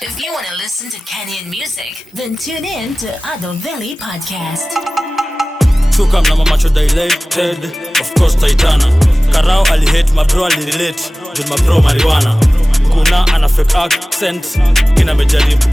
If you want to listen to Kenyan music, then tune in to Ado Valley Podcast. suka mna mamacho dilated of course taitana. Karao alihate mabro alirelate juu mabro mariwana kuna ana fake accent kina amejaribu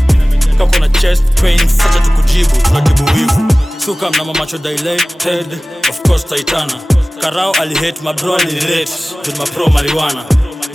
kako na chest pain sacha tukujibu tunatibu wivu. Suka mna mamacho dilated of course taitana. Karao alihate mabro alirelate juu mabro mariwana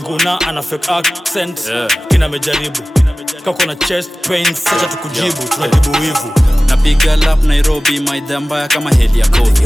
kuna ana fake accent kina amejaribu kako na chest pain sacha tukujibu. Tunatibu wivu. Napiga lap nairobi maidha mbaya kama heli ya kodi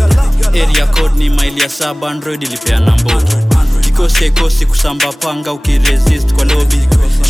area code ni maili ya saba android ilipeana mbogi. Kikosi haikosi kusamba panga ukiresist kwa lobi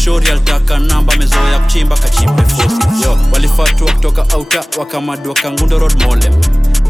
shori alitaka namba mezoya kuchimba kachimbe fosi. Yo. Walifatua kutoka auta wakamadua kangundo road molem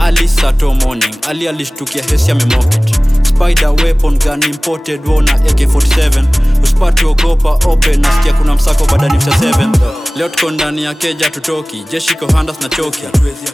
ali sato morning ali alishtukia hesi amemokit spider weapon gun imported wona ak47 usipati ogopa open nasikia kuna msako badani msa 7 leo tuko ndani ya keja tutoki jeshi kohandas na choki.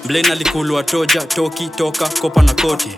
Mlen alikulwa toja toki toka kopa na koti.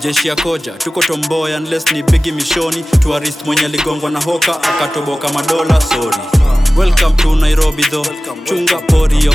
Jeshi ya koja tuko tomboya unless ni bigi mishoni. Tuarist mwenye aligongwa na hoka akatoboka madola sori welcome to nairobi tho chunga porio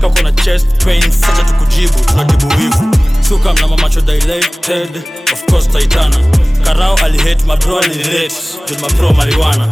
kako na chest pain sacha tukujibu tunatibu wivu suka mnama macho dilated of course taitana karao alihate mabro alirelate juu mabro mariwana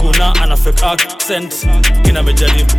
kuna ana fake accent kina mejaribu.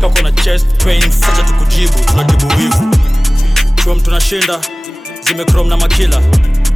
Kako na chest pain sacha tukujibu tunatibu wivu chuom tunashinda zimekrom na makila.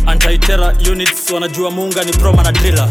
Antitera units wanajua munga ni proma na drila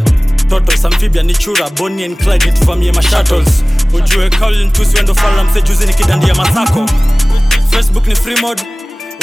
totos amphibia ni chura boni and clyde nituvamie mashuttles ujue kaulin tusiwendo fala msejuzi juzi nikidandia masako. Facebook ni free mode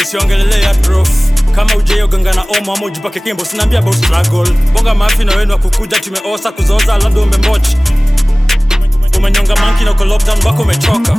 usiongelelea prof kama ujeoganga na omo ama ujipake kimbo sinaambia about struggle. Bonga mafi na wenu akukuja tumeosa kuzoza labda umembochi umenyonga manki na uko wako umechoka.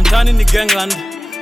Mtani ni gangland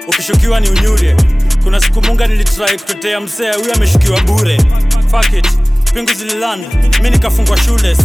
ukishukiwa ni unyurie. Kuna siku munga nilitrai kutetea msea huyu ameshukiwa bure. Fuck it pingu zililan mi nikafungwa shules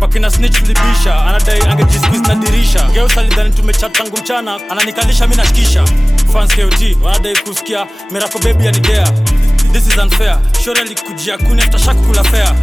wakina snitch libisha anadai angejisqueeze na dirisha. Geus alidhani tumechat tangu mchana ananikalisha mi nashikisha. Fans kot wanadai kusikia mirako bebi anidea this is unfair shore alikujia kuni after kula fea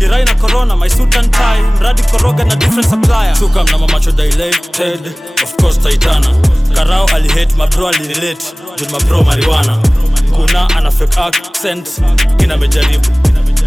irai na corona my suit and tie mradi koroga na different supplier. Suka mna mamacho dilated of course taitana karao alihate mabro alirelate juu mabro mariwana kuna ana fake accent kina amejaribu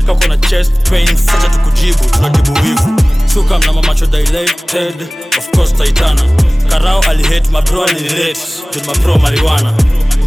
kako na chest pain facha tukujibu tunatibu wivu. Suka mnama mamacho dilated of course taitana. Karao alihate mabro alirelate juu mabro mariwana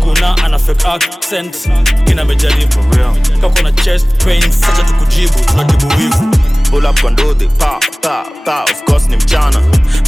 kuna ana fake accent kina mejaribu kako na chest pain sacha tukujibu tunatibu wivu pull up kwa ndudhi pa pa pa. Of course ni mchana.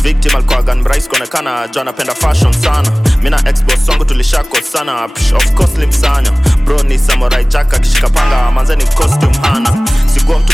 Victim alikuwa gun mrais kuonekana. Jo anapenda fashion sana. Mina expos wangu tulishakosana. Of course limsanya bro ni samurai jack akishika panga. Manzeni costume hana. Sikuwa mtu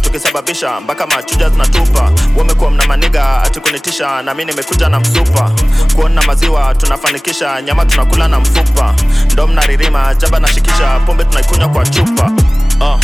tukisababisha mpaka machuja zinatupa wamekuwa mna maniga atikunitisha na mi nimekuja na msupa. Kuona maziwa tunafanikisha nyama tunakula na mfupa. Ndo mnaririma jaba nashikisha pombe tunaikunywa kwa chupa. Uh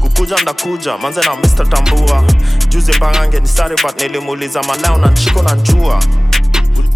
kukuja ndakuja manze na mr tambua. Juzi mbangange ni sari but nilimuuliza malao na nshiko na njua.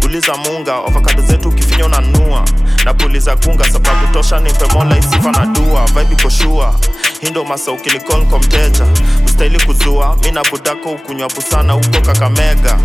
Uliza munga ofakado zetu ukifinya unanua na puliza kunga sababu tosha nimpe mola isifa na dua. Vibe koshua hindo masa ukilikon kwa mteja. Ustahili kuzua mi na budako ukunywa busana huko kakamega.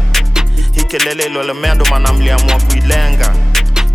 Hii kelele iliolemea ndo maana mliamua kuilenga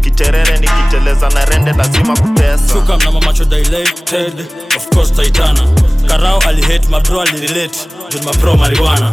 kiterere nikiteleza na rende lazima kutesa. Suka mna dilated of course taitana. Karao alihate mabro alirelate juu mabro mariwana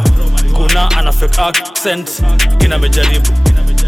kuna ana fake accent kina amejaribu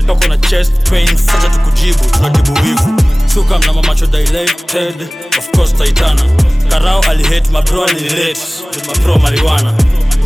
kako na chest pain sacha tukujibu tunatibu wivu. Shuka mna mamacho dilated of course taitana. Karao alihate mabro alirelate juu mabro mariwana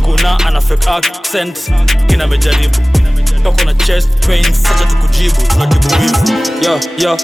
kuna ana fake accent kina amejaribu kako na chest pain sacha tukujibu tunatibu wivu yo yo.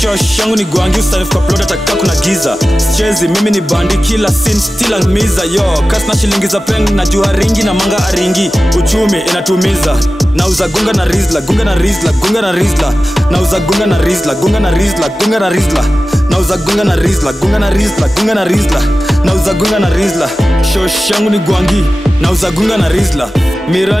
Shosh yangu ni gwangi ustarifkaplot ataka kuna giza. Chezi mimi ni bandi kila sin stila miza. Yo kas na shilingi za peng na jua ringi na manga aringi. Uchumi inatumiza. Nauza gunga na rizla gunga na rizla gunga na rizla. Nauza gunga na rizla gunga na rizla gunga na rizla. nauza nauza na rizla gunga na rizla gunga na rizla. Nauza na rizla. Shoshangu ni gwangi. Nauza na rizla. Mira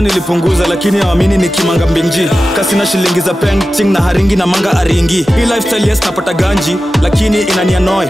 nilipunguza lakini awamini ni kimanga mbinji kasina shilingi za penting na haringi na manga aringi. Hii lifestyle yes napata ganji lakini inanianoy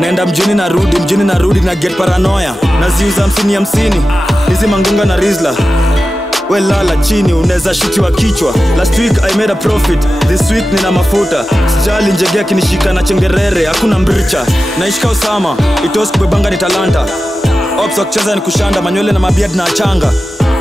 naenda mjini narudi mjini narudi na get paranoya naziuza hamsini hamsini. Hizi mangunga na rizla we lala chini unaweza shutiwa kichwa. Last week i made a profit this week nina mafuta. Sijali njegea akinishika na chengerere hakuna mbricha naishika usama itos kubebanga ni talanta. Ops wakicheza ni kushanda manywele na mabiad na achanga.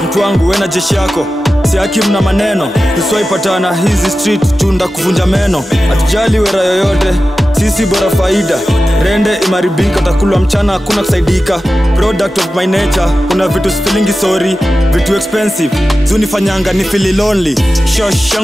Mtu wangu we na jeshi yako. Siakim na maneno. Tuswaipatana hizi street tunda kuvunja meno. Hatujali wera yoyote sisi bora faida rende imaribika takulwa mchana hakuna kusaidika. Product of my nature kuna vitu sifilingi sorry. Vitu expensive zunifanyanga ni fili lonely.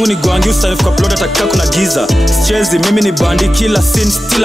Ni gwangi usanifuka plod atakika kuna giza. Sichezi mimi ni bandi kila sin still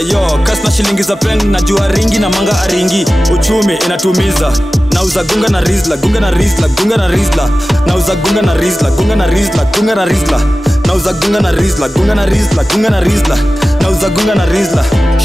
yo kasna shilingi za peng na jua ringi na manga aringi. Uchumi inatumiza. Nauza na rizla gunga na rizla gunga na rizla. Nauza na rizla gunga na rizla gunga na rizla. Nauza na rizla gunga na rizla gunga na rizla. na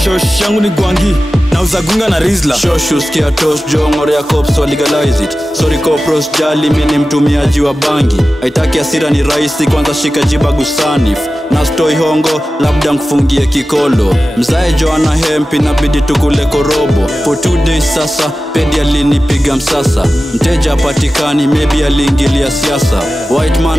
shosh yangu ni gwangi. Nauzagunga na rizla. Shoshuskia tos jongorea cops wa legalize it. Sorry copros jali mi ni mtumiaji wa bangi. Haitaki asira ni rahisi kwanza shika jiba gusanif na hongo labda nkufungie kikolo. Mzae joana hempi nabidi tukule korobo. For two days sasa pedi alinipiga msasa. Mteja apatikani mebi aliingilia siasa. White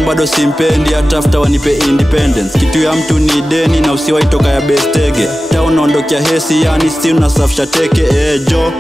bado simpendi hatafuta wanipe independence. Kitu ya mtu ni deni na usiwaitoka ya bestege. Taunaondokea hesi yani si unasafisha teke ejo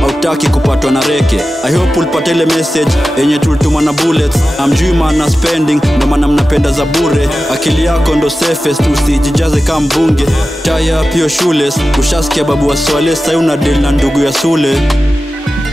hautaki kupatwa na reke. I hope ulipata ile message yenye tulituma na bullets. Amjui maana spending. Ndo maana mnapenda za bure. Akili yako ndo safest usijijaze kama mbunge. Taya pio shules ushasikia babu wa swale sai una deal na ndugu ya sule.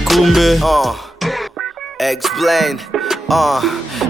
Kumbe uh, explain uh,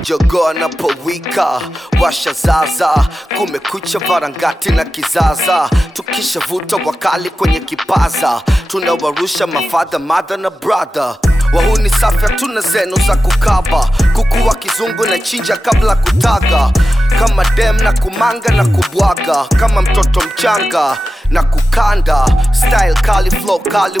jogo napowika washa zaza. Kumekucha varangati na kizaza. Tukishavuta wakali kwenye kipaza. Tunawarusha mafadha madha na brother wahuni safi hatuna zenu za kukaba. Kuku wa kizungu na chinja kabla kutaga. Kama dem na kumanga na kubwaga. Kama mtoto mchanga na kukanda. Style kali flow kali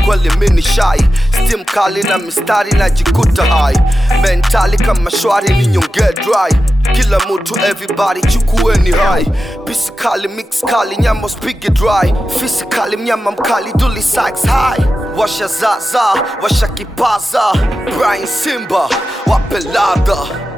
kweli mini shai stim kali na mistari na jikuta hai. Mentali kama shwari ni nyonge dry. Kila mtu everybody chukueni hai. Pisi kali mix kali nyama spigi dry. Fisi mnyama mkali duli sax hai. Washa zaza washa kipaza brian simba wape ladha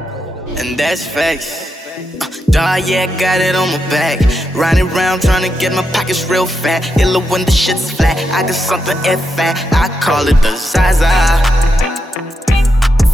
and that's facts. Uh, dog, yeah, got it on my back. Riding around trying to get my pockets real fat. Illa when the shit's flat. I got something F fat. I call it the Zaza.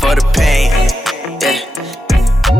For the pain. Yeah.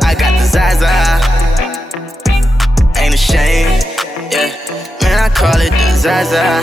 I got the Zaza. Ain't ashamed. Yeah. Man, I call it the Zaza.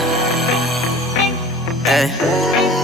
Hey.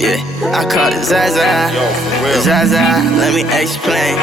Yeah, I call it Zaza. Yo. Zaza, let me explain.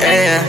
Yeah.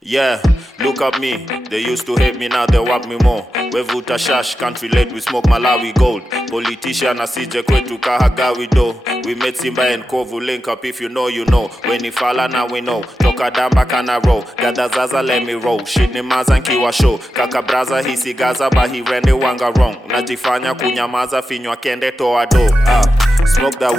Yeah, look at me. They used to hate me, now they want me more. We Wevuta shash, can't relate, we smoke Malawi gold. Politician asije kwetu kahagawi do. We met Simba and Kovu link up if you know, you know. When he fala now we know. Toka damba kana roll. Gada zaza let me roll. Shit ni maza nkiwa show. Kaka braza hisi gaza but he rende wanga wrong. Najifanya kunyamaza finywa kende toa do. Ah. Smoke that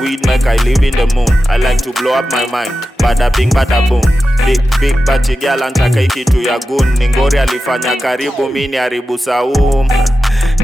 weed, make I live in the moon. I like to blow up my mind. Bada bing, bada boom. Big, big bati girl antaka hii kitu ya gun. Ningori alifanya karibu mini haribu saum.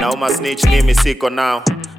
Nauma snitch mimi siko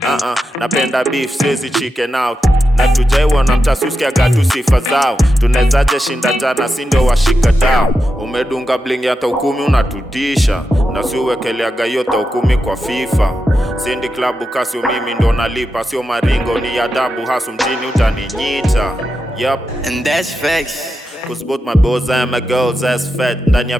now. Uh-uh, napenda beef, sizi chicken out. Na tujaiwa mtasuskiaga tu sifa zao. tunawezaje shinda jana, si ndio washika dao. Umedunga bling hata ukumi unatutisha. Na si uwekeleaga ta ukumi kwa FIFA. Sindi klabu kasio mimi ndo nalipa, sio maringo ni adabu, hasu mjini utaninyita. Yep. And that's facts. Cause both my boys and my girls as fat ndani ya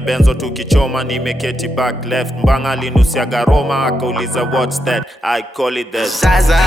benzo tukichoma nimeketi back left mbanga alinusiaga roma akauliza what's that i call it the Zaza.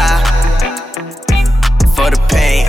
For the pain.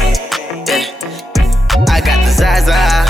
Yeah. I got the Zaza.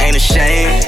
Ain't ashamed.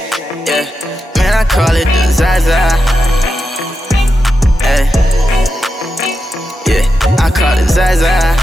Yeah. Man, I call it the Zaza. Yeah. I call it Zaza.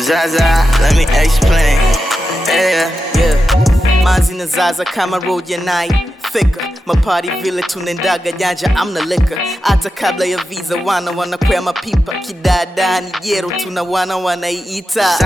Zaza. Let me explain. Yeah. yeah. manzi na zaza kama road ya night. Thicker. Mapari vile tunaendaga janja amna leka hata kabla ya visa wana wanakwea mapipa. Kidadani jero tuna wana wanaiita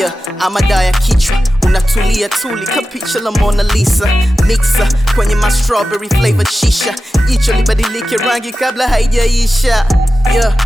yeah, ama dawa ya kichwa unatulia tuli kapicha la Mona Lisa. Mixa kwenye ma strawberry flavor shisha. Jicho libadilike rangi kabla haijaisha. Yeah.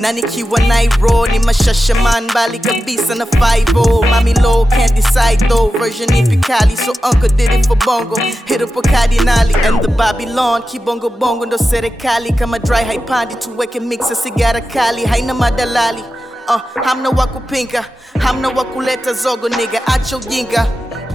na nikiwa Nairo ni mashashaman mbali kabisa na 5 mami low can't decide though version ipi kali so uncle did it for bongo hit up a cardinali and the Babylon kibongo bongo ndo serikali. Kama dry haipandi tuweke mixa sigara kali. Haina madalali uh, hamna wa kupinga hamna wa kuleta zogo nigga acha ujinga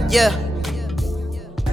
yeah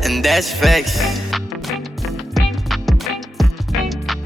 And that's facts.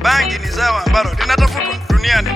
bangi ni zao ambalo linatafutwa duniani.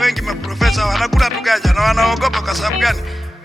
Wengi maprofesa wanakula tugaja na wanaogopa. Kwa sababu gani?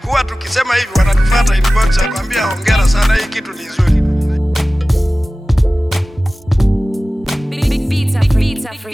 Huwa tukisema hivi wanatufuata inbox ya kuambia hongera sana, hii kitu ni nzuri.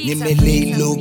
Nimelei low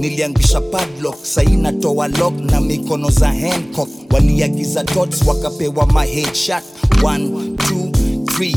niliangisha padlock. Saina toa lock na mikono za hancock. Waliagiza dots wakapewa my headshot. 1 2 3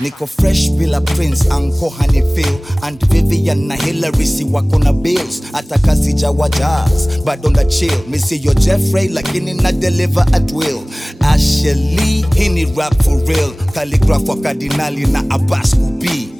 niko fresh bila prince anko hanifil and vivian na hilary si wako na bills. Hata kazi jawa jazz bado chill. Misiyo jeffrey lakini na deliver at will. Asheli hii ni rap for real. Kaligraf wa kardinali na abbas kubii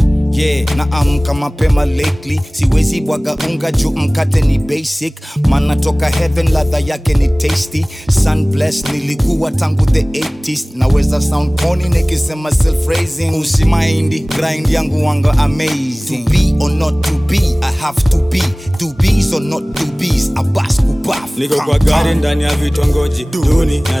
yeah naamka mapema lately. Siwezi bwaga unga juu mkate ni basic. Mana toka heaven ladha yake ni tasty. Sun bless nilikuwa tangu the 80s naweza sound corny nikisema self raising usimaindi grind yangu wanga amazing. To be or not to be i have to be. To be so not to be's abas kubaf niko kwa gari ndani ya vitongoji. Duni na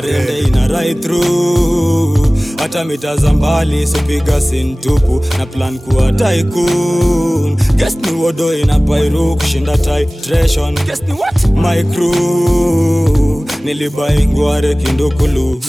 rende ina right through. Hata mita za mbali sipiga sintupu na plan kuwa tycoon guess ni wodo ina pairu kushinda titration. Guess ni what? My crew nilibai ngware kindukulu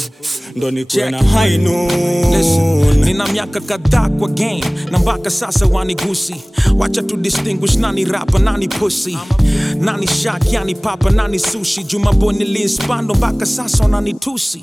ndo nikuwe na high noon nina miaka kadhaa kwa game na mpaka sasa wanigusi. Wacha tu distinguish nani rapa nani pussy. Nani shak yani papa nani sushi. Jumaboni linspando mpaka sasa wananitusi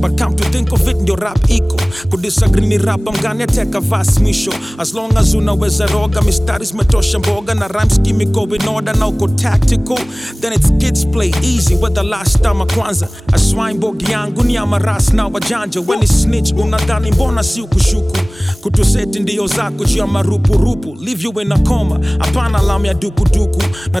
but come to think of it ndio rap iko. Kudisagree ni rapa mgani ateka vas mwisho as long as unaweza roga mistari zimetosha mboga na rhymes kimiko in order na uko tactical. Then it's kids play easy whether last time kwanza. Aswine bogi yangu ni amaras na wajanja weni snitch unadhani mbona si ukushuku? Kutuseti ndio zako juu ya marupurupu leave na koma hapana lam ya dukuduku na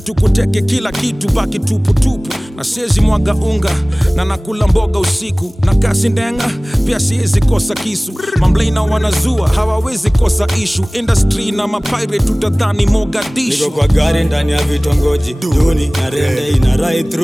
tukuteke kila kitu baki tuputupu. Na siezi mwaga unga na nakula mboga usiku. Na kasi ndenga pia siezi kosa kisu. Mamblena wanazua hawawezi kosa ishu. Industry na mapire tutadhani mogadishu. Kwa gari ndani ya vitongoji. Duni na rende ina right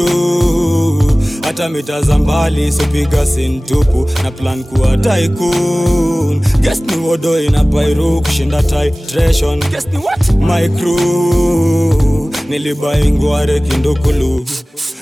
hata mita mbali sipiga sintupu na plan kuwa tycoon. Guess ni wodo ina pairu kushinda titration. Guess ni what? My crew. Nilibai ngware kindukulu.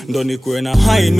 Ndo nikuwe na high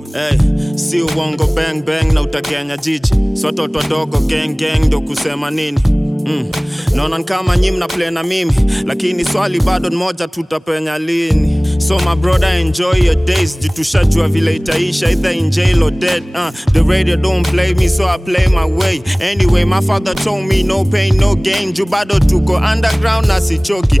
Hey, si uongo bang bang na utakenya jiji. Si watoto wadogo gang ndo kusema nini? Mm. naona kama nyi mna play na mimi. Lakini swali bado moja tutapenya lini so my brother enjoy your days. Jitushajua vile itaisha either in jail or dead uh, the radio don't play me so i play my way. Anyway my father told me no pain no gain. Bado tuko underground na sichoki.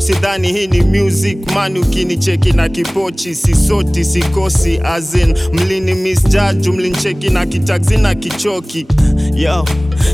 Sidhani hii ni music man ukinicheki na kipochi. Sisoti sikosi azin mlini misjaju mlincheki na kitaxi na kichoki. Yo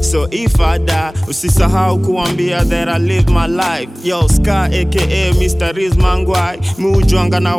so if I die usisahau kuambia that I live my life. Yo ska aka Mr. Riz Mangwai miujwanga na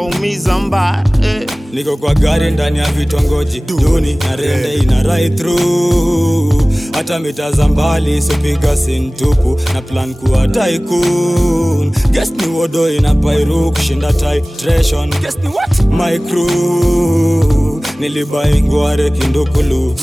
mbaya. Eh. niko kwa gari ndani ya vitongoji. Duni na rende ina right through. Hata mita za mbali sipiga sintupu na plan kuwa tycoon. Guess ni wodo ina pairu kushinda titration. Guess ni what? My crew. Nilibai ngware kindukulu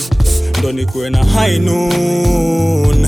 ndo nikuwe na high noon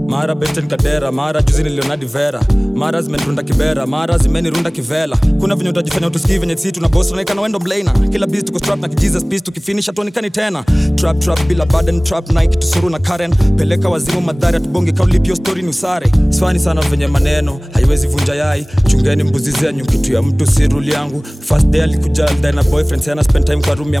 mara besten kadera mara juzi niliona vera mara zimenirunda kibera mara zimenirunda kivela. Kuna venye utajifanya utusikii venye si tuna boss unaonekana wendo blaina. Kila biz tuko strap na kijesus peace tukifinish hatuonekani tena. Trap trap bila burden trap nike tusuru na karen. Peleka wazimu madhari atubonge kaulipio story ni usare. Swani sana venye maneno haiwezi vunja yai. Chungeni mbuzi zenyu kitu ya mtu si yangu. First day alikuja aldae boyfriend sana spend time kwa room ya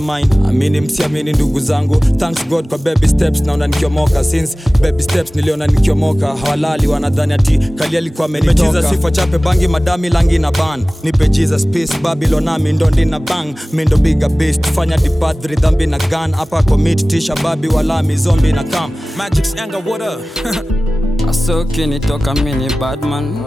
mine. Amini msiamini ndugu zangu. Thanks god kwa baby steps naona nikiomoka since baby steps niliona nikiomoka hawalali wanadhani ati kali alikuwa amenitoka. Sifa chape bangi madami langi na ban. Nipe jesus peace babylon nami ndo ndina bang. Mindo biga beast fanya dipadri dhambi na gan hapa commit tisha babi walami zombi na kam. Magic's anger, water. Up? asoki nitoka mini badman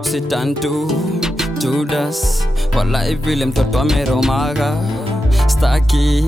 sitantu judas. Walai vile mtoto ameromaga. Staki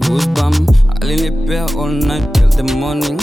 goosebump alinipea all night till the morning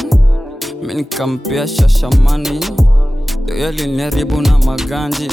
minikampea shashamani yoyo na maganji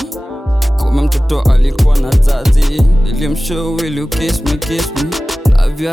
kume mtoto alikuwa na zazi nilimshow will you kiss me kiss me?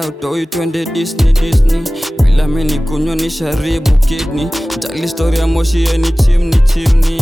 Utoi twende disney disney. Bila mini kunywa ni sharibu kidni jali stori ya moshi yeni chimni chimni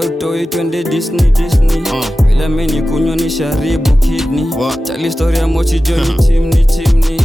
utoi twende disney disney. Bila mini kunywa ni sharibu kidni jali stori ya moshi joni chimni chimni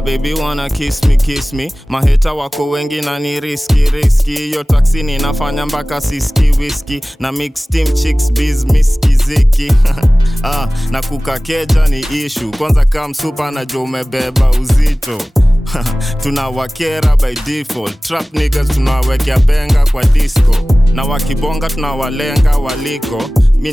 uh. wana kismi kismi maheta wako wengi na ni riski riski hiyo taksi ninafanya mpaka siski whisky na mix chicks biz ah, na kukakeja ni ishu kwanza kaa msupa najua umebeba uzito tunawakera by default. Trap niggas tunawekea benga kwa disco. Na wakibonga tunawalenga waliko. Mi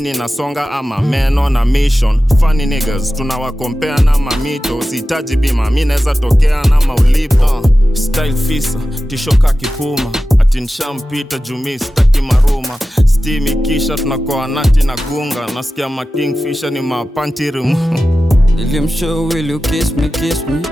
ninasonga ama meno na mission. Funny niggas tunawakompea na mamito. Sihitaji bima mi naweza tokea na maulipo. Uh, style fisa tishoka kipuma. Atinshampita jumi staki maruma. Stimi kisha tunakoa nati na gunga. Nasikia makingfisha ni mapantirim nilimshow will you kiss me kiss me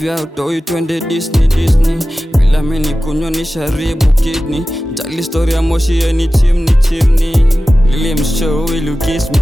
lavya utoi twende disney disney. Bila mini kunywa ni sharibu kidney. Jali story ya moshi yeni chimni chimni nilimshow will you kiss me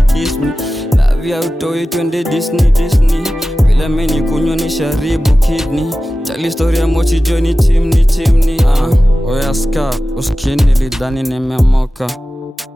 utoi twende disney disney. Bila mini kunywa ni sharibu kidney. Jali story ya moshi joni chimni chimni uh. oyaska uskini lidhani nimemoka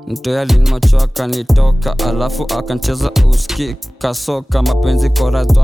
mtoya alinimacho akanitoka alafu akancheza uski kasoka mapenzi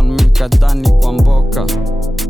mikadhani kwa mboka.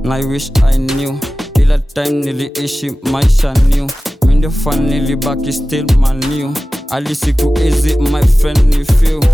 Na I wish I knew ila time niliishi maisha new. Mindio fan nilibaki still maniu ali siku hizi my friend ni few.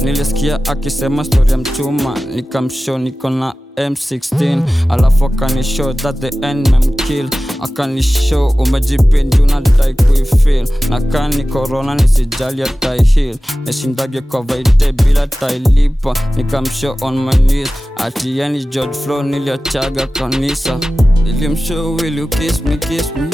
Nilisikia akisema story ya mchuma nikamsho niko na m16 alafu akanishow that the end memkill akanishow umejipinju na kuifil na kani korona nisijali ataihil nishindage kwa vaite bila tailipa nikamshow on my knees. Ati yani george flow niliachaga kanisa. Nilimshow will you kiss me kiss me?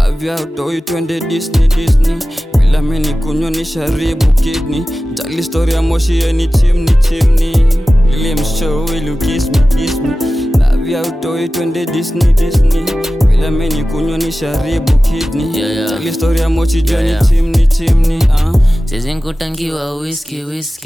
Lavya twende disney disney. Bila mini kunywa ni sharibu kidney. Jali story ya moshi yeni chimni chimni nilimshow will you kiss me kiss me lavya utoi twende disney disney bila meni kunywa ni sharibu kidney Yeah, yeah. tali story ya moshi joni Yeah, yeah. chimni chimni uh. Sizi nkutangiwa whisky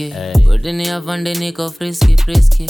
hey. Kutini afande niko friski friski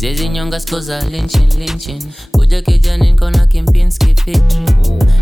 Siezi nyonga sko za linchin linchin. Kuja kijani niko na kimpinski fitri.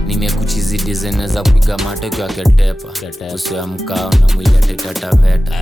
Nimekuchizi design za kupiga mateke ya ketepa. Uso ya mkao na mwili atetataveta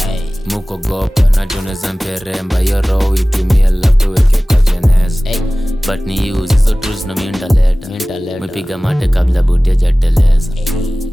Muko gopa na joneza mperemba. Yo roho itumie lafto weke kwa jeneza. But ni use hizo tools na mintaleta Mepiga mate kabla buti jateleza.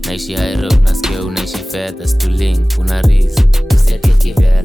naishi hairo nasikia unaishi fedha stulink una kivela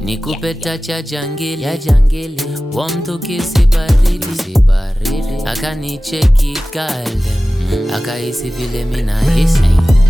nikupe tacha ya jangili. Ya jangili. Wa mtu kisibaridi. Kisibaridi. Akanicheki kale. Akahisi vile minahisi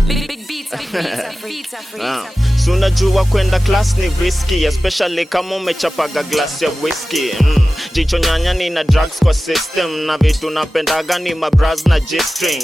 Ah, si unajua kwenda class ni riski especially kama umechapaga glass ya whisky mm. jicho nyanya ni na drugs kwa system na vitu napendaga ni mabras na g-string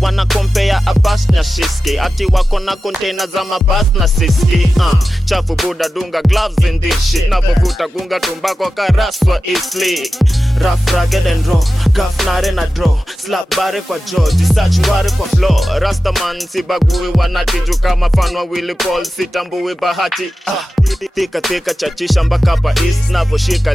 wanakompea abas na shiski. Ati wako na kontena za mabas na siski. Uh. chafu buda dunga gloves ndishi navovuta gunga tumbako karaswa isli Rough, rugged and raw. Gafnare na draw. Slap bare kwa jaw. Disach ware kwa floor. Rastaman sibagui wanatiju kama fanwa Willy Paul Sitambui bahati. Ah. Tika tika chachisha mpaka pa east. Navoshika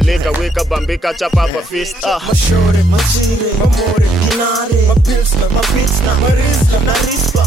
leka weka bambika chapa hapa fist. Ah. Mashore, machire mamore, kinare Mapilsna, mapitsna, marisna na rispa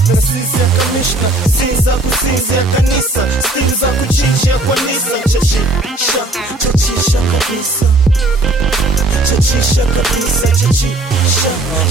ya kamishna, sinza ya kanisa Stili za kuchinjia kwa Chachisha, chachisha kabisa Chachisha kabisa, chachisha,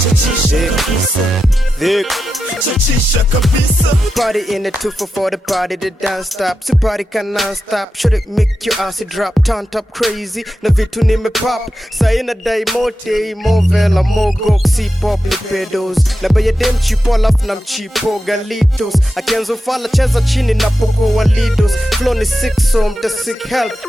chachisha kabisa Thick Chachisha kabisa Party in the 244 the party the dance stop. Si party can non-stop Should it make your ass drop? Turn up crazy. Na vitu nimepop Saina dai mote Movela mogok Si pop ni pedos. Na baya dem chipo alafu na mchipo galitos Akianzo fala cheza chini na poko walidos Flow ni sick so mta sick help.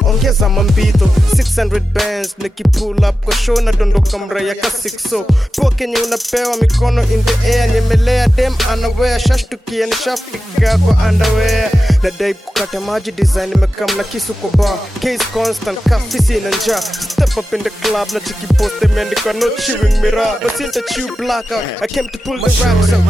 Ongeza mambito 600 bands Niki pull up. Kwa show na dondoka mraya ka 6 so Poa kenye unapewa mikono in the air Nyemelea dem anawea Shashtukia nishafika kwa underwear Nadai kukata maji design imekam na kisu kwa bar Case constant kafisi na njaa Step up in the club na chiki post Imeandikwa no chewing mirror But since I chew blackout I came to pull the raps out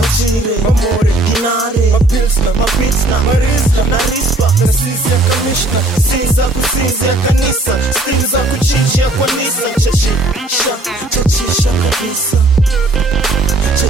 mamore, dinare Mapilsna, mapitsna, marizla, na rispa Na sisi ya kamishna Sinza kusinzia kanisa Stili za kuchinja kwa nisa Chachisha, chachisha kabisa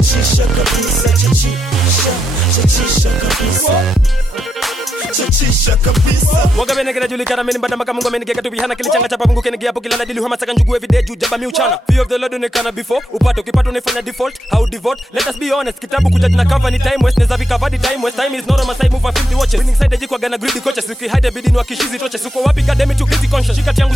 气声和鼻塞，这气声，这气声和鼻。Chachisha kabisa. Wagabene kinajulikana meni mbada maka mungu amenigeka tu bihana kilichanga chapa mungu kenegea hapo kila dili njugu everyday juu jaba miuchana fear of the lord onekana before ukipata unafanya default how devote? Let us be honest kitabu kuja tuna cover ni time west neza the time west time is not on my side move a 50 watches. Winning side jikwa gana greedy coaches ukihide bidii ni wakishizi toches. Uko wapi gademi tu busy conscious? Shika changu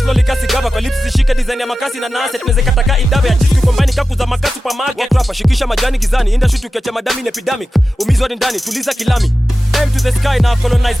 slowly kasi gaba kwa lips zishike design ya makasi na nase tunaweza kataka idabe ya chiski combine kaku za makasi supermarket watu hapa shikisha majani gizani industry tukiacha madami epidemic. Umizwa ni ndani tuliza kilami. Aim to the sky na colonize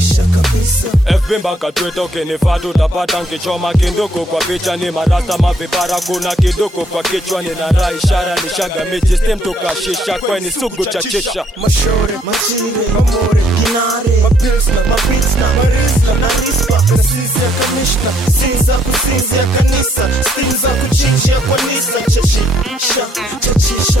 kabisa FB mpaka ukinifaa tutapata nkichoma kinduku. Kwa picha ni marasta mavipara kuna kiduku kwa kichwa nina raha ishara ni shaga miji stem tukashisha kweni sugu chachisha Mashore, majire, mamore, dinare Mapilsna, mapitsna, marizla, na rispa. Na sisi ya kamishna Sinza kusinzia kanisa. Stili za kuchinjia kwa nisa. Chachisha, chachisha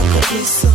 kabisa.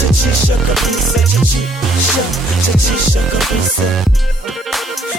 Chachisha kabisa, chachisha, chachisha kabisa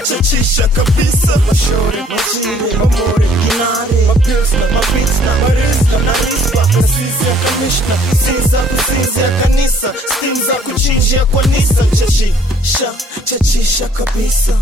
Chachisha kabisa Mashore, majire, mamore, dinare Mapilsna, mapitsna, marizla, na rispa Na sisi ya kamishna Sinza kusinzia kanisa Stili za kuchinjia kwa nisa Chachisha, chachisha kabisa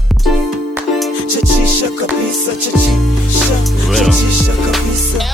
Chachisha kabisa, chachisha, chachisha kabisa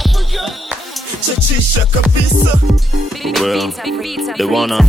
Chachisha kabisa Well, they wanna,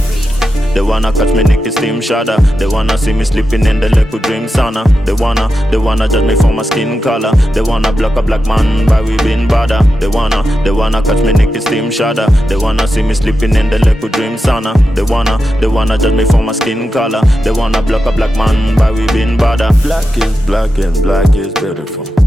they wanna catch me naked steam shada. They wanna see me sleeping in the liquid dream sauna. They wanna, they wanna judge me for my skin color. They wanna block a black man by we being badder. They wanna, they wanna catch me naked steam shada. They wanna see me sleeping in the liquid dream sauna. They wanna, they wanna judge me for my skin color. They wanna block a black man by we being badder. Black is black and black is beautiful.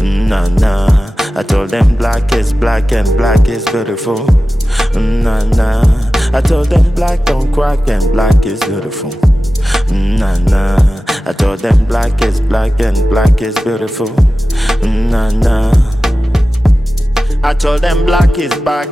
Nah, nah. I told them black is black and black is beautiful. Nah, nah. I told them black don't crack and black is beautiful. Nah, nah. I told them black is black and black is beautiful. Nah, nah. I told them black is back.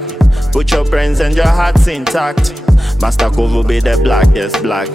Put your brains and your hearts intact. Master Kovu be the blackest black.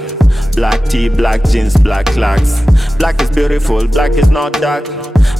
Black tea, black jeans, black clocks. Black is beautiful, black is not dark.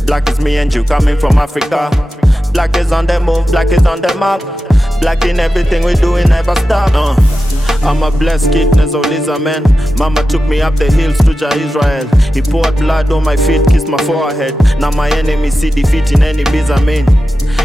Black is me and you coming from Africa. Black is on the move, black is on the map. Black in everything we do, we never stop. Uh. I'm a blessed kid, Nezoliza man. Mama took me up the hills to Jah Israel. He poured blood on my feet, kissed my forehead. Now my enemies see defeat in any biz I mean.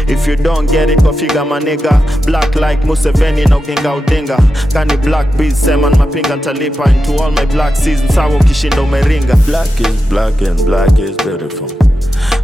If you don't get it, go figure my nigga. Black like Museveni na ukinga udinga. Kani black bees, seman mapinga ntalipa. Into all my black seasons, sawa ukishinda umeringa. Black is black and black is beautiful.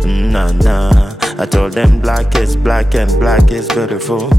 Mm, nah, nah. I told them black is black and black is beautiful.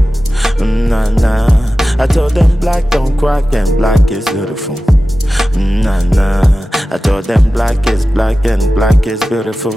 Mm, nah, nah. I told them black don't crack and black is beautiful. Mm, nah, nah. I told them black is black and black is beautiful.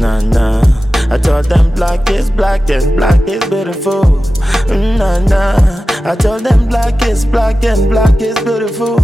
Nah, nah. I told them black is black and black is beautiful. Nah, nah. I told them black is black and black is beautiful.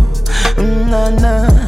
Nah, nah.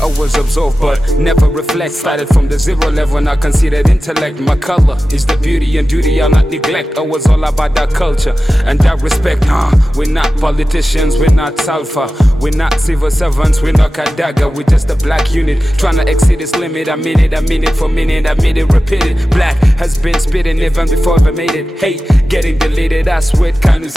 I was absorbed but never reflect. Started from the zero level, now considered intellect. My color is the beauty and duty I'll not neglect. I was all about that culture and that respect. Nah, we're not politicians, we're not sulfur, we're not civil servants, we're not Kadaga, we're just a black unit trying to exceed its limit. I mean it, I mean it for minute, I mean it repeated. Black has been spitting even before I made it. Hey, getting deleted, I sweat, can't use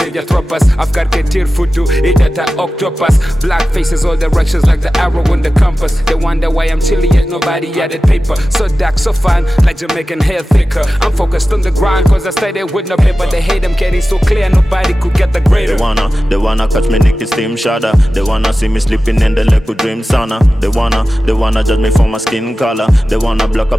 your tropas. I've got ketir futu, the octopus. Black faces all directions like the arrow in the compass. They wonder why I'm chilly yet nobody added paper. So dark, so fine, like Jamaican hair thicker. I'm focused on the grind cause I started with no paper. They hate them getting so clear, nobody could get the greater. They wanna, they wanna catch me Nicky steam shada. They wanna see me sleeping in the with dream sauna. They wanna, they wanna judge me for my skin color. They wanna block a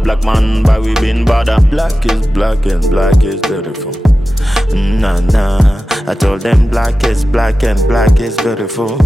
black man by we been bother. Black is black and black is beautiful. Nah nah, I told them black is black and black is beautiful.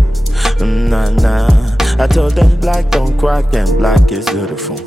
Nah nah, I told them black don't crack and black is beautiful.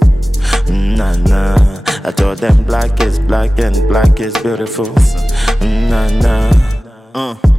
Nah nah, I told them black is black and black is beautiful. Nah nah. Uh.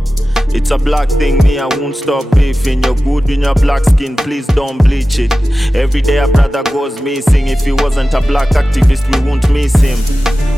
It's a black thing, me, I won't stop beefing. You're good in your black skin, please don't bleach it. Every day a brother goes missing. If he wasn't a black activist, we won't miss him.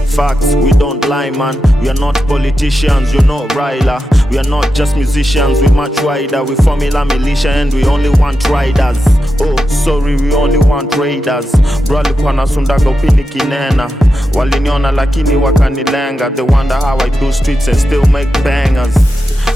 Facts, we don't lie, man. We are not politicians, you're not Ryla. We are not just musicians, we much wider. We formula militia and we only want riders. Oh, sorry, we only want raiders. Bro alikuwa nasundaga upini kinena. Waliniona lakini wakanilenga. They wonder how I do streets and still make bangers.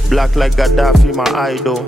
Black like Gaddafi, my idol.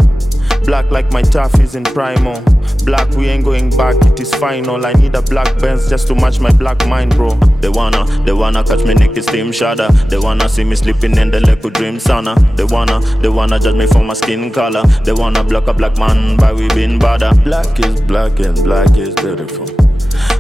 Black like my taffies is in primal. Black, we ain't going back, it is final. I need a black Benz just to match my black mind, bro. They wanna, they wanna catch me naked steam shada. They wanna see me sleeping in the lake with dream sauna. They wanna, they wanna judge me for my skin color. They wanna block a black man by we been bother. Black is black and black is beautiful.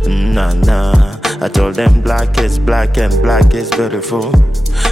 Nah nah, I told them black is black and black is beautiful.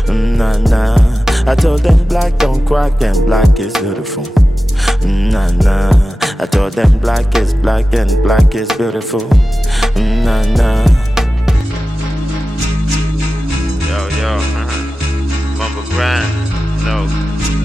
Nah nah, I told them black don't crack and black is beautiful. Nah nah, I told them black is black and black is beautiful. Nah nah. Yo, yo, uh-huh. Mumble Grind, no.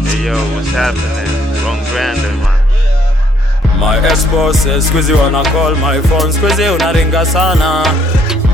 Hey, yo, what's happening? Wrong grander, man. My ex bosses squeezy wanna call my phone squeezy unaringa sana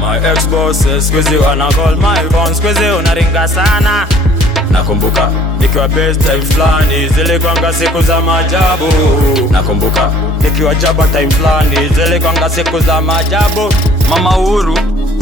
My ex bosses squeezy wanna call my phone squeezy unaringa sana Nakumbuka nikiwa best time flani, zilikwanga siku za maajabu. Nakumbuka nikiwa jaba time flani, zilikwanga siku za maajabu. Mama Uhuru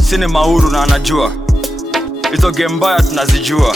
sini mauru na anajua. Hizo game mbaya tunazijua.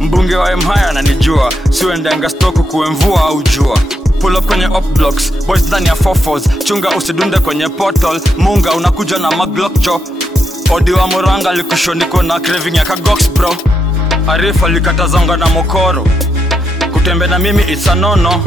Mbunge wa mhaya ananijua. Siuendenga stoku kuemvua au jua. Pull up kwenye up blocks boys ndani ya fofos chunga usidunde kwenye portal. Munga unakuja na maglokcho odi wa moranga likushoniko na craving ya kagox bro arifa likatazonga na mokoro. Kutembe na mimi isanono.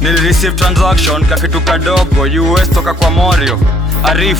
nilireceive transaction kakitu kadogo us toka kwa morio. Arif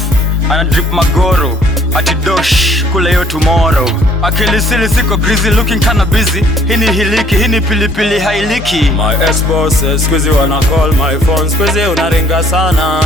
anadrip magoro. Ati dosh kule yo tomorrow. Akilisili siko grizzly looking kana busy. Hini hiliki hini pilipili hailiki. My ex bosses squeezy call my phone. Squeezy unaringa sana.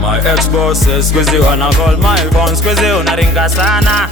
My ex bosses squeezy call my phone. Squeezy unaringa sana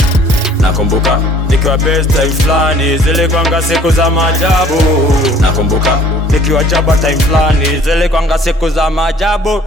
Nakumbuka nikiwa best time fulani zilikwanga siku za maajabu. Nakumbuka nikiwa jaba time flani zile kwanga siku za maajabu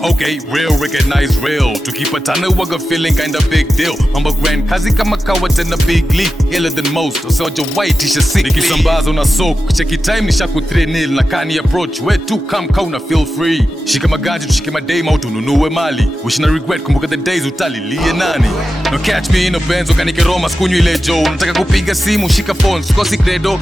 Okay, real recognize real. Tukipatana waga feeling kinda big deal. Mambo grand kazi kama kawa tena big league. Iller than most. Usoja white isha sick. Nikisambaza una soak. Cheki time ni shaku 3 nil na kani approach. Where to come kauna feel free. Shika magaji tushike madame au tununue mali. Wish na regret kumbuka the days utalilie nani. No catch me in a Benz ukanike Roma sikunywi ile Joe. Nataka kupiga simu shika phone sikosi credo.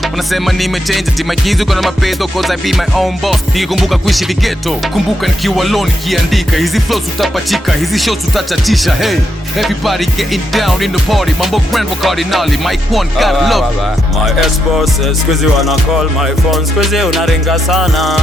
Unasema nimechange kids uko na mapedo cause I be my own boss. Nikikumbuka kuishi vigeto. Kumbuka nikiwa alone kiandika hizi flows utapachika hizi shows utachatisha hey everybody getting down in the party. Mambo grand wa cardinali mike one got love. My ex bosses squeezy wanna call my phone. Squeezy unaringa sana.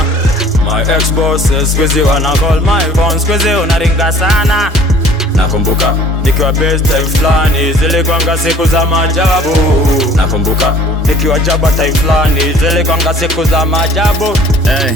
My ex bosses squeezy wanna call my phone. Squeezy unaringa sana. Nakumbuka nikiwa best time flani zilikwanga siku za majabu Nakumbuka nikiwa jaba time flani zilikwanga siku za majabu Hey.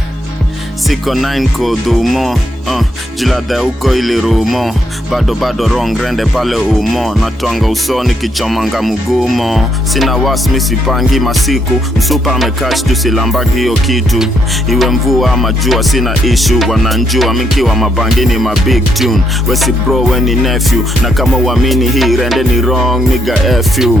Siko 9 kudhumo uh, jiladha huko ili rumo. Bado bado wrong rende pale umo. Natwanga usoni kichomanga mgumo. Sina wasmi sipangi masiku. Msupa amekach juu hiyo kitu. Iwe mvua ama jua sina ishu wananjua mikiwa mabangini ma big tune. Wesi bro nephew. Na kama uamini hii rende ni wrong niga fu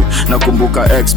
nakumbuka ex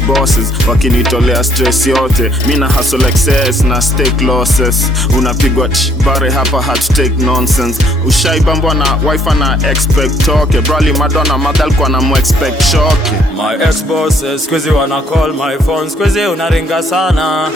wakinitolea stress yote. Mina hustle excess na stake losses. Unapigwa tsh, bare hapa hat take nonsense. Ushaibambwa na wife na expect toke brali madonna madal kwa na muexpect shoke My ex bosses squeezy wana call my phone. Squeezy unaringa sana.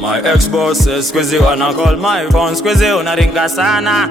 My ex bosses squeezy wana call my phone. Squeezy unaringa sana.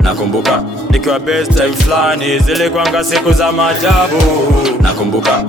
Nakumbuka nikiwa best time fulani zilikwanga siku za majabu Nakumbuka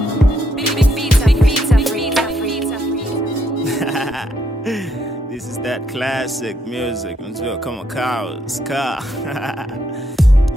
that classic music. Unajua kama cows, car.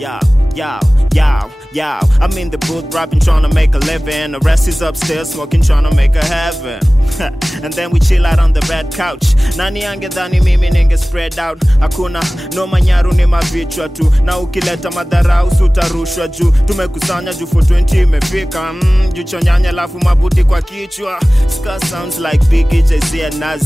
Yo, yo, yo, yo. I'm in the booth rapping, trying to make a living. The rest is upstairs smoking, trying to make a heaven. and then we chill out on the red couch. Nani angedhani mimi ninge spread out. Hakuna no manyaru ni mavichwa tu, na ukileta madharau sutarushwa juu. Tumekusanya juu for 20 imefika. Mm, jucho nyanya lafu mabuti kwa kichwa. Ska sounds like Biggie, Jay-Z and Nas.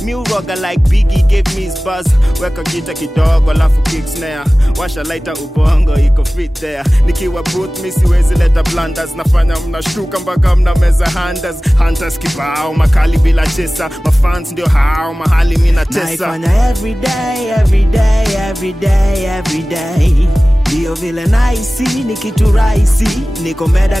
Miuroga like Biggie gave me his buzz. Weka gita kidogo alafu kick snare. Washa lighter ubongo iko fit there. Nikiwa boot mi siwezi leta blunders. Nafanya mnashtuka mpaka mna meza hunters. Hunters kibao makali bila chesa. Mafans ndio hao mahali mi natesa. naifanya every day, every day, every day, every day ndiyo vile naisi ni kitu rahisi nikomeda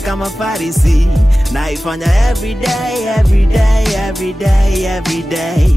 kama farisi naifanya every day, every day, every day, every day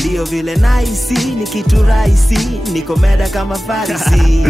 ndiyo vile naisi ni kitu rahisi nikomeda kama farisi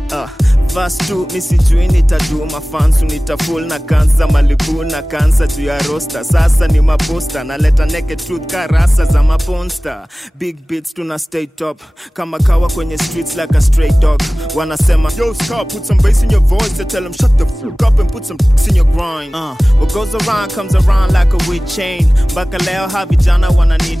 uh, verse 2 mi sijui nitadu mafansu nitaful na kansa malibu na kansa juu ya rosta sasa ni maposta naleta neke truth karasa za maponsta big beats tuna stay top. Kama kawa kwenye streets like a stray dog. Wanasema yo Scar, put some bass in your voice I tell them shut the fuck up and put some in your grind uh, what goes around comes around like a weed chain. Mpaka leo ha vijana wana need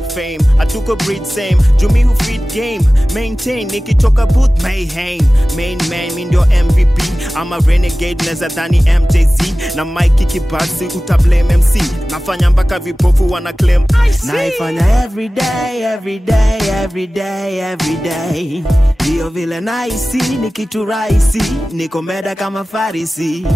fame. Hatuko breed same. Jumi hufeed game. Maintain nikitoka booth mayhem. Main man mi ndio mvp ama renegade neza dhani mjz na mike kibasi utablame mc nafanya mpaka vipofu wana claim. Naifanya everyday everyday everyday everyday, every day, every day. Ndiyo vile naisi ni kitu rahisi niko meda kama farisi.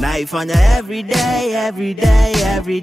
Naifanya everyday everyday every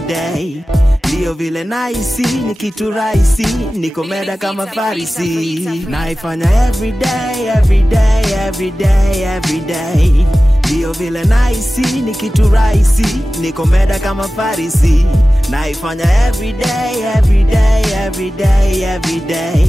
day, ndiyo vile naisi ni kitu rahisi niko meda kama farisi. naifanya everyday everyday everyday everyday every day, every day. Ndiyo vile naisi ni kitu rahisi niko meda kama farisi. Naifanya everyday everyday everyday everyday every day, every day.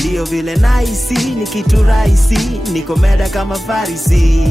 Ndiyo vile naisi ni kitu rahisi niko meda kama farisi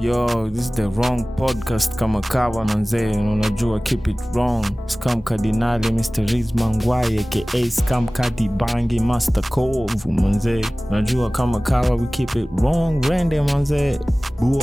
yo this is the wrong podcast kama kawa manzee na unajua keep it wrong. Scam kardinali mr rizma ngwai aka scam kadi bangi master kovu manzee unajua kama kawa we keep it wrong rende manzee buo.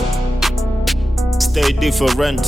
Stay different.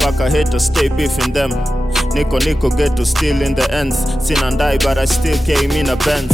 Fuck a hater stay beefing them. Niko niko ghetto still in the ends. Sin sina ndai but i still came in a benz.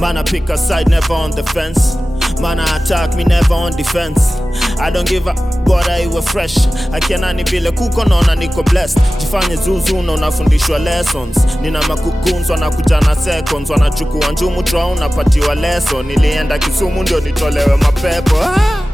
Man i pick a side never on the fence. Man i attack me never on defense i don't give a bora iwe fresh. Akianani vile kuko naona niko blessed. Jifanye zuzu na unafundishwa lessons. Nina makukunz wanakuja na seconds. Wanachukua njumu tra unapatiwa lesson. Nilienda kisumu ndio nitolewe mapepo. Ah!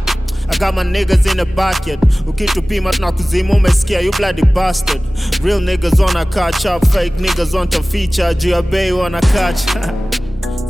Niggas in the backyard ukitupima tunakuzima umesikia you bloody bastard. Real niggas wanna catch up. Fake niggas want to feature. Juu ya bei wanna catch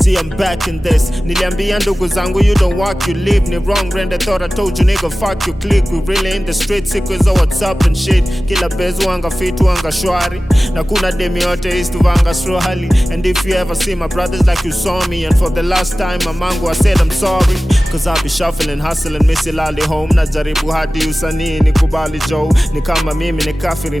See I'm back in this. Niliambia ndugu zangu you don't walk you live Ni wrong rende thought I told you nigga fuck you click. We really in the street siku hizo whatsapp and shit. Kila bezu wanga fit wanga shwari. Na kuna demi yote is tuvanga swahili And if you ever see my brothers like you saw me And for the last time mamangu I said I'm sorry. Cause I be shuffling hustling misilali home. Najaribu hadi usanii nikubali Joe. Ni kama mimi ni kafiri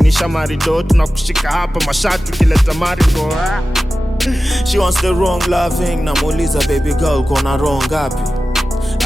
ni shamari do. Tunakushika hapa mashati kileta maringo ah. She wants the wrong loving. Namuuliza baby girl kona wrong ngapi?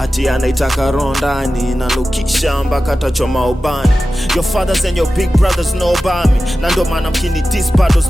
Ati anaitaka roho ndani nanukisha mpaka tachoma ubani. Your fathers and your big brothers know na ndo maana mkini dis bado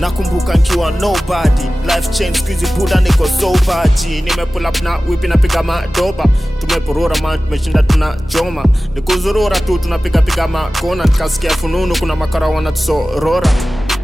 nakumbuka nkiwa nobody. Life change skuizi buda niko sobaji nimepull up na wipi napiga madoba. Tumepurura man tumeshinda tuna joma nikuzurura tu tunapigapiga makona nikasikia fununu kuna makara wanatusorora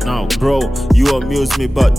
now bro you amuse me but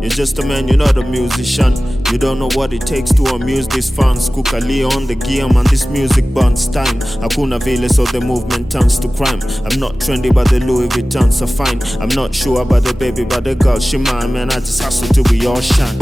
You're just a man, you're not a musician. You don't know what it takes to amuse these fans. Kukalia on the gear, man, this music burns time. Hakuna vile, so the movement turns to crime. I'm not trendy, but the Louis Vuittons are fine. I'm not sure about the baby, but the girl, she mine, man. I just hustle till we all shine.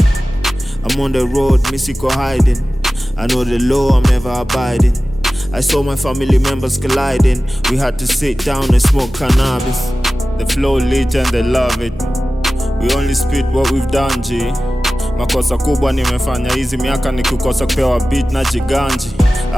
I'm on the road, Missiko hiding. I know the law, I'm never abiding. I saw my family members colliding. We had to sit down and smoke cannabis. The flow lit and they love it. We only spit what we've done, G. Makosa kubwa nimefanya hizi miaka nikikosa kupewa beat na jiganji.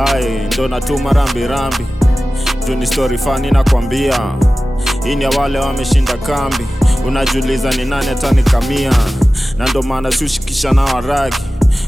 Ai, ndo natuma rambi rambi. Juu ni story fani nakwambia. Hii ni wale wameshinda kambi. Unajiuliza ni nani atanikamia, na ndo maana siushikisha na waragi.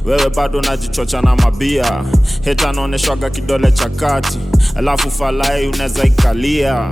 Wewe bado unajichocha na mabia, heta anaoneshwaga kidole cha kati, alafu falai unaweza ikalia.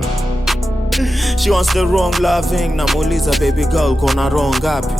She wants the wrong loving, namuuliza baby girl kona wrong ngapi?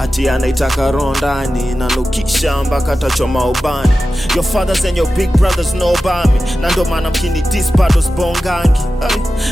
Ati anaitaka roho ndani nanukisha mpaka tachoma ubani. Your fathers and your big brothers about na ndo maana mkini dis bado spongangi.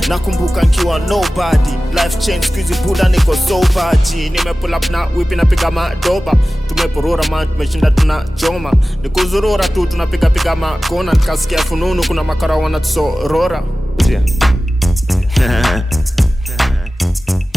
Nakumbuka nkiwa nobody, life change skuizi buda niko sobaji. Nimepull na wipi napiga madoba, tumeporora man tumeshinda tuna joma. Nikuzurura tu tunapigapiga makona, nikasikia fununu kuna makara wanatusorora. Yeah.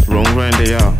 Wrong rende yo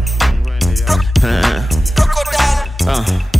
uh.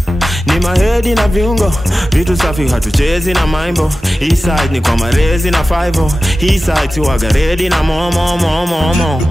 Ni mahedi na viungo. Vitu safi hatuchezi na maimbo. Hii side ni kwa marezi na fivo hii side siwaga redi na momomomomo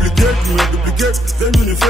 duplicate, then you ni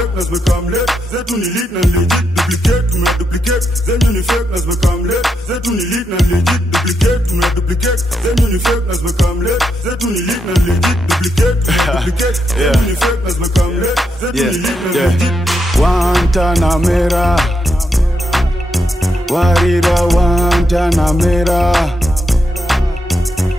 Warira wantanamera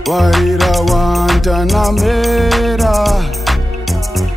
Warira wantanamera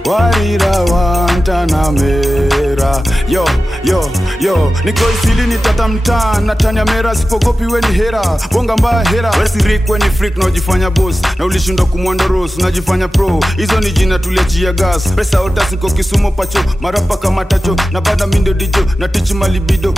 Warira wantanamera Yo, yo, yo. Niko isili tata mtaa na tanya mera. Sipogopi weni hera. Bonga mbaya hera. Wesirikweni frik naojifanya bos na ulishindwa kumwanda rose Unajifanya pro. Hizo ni jina tuliachia gas. Pesa ota siko kisumo pacho. Marapa kama tacho. Na bada mindo dijo. Na tichi malibido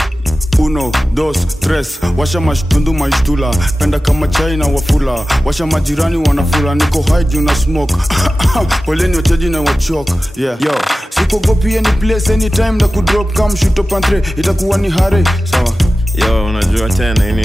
uno dos tres. Washa mashtundu maishtula. Penda kama chai wafula. Washa majirani wanafula. Niko haiju na smoke. Poleni wachaji na wachok yeah. yo sikogopi any place anytime na kudrop. Kam shuto pantre itakuwa ni hare. Sawa yo unajua tena ini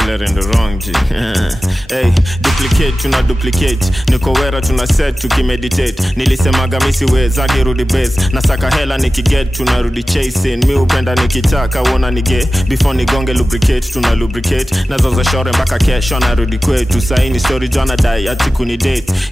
hey, duplicate tuna duplicate. Niko tuna set tukimeditate. Nilisemaga misiwezagi rudi base. Na saka hela nikiget tunarudi chasing. Mi upenda nikitaka uona nige. Before nigonge lubricate tuna lubricate. Nazoza mpaka kesho narudi kwetu. Saini story jana dai ati kuni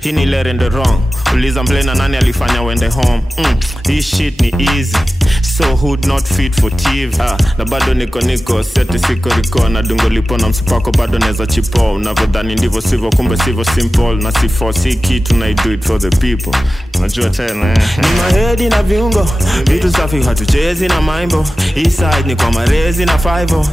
hii ni wrong. Uliza mplena nani alifanya wende home? Mm, hii shit ni easy so hood not fit for tv ah, na bado niko niko seti siko riko na dungo lipo na msipako bado neza chipo unavyodhani ndivyo sivyo kumbe sivyo simple na sifo si kitu na I do it for the people najua tena eh. ni mahedi na viungo vitu safi hatuchezi na maimbo hii side ni kwa marezi na fivo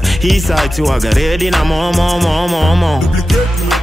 hii side siwaga redi na momomomomo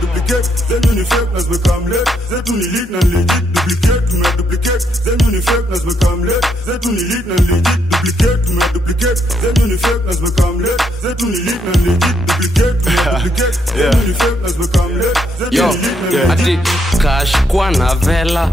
duplicate, then you ni fake nas become late. Zetu ni lit na legit. Duplicate, tume duplicate, then you ni fake nas become late. Zetu ni lit na legit. Duplicate, tume duplicate, then you ni fake nas become late. Zetu ni lit na legit. Duplicate, tume duplicate, then you ni fake nas become late. Zetu yo ni lit na legit. ati kashkwa na vela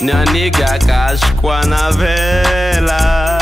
nyaniga kashkwa na vela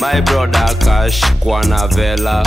my brother kashkwa na vela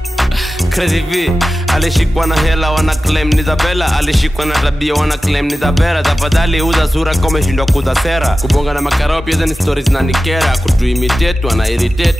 Crazy V alishikwa na hela wana claim ni Zabela, alishikwa na tabia wana claim ni Zabera. Tafadhali uza sura kama kuza sera. Kubonga na makarao pia ni stories na nikera, kutuimitate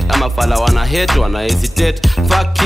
ama fala wana hate wana hesitate.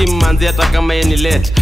Manzi, hata kama yeye ni late,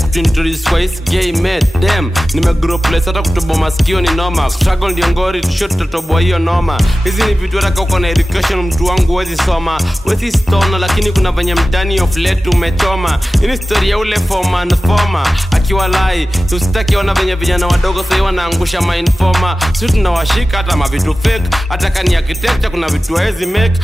kutuintroduce kwa his gay mate. Damn, nimegrow hata kutoboa masikio ni noma. Struggle ndio tusho tutatoboa hiyo noma. Hizi ni vitu hata uko na education, mtu wangu wezi soma, wezi stona, lakini kuna venye mtani of late umechoma. Ini histori ya ule foma na foma akiwa lai tusitakiona venye vijana wadogo sahii wanaangusha mainfoma si tunawashika hata mavitu fake. Hata kani architecture kuna vitu hawezi make.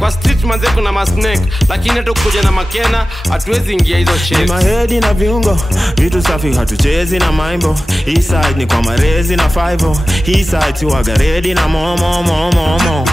Kwa street manze kuna masnake lakini hata kuja na makena hatuwezi ingia hizo ni mahedi na viungo. Vitu safi hatuchezi na maimbo. Hii side ni kwa marezi na fivo hii side siwagaredi na momomomomo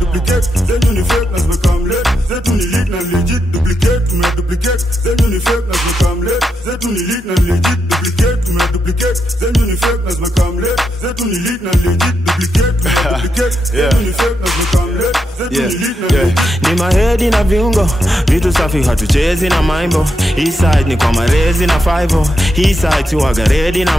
duplicate zenyu ni fake na zimekam late. Zetu ni lead na legit. Duplicate tumeduplicate zenyu ni fake na zimekam late zetu ni lit na legit duplicate tumeduplicate zenyu ni fake na zimekam late zetu ni lit na legit duplicate tumeduplicate zenyu ni fake na zimekam late zetu ni lit na legit. Ni mahedi na viungo vitu safi hatuchezi na maimbo. Hii side ni kwa marezi na five hii side siwagaredi na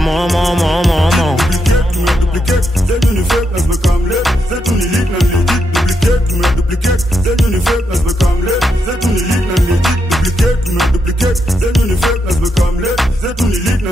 momomomomo duplicate zenyu ni fake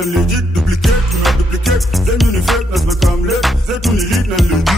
zetu ni lit na legit duplicate tumeduplicate zenyu ni fake na zimekam late zetu ni lit na legit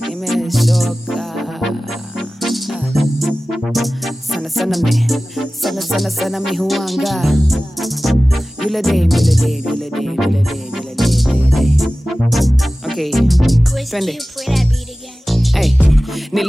nimechoka sana sana me. Sana sana sana mi huanga. Yule dem yule dem yule dem yule dem yule dem yule dem okay. Twende. Hey,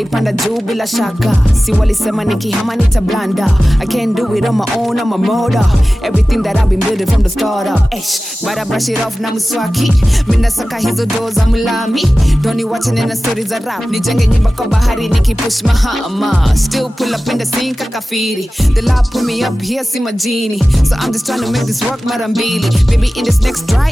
nilipanda juu bila shaka. Si walisema nikihama nitablanda. I can't do it on my own i'm a murder everything that i've been building from the start up. Eish, but i brush it off na mswaki. Minasaka hizo doo za mlami. Doni wachane na stori za rap? Nijenge nyumba kwa bahari nikipush mahama. Still pull up in the sink kakafiri the lab put me up here see my genie so i'm just trying to make this work mara mbili maybe in this next try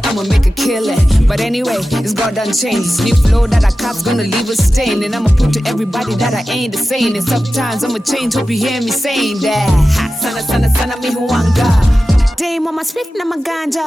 i'ma make a kill it but anyway it's god done changed. This new flow that i cop's gonna leave a stain. And i'ma prove to everybody that i ain't the same. And sometimes i'ma change hope you hear me saying that. Ha, sana sana sana mi huanga Dame on my split na maganja.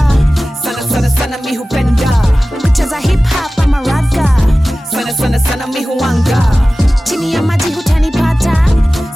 Sana sana sana mi hupenda kucheza hip hop ama raga sana sana sana mi huanga chini ya maji hutanipata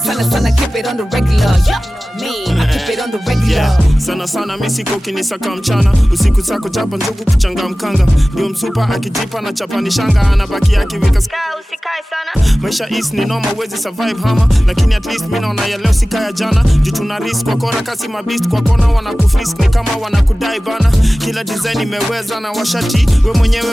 sana sana keep it on the regular. Yeah. Me. I keep it on the regular. Yeah, sana sana mi siko kinisaka mchana. Usiku sako chapa ndugu kuchanga mkanga. Ndio msupa akijipa na chapani shanga anabaki akiwika usikae sana. Maisha is ni noma uwezi survive hama. Lakini at least mi naona ya leo sika jana. Juu tuna risk kwa kora kasi mabist kwa kona wanakufrisk ni kama wanakudai bana. Kila design imeweza na washati we mwenyewe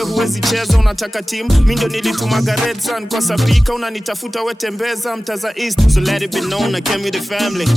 huwezi cheza unataka team. Mi ndio nilitumaga red sun kwa sapika unanitafuta wetembeza mtaza east. So let it be known I came with the family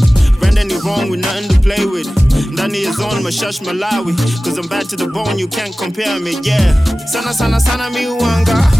Brandon is wrong with nothing to play with. Ndani ya zone mashash malawi cause I'm bad to the bone you can't compare me yeah. Sana sana sana mi uanga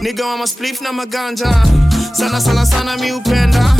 Nigga wa maspliff na maganja sana sana sana mi upenda.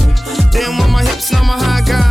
Dem wa mahips na mahaga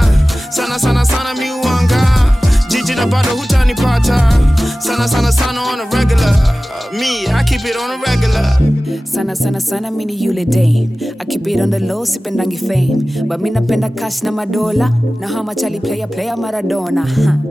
sana sana sana mi uanga jiji na bado hutanipata. Sana sana sana on a regular. Me I keep it on a regular. Sana sana sana mini yule dame i keep it on the low sipendangi fame. But mi napenda cash na madola. Na how much ali player player maradona.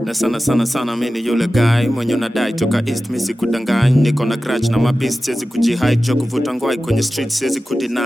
Na sana sana sana mini yule guy. Mwenye unadai toka east mi sikudangany niko na grudge na mabist siwezi kujihide. Jo kuvuta ngwai kwenye street siwezi kudeny.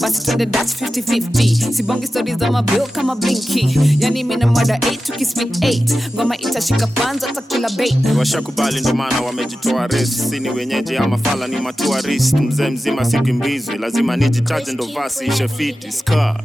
Basi twende that's 50-50 sibongi stori za mabil kama blinki yani mina mada 8 tukismit 8 ngoma itashika panza takula bei. washakubali ndo maana wamejitoa res sini wenyeji ama fala ni matuarist. Mzee mzima sikimbizwi lazima nijitaje ndo vasi ishe fiti ska.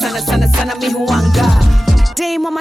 Sana sana sana mi huanga.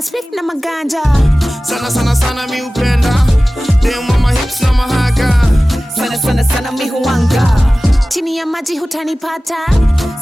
Split na maganja. Sana sana sana mi upenda mahips na mahaga. Sana sana sana mi huanga. Chini ya maji hutanipata.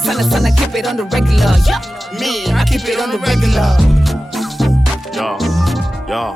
Sana sana keep it on the regular. Yeah. me I keep it on the regular. Yo yeah,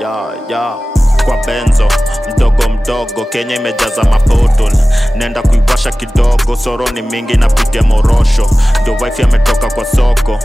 yeah, yo kwa benzo mdogo mdogo kenya imejaza mapotol. Nenda kuiwasha kidogo soro ni mingi napitia morosho. Ndio wifi ametoka kwa soko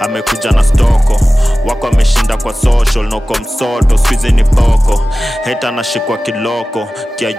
amekuja na stoko. Wako ameshinda kwa social noko msoto skuizi ni boko heta anashikwa kiloko kia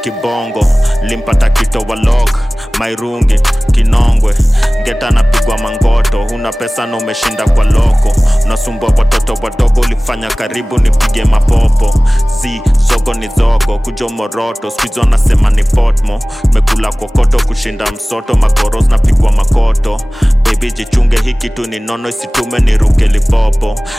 kibongo. Limpata kito walok mairungi kinongwe ngeta anapigwa mangoto huna pesa na umeshinda kwa loko. Unasumbua watoto wadogo ulifanya karibu nipige mapopo. Zi zogo ni zogo kujo moroto. Skuizi wanasema ni potmo mekula kokoto kushinda msoto magoros napigwa makoto. Bebi jichunge hii kitu ni nono isitume ni ruke lipopo.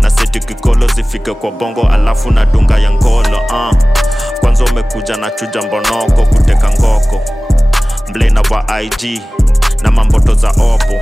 Na seti kikolo zifike kwa bongo alafu na dunga ya ngolo uh. kwanza umekuja na chuja mbonoko kuteka ngoko. Mblena wa ig na mamboto za opo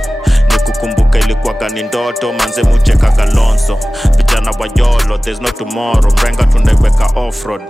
ni kukumbuka ilikuwaga ni ndoto manze muchekagalonso vijana wa yolo there's no tomorrow. Mrenga tunaiweka offroad.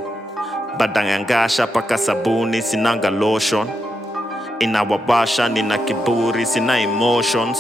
Badangangasha paka sabuni sinanga lotion inawabasha nina kiburi sina emotions.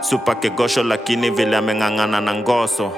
Supa kegosho lakini vile ameng'ang'ana na ngoso.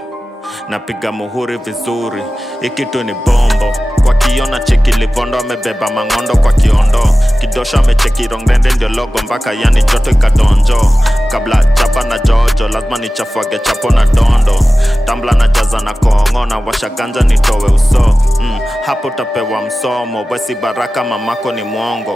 Napiga muhuri vizuri ikitu ni bombo kwa kiona cheki livondo amebeba mang'ondo kwa kiondo. Kidosho amecheki rongrende ndio logo mpaka yani joto ikadonjo. Kabla chapa na jojo lazima nichafuage chapo na dondo. Tambla na jaza na kongo na washaganja nitowe uso. Mm, hapo utapewa msomo wesi baraka mamako ni mwongo.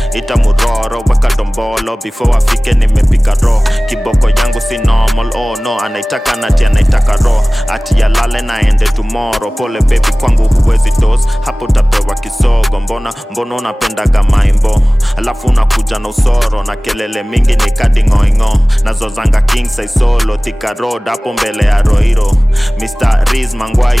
Ita muroro weka dombolo before afike nimepika ro. Kiboko yangu si normal oh no anaitaka nati anaitaka ro. Ati yalale naende tomorrow pole baby kwangu huwezi dos hapo utapewa kisogo mbona mbona unapendaga maimbo? Alafu unakuja na usoro na kelele mingi ni kadi ngoingo. Nazozanga king size solo tika road hapo mbele ya roiro. Mr riz mangwai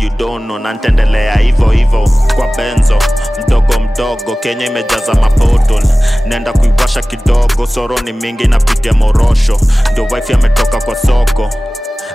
you don't know? Na ntendelea hivo hivo kwa benzo. Mdogo mdogo kenya imejaza mapoto nenda kuiwasha kidogo soro ni mingi napitia morosho. Ndio wife ametoka kwa soko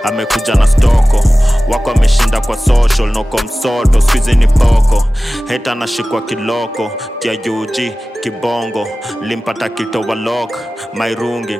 amekuja na stoko. Wako ameshinda kwa social noko msoto skuizi ni poko. Heta anashikwa kiloko tia juji kibongo. Limpata kitowa lok mairungi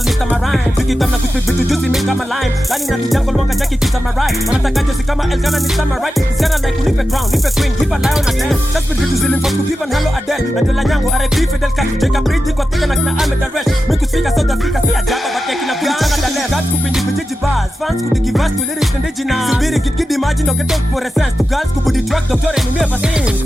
Mr. Marine tukitam na kuspit vitu juicy mi kama lime. Lani na kijango mwanga jaki kitamarai wanataka jesi kama elkana ni samurai isiana like unipe crown nipe queen keep a lion a ten just be vitu zilim for give and hello Adele. Na tela nyango RIP Fidel Castro Jacob Brady kwa tika na kina Ahmed Daresh mi kusfika South Africa si ajaba but kina kulichana dale guys kupindi vijiji bars. Fans kudigi us to lyrics indigenous subiri kid kid imagine okay talk for essence to girls kubudi track doctor ni me ever since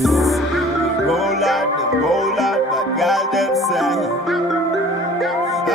Roll out, the roll out, but girl them say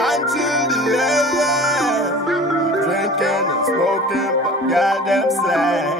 Until the end, drinking and smoking, but girl them say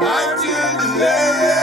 Until the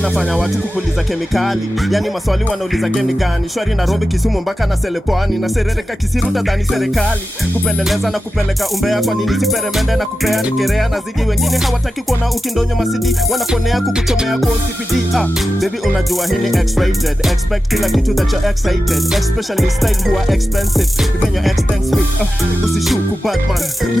kemikali nafanya watu kupuliza kemikali? Yani maswali wanauliza game gani? Shwari nairobi kisumu mpaka na selepwani na serereka kisiru tadhani serikali. Kupeleleza na kupeleka umbea kwa nini siperemende na kupea? Nikerea na zidi wengine hawataki kuona ukindonyo masidi. Wanaponea kukuchomea kwa cpd ah, baby unajua hii ni x-rated. Expect kila kitu that you're excited. Especially style who are expensive. Even your ex thanks me uh, usishuku batman we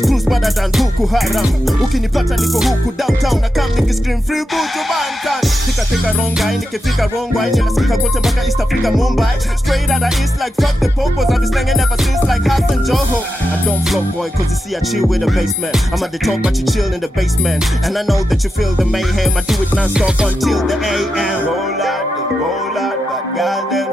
cruise better than buku haram. Ukinipata niko huku downtown na kam nikiscream free buju bantan tikatika rongai nikifika rongwai ninasikika kote mpaka east africa mumbai? Straight out of east like fuck the popos i've been slanging ever since like hassan joho. I don't float boy cause you see i chill with a basement i'm at the top but you chill in the basement. And i know that you feel the mayhem. I do it non-stop until the am Roll out, the roll out, girl them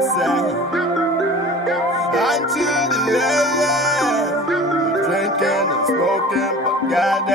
say Until the end, drinking and smoking, but girl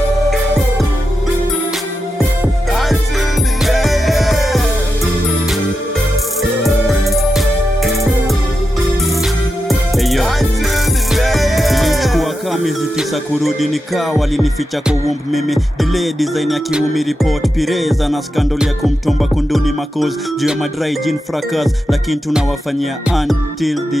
miezi tisa kurudi nikaa walinificha kwa wumb mimi delay design ya kiumi report pireza na skandal ya kumtomba kunduni makos juu ya madry jin fracas lakini tunawafanyia until the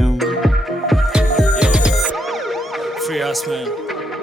am Free us, man.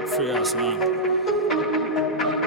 Free us, man.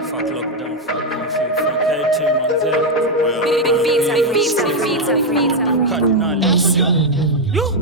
Fuck lockdown, fuck curfew, fuck KT, manze. Kardinali, sio. Yo.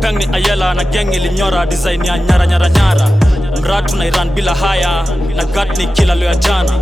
Peng ni Ayela na gang ilinyora design ya nyara nyara nyara. Mratu na Iran bila haya na gat ni kila leo ya jana.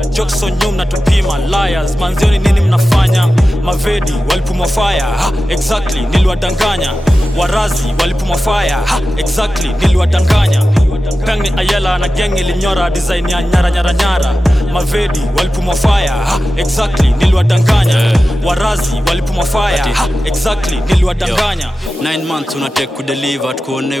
jokso nyum na tupima liars. Manzioni nini mnafanya? Mavedi walipumwa fire. Ha, exactly niliwadanganya. Warazi walipumwa fire. Ha, exactly niliwadanganya peng ni ayela na geng ilinyora design ya nyara nyara nyara. Mavedi walipumwa fire. Ha, exactly niliwadanganya. Warazi walipumwa fire. Ha, exactly niliwadanganya. 9 months unatake kudeliver tukuone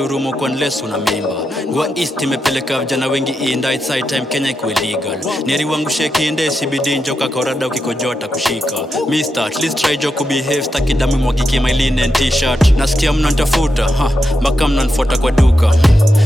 urumo kwa unless una mimba. Gua east imepeleka vijana wengi inda it's high time kenya ikuwe legal nieri wangu shekinde cbd njoka korada ukikojota kushika. Mister at least try jo kubehave staki damu mwagike my linen t-shirt. Nasikia mnantafuta ha mpaka mnanfuata kwa duka.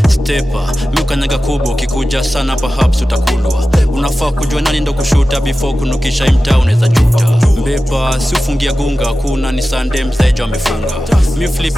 Stepa miukanyaga kubwa ukikuja sana perhaps utakulwa. Unafaa kujua nani ndo kushuta before kunukisha imtaa unaweza juta mbepa si gunga kuna ni sande msejo amefunga. Mi flip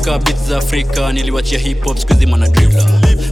za afrika niliwachia hip hop skuizi mana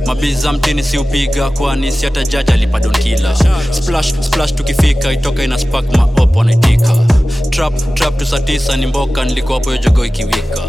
mabiza mtini siupiga kwani si hata jaji alipadonkila splash splash tukifika itoka ina spark maop wanaitika trap trap tusatisa ni mboka nilikuwapo hiyo ikiwika.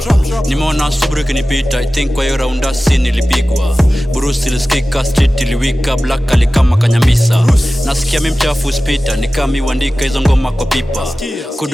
Nimeona subru ikinipita ithink kwa hiyo raunda si nilipigwa. Burusi ilisikika street iliwika black alikama kanyambisa nasikia mi mchafu spita nikami uandika hizo ngoma kwa pipa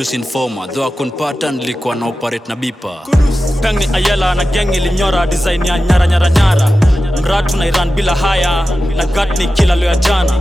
kudus informa dho akunpata nilikuwa na operate na bipa. Peng ni ayela na geng ilinyora design ya nyara nyara nyara. Mratu na iran bila haya na gat ni kila leo ya jana.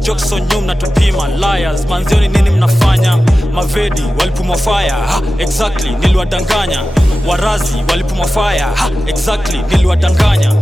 Jokso nyum na tupima liars. Manzioni nini mnafanya? Mavedi walipumwa fire. Ha, exactly niliwadanganya. Warazi walipumwa fire. Ha, exactly niliwadanganya.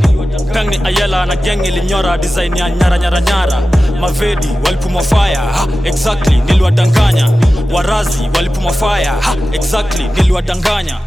Peng ni ayela na geng ilinyora design ya nyara nyara nyara. Mavedi walipumwa fire. Ha, exactly niliwadanganya warazi walipumwa fire ha, exactly niliwadanganya.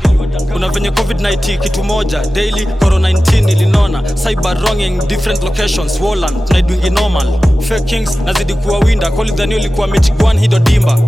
Kuna venye covid-19 kitu moja daily corona 19 ilinona. Cyber wronging different locations woland tunaidwingi normal. Fake kings nazidi kuwa winda kolidhani ulikuwa mechigwan hido dimba.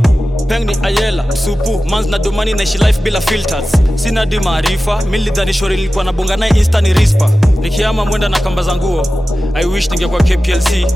Peng ni ayela supu mans na domani naishi life bila filters. Sina di maarifa milidhani shori nilikuwa nabonga naye insta rispa nikiama mwenda na kamba za nguo. I wish ningekuwa kplc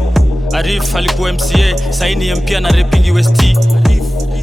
arif alikuwa mca saini mpia na repingi west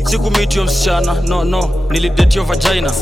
sikumitio msichana no no. Nilidetio vagina.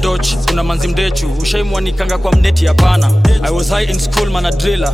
Doch kuna manzi mdechu. Ushaimwanikanga kwa mneti hapana. I was high in school manadrila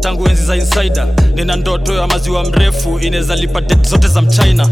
tangu enzi za insider. Nina ndoto ya maziwa mrefu. Inaweza det zote za mchina.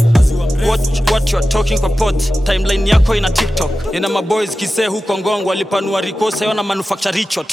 What, what you are talking kwa pot timeline yako ina tiktok. Ina maboys kisee huko ngongo walipanua rikosa yona manufacture richot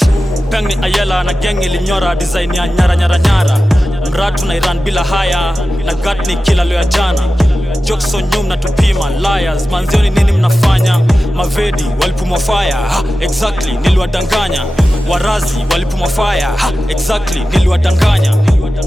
peng ayela na geng ilinyora design ya nyara nyara nyara. Mratu na iran bila haya. Na gat kila loya jana jokso nyum na tupima liars. Manzioni nini mnafanya? Mavedi walipumwa fire. Exactly niliwadanganya. Warazi walipumwa fire. Exactly niliwadanganya.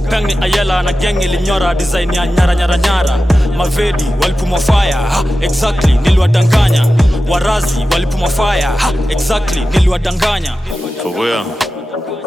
Peng ayela na geng ilinyora design ya nyara nyara nyara. Mavedi walipumwa fire. Exactly niliwadanganya. Warazi walipumwa fire. Exactly niliwadanganya. For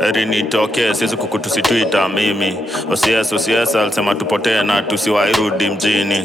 heri nitokee siwezi kukutusitwita mimi. Osies osies alisema tupotee na tusiwairudi mjini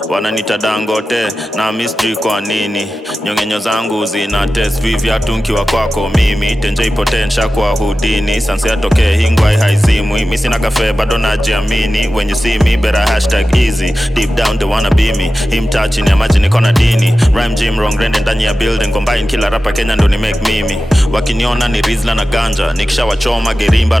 wananita dangote na misjui kwa nini? Nyongenyo zangu zina test vivyatu nkiwa kwako mimi. Tenjeipotensha kwa hudini. Sansi atokee hingwai haizimwi. Misinagafe bado najiamini. When you see hashtag easy. Deep down they wanna be me. Him touching ya maji niko na dini. Rhyme gym wrong rende ndani ya building. Combine kila rapa kenya ndo ni make mimi. Wakiniona ni rizla na ganja. Nikishawachoma gerimba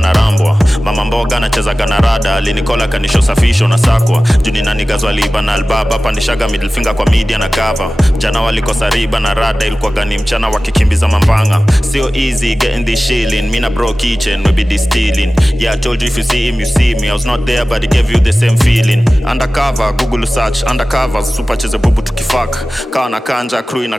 na rambwa. Mama mboga anachezaga na rada. Alinikola kanisho na sakwa. Juni nanigazwa liba na albaba pandishaga middle finger kwa media na gava jana walikosa riba na rada ilikuwaga ni mchana wakikimbiza mambanga. Sio easy getting this shilling mina bro kitchen maybe this stealing. Yeah I told you if you see him you see me. I was not there but it gave you the same feeling. Undercover google search undercover. Super cheze bubu tukifak kawa na kanja crew ina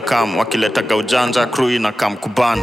kam wakiletaga ujanja crew ina kam kuban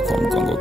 kwa mgongo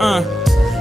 Uh.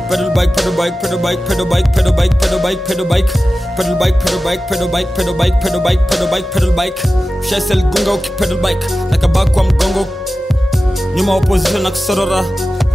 Pedal bike, pedal bike, pedal bike, pedal bike, pedal bike, pedal bike, pedal bike, pedal bike, pedal bike, pedal bike, pedal bike, pedal bike, pedal bike, pedal bike. Shesel gunga pedal bike, nakabaki kwa mgongo, nyuma opposition na kusorora,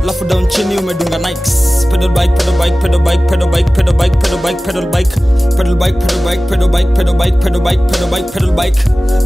lafu down chini umedunga Nikes. Pedal bike, pedal bike, pedal bike, pedal bike, pedal bike, pedal bike, pedal bike, pedal bike, pedal bike, pedal bike, pedal bike, pedal bike, pedal bike, pedal bike.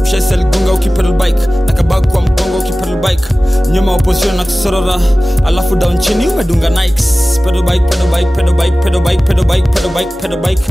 Shesel gunga uki pedal bike, nakabaki kwa mgongo ukipedal bike nyuma opposition na kusorora alafu down chini umedunga nikes pedal bike pedal bike pedal bike pedal bike pedal bike pedal bike pedal bike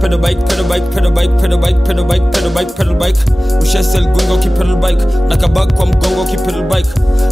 pedal bike pedal bike pedal bike pedal bike pedal bike pedal bike pedal bike ushesel gunga ukipedal bike na kabak kwa mgongo ukipedal bike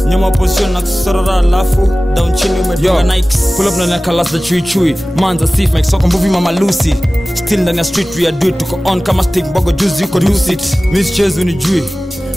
nyuma opposition na kusorora alafu down chini umedunga nikes. Pull up na kalas the chui chui. Manza sif make soko mbuvi mama lucy. Still ndani ya street we are do it tuko on kama stick bogo juice yuko deuce it. Miss chase unijui.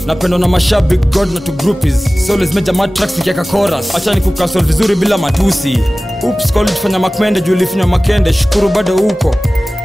Napendwa na mashabik god na to groupies. Solis meja matrax nikiaka chorus. Acha ni kukasol vizuri bila matusi. Ups college fanya makmende juu lifinywa makende. Shukuru bado uko.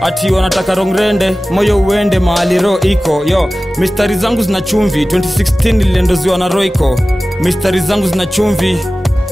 Ati wanataka rongrende moyo uende mahali ro iko. Yo mistari zangu zina chumvi. 2016 niliendoziwa na roiko mistari zangu zina chumvi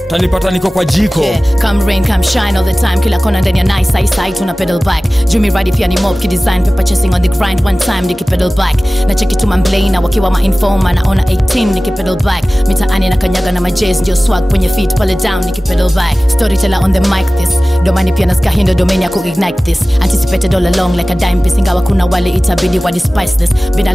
tanipata niko kwa jiko. Yeah, come rain come shine all the time. Kila kona ndani ya nice high side tuna pedal back. Jumi radi pia ni mob kidesign paper chasing on the grind one time niki pedal back. Na cheki tu mamblana wakiwa ma informa naona 18 niki pedal back. Mitaani na kanyaga na majaz ndio swag kwenye feet pale down niki pedal back. Storyteller on the mic this. Domani pia nasika hindo domain ya ku ignite this. Anticipated all along like a dime piece ingawa kuna wale itabidi wa despise this. Been a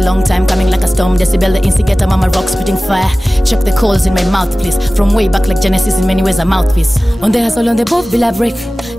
long time coming like a storm decibel the instigator mama rock spitting fire. Check the coals in my mouth please. From way back like genesis in many ways a mouthpiece. On the hustle on the boat bila break.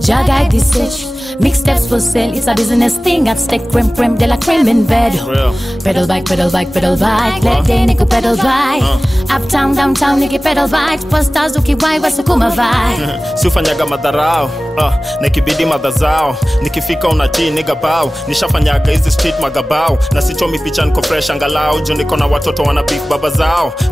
Ja guide this stage mixtapes for sale it's a business thing. At stake creme creme de la creme in bed. Real. pedal bike pedal bike pedal bike. Let day niko pedal bike. Uptown downtown niki pedal bike. Posters ukiwai wasukuma vibe? Siufanyaga madharao uh, nikibidi madha zao. Nikifika unatii niga bao nishafanyaga hizi street magabao. Na sichomi picha niko fresh angalau. Juu niko na watoto wana beef baba zao.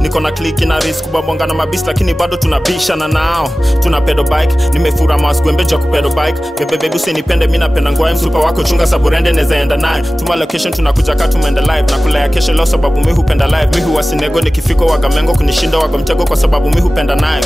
Niko na kliki na risk babonga na mabis lakini bado tunabishana nao. Tuna pedal bike nimefura masgwembeja kupedo bike. Bebebebi usinipende mi napenda ngwae msupa wako chunga saburende nezaenda naye tuma location tunakuja ka tumeenda live na kulaya kesho leo sababu mi hupenda live. Mi huwasinego nikifika wagamengo kunishinda wagamtego kwa sababu mi hupenda naye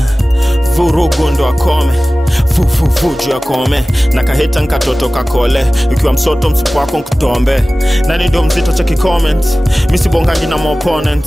vurugu ndo akome. Vuvuvu akome na kaheta nkatoto kakole. Ikiwa msoto msupu wako nkutombe. Nani ndio mzito cha kicomment misibongangi na maopponent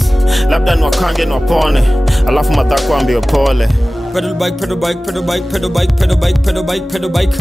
labda niwakange niwapone. Alafu madhako ambio pole Pedal bike, pedal bike, pedal bike, pedal bike, pedal bike, pedal bike, pedal bike.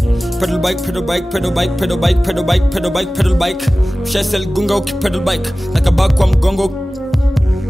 Pedal bike, pedal bike, pedal bike, pedal bike, pedal bike, pedal bike, pedal bike. Mshaisha ligunga ukipedal bike nakaa kwa mgongo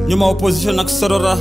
nyuma opposition na kusorora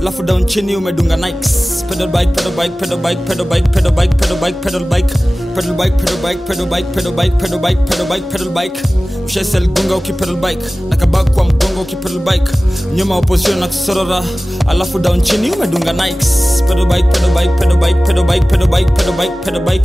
lafu down chini umedunga nikes pedal bike pedal bike pedal bike pedal bike pedal bike pedal bike, pedal bike. Pedal bike pedal bike pedal bike pedal bike pedal bike pedal bike shesel gunga ukipedal bike nakabak kwa mgongo ukipedal bike nyuma opposition na kusorora alafu down chini umedunga nikes pedal bike pedal bike pedal bike pedal bike pedal bike pedal bike pedal bike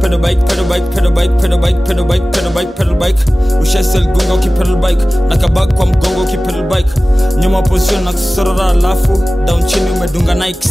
pedal bike pedal bike pedal bike pedal bike pedal bike pedal bike pedal bike ushesel gunga ukipedal bike nakabak kwa mgongo ukipedal bike nyuma opposition na kusorora alafu down chini umedunga nikes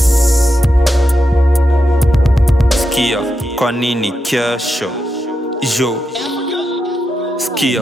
skia kwa nini kesho? Jo skia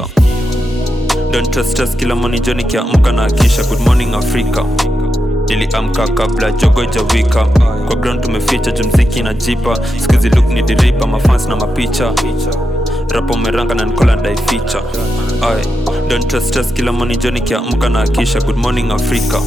don't trust stress kila moni jo nikiamka na akisha. Good morning africa niliamka kabla jogo jawika kwa ground tumeficha jumziki na jipa skuzi luk ni diripa mafans na mapicha rapo umeranga na nikola ndaificha. Don't trust stress kila moni jo nikiamka na akisha. Good morning africa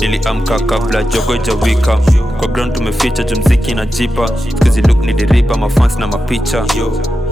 niliamka kabla jogo jawika kwa ground tumeficha jumziki na jipa skizi luk ni deriba mafans na mapicha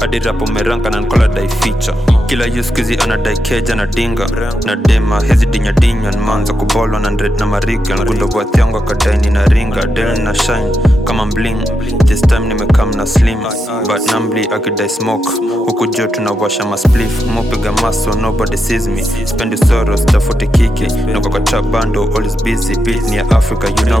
hadi rapo meranka na nkola daificha kila yuskizi anadai keja na dinga. Na dema hizi dinyadinya nmanza kubolwa na ndred na mariga. Ngundo bwathiangu akadaini na ringa. Del na shine kama mbling. This time nimekam na slim. But nambli akidai smoke. Huku jo tunawasha masplif mopiga maso nobody sees me. Spendi soros tafuti kiki. Nokokata bando all busy. Beat ni ya africa you know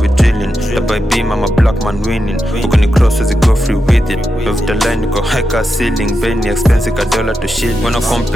we drilling by beam black winning. Huku ni cross go free with it. Of line niko high ceiling Ben expensive ka dollar to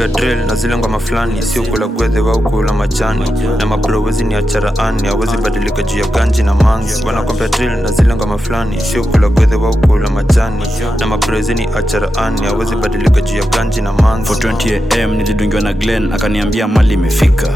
drill na zile ngoma fulani sio gwedhe wau kula majani. Na mabro ni acharaani hawezi badilika juu ya ganji na manzi. Wana drill na zile ngoma fulani sio gwedhe wau kula majani. Na mabro ni acharaani hawezi badilika juu ya ganji na manzi. 20am nilidungiwa na glen akaniambia mali imefika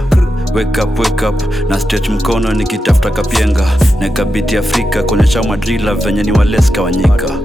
wake up, wake up na stretch mkono nikitafuta kapienga nakabiti afrika kuonyesha madrila venye ni waleska wanyika.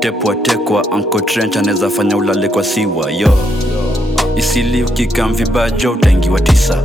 Tepwa tekwa anko trench anaweza fanya ulale kwa siwa yo. Isili ukikam utaingiwa tisa.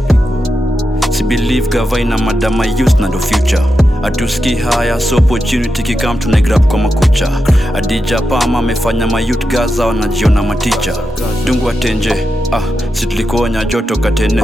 Sibelieve gavaina madama use na ndo future atuski haya so opportunity kikam tunaigrab kwa makucha. Adija pama amefanya mayut gaza wanajiona maticha. Dungu atenje ah situlikuonya joto katene.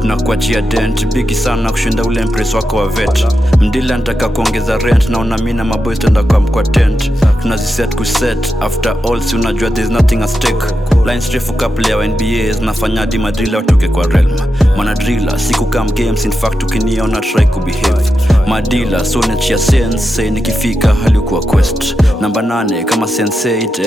Tunakuachia dent bigi sana kushinda ule mpres wako wa vet. Mdili anataka kuongeza rent naona mi na maboys tenda kwa tent. Tunaziset kuset after all si unajua there's nothing stake. Lines refu couple wa nba zinafanya hadi madrila watoke kwa realm. Manadrila siku kam games in ukiniona try kubehave madila so nachia sense nikifika halikuwa quest. Namba 8 kama sense8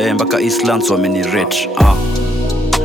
eh, mpaka islands wamenirate ah.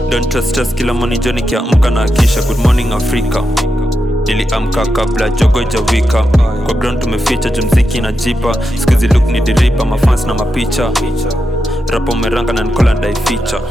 don't trust us kila morning jo nikiamka na kisha good morning africa. Niliamka kabla jogo ijawika kwa ground tumeficha jumziki na jipa. Skizi look ni diripa mafans na mapicha rapo umeranga na nikola ndaificha.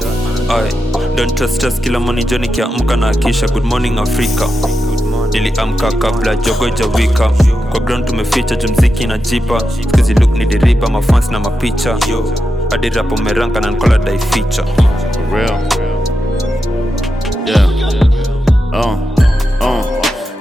Don't trust us kila morning jo nikiamka na kisha good morning africa. Niliamka kabla jogo ijawika kwa ground tumeficha jumziki na jipa skuzi luk ni diripa mafans na mapicha hadi rapo umeranga na nkola daificha real. Yeah. Uh.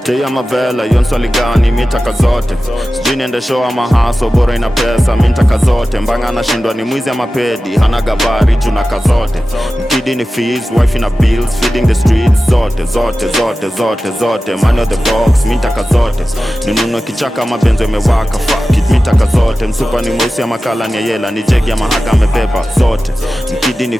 Tia mavela hiyo swali gani? Mitaka zote. Sijui niende ama haso bora ina pesa mintaka zote. Mbanga anashindwa ni mwizi ama pedi hana gabari junaka zote mkidi ni fees wife ina bills feeding the streets zote zote zote zote zote. Money on the box mitaka zote. Ninunue kichaka ama benzo imewaka fuck it mitaka zote. Msupa ni mweusi ama kala ni yela ni jegi ama haga amebeba zote. Mkidi ni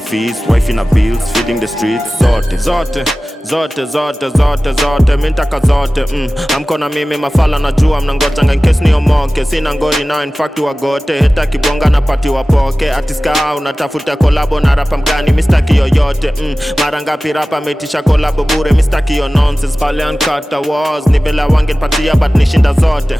fees wife ina bills feeding the streets zote zote zote zote zote zote mintaka zote mm. amkona mimi mafala najua mnangojanga nkesi niomoke sina ngori na infakti wagote. Heta kibonga na pati wapoke. Atiska unatafuta kolabo na rapa mgani mistaki yoyote mm. mara ngapi rapa metisha kolabo bure mistaki yo nonsense. Pale ankata wars ni vela wangepatia but nishinda zote.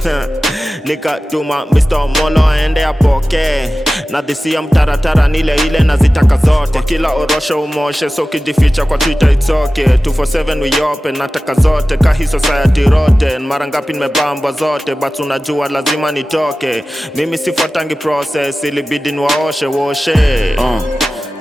Nikatuma mr molo aende apoke. Nadhisia mtaratara nile ile nazitaka zote. Kila orosho umoshe so kijificha kwa twitter itsoke okay 247 we open nataka zote kahi society roten mara ngapi nimebambwa zote but unajua lazima nitoke. Mimi sifuatangi process ilibidi niwaoshe woshe uh.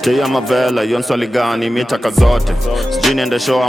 Tia mavela hiyo gani? Mitaka zote. Sijui niende show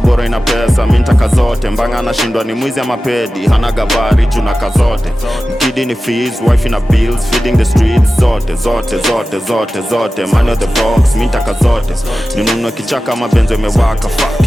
bora ina pesa mintaka zote. Mbanga anashindwa ni mwizi ama pedi hana gabari juu zote. Mkidi ni fees wife ina bills feeding the streets zote zote zote zote zote. Money of the box mintaka zote. Ninunue kichaka ama imewaka fuck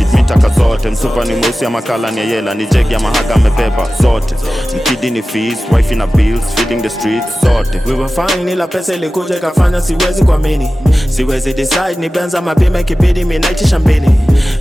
zote. Msupa ni mweusi ama kala ni yela ni jegi ama haga amebeba zote. Mkidi ni fees wife ina bills feeding the streets zote. We were fine ila pesa ilikuja ikafanya siwezi kuamini siwezi decide ni benza mapima ikibidi minaitisha mbini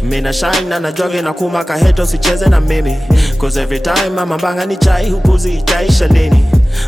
mina shine na najoge na kuma kaheto sicheze na mimi. Cause every time mama mbanga ni chai hupuzi itaisha lini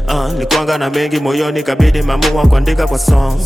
Uh, nilikuanga na mengi moyoni kabidi mamua kuandika kwa song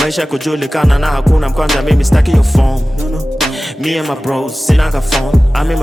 maisha kujulikana na hakuna mkwanza mimi staki yo phone. Me and sinaga phone, I'm in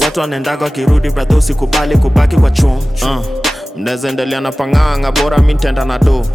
watu wanaendaga wakirudi bradho usikubali kubaki kwa chum uh, mnaweza endelea na pang'anga bora mi ntenda na do.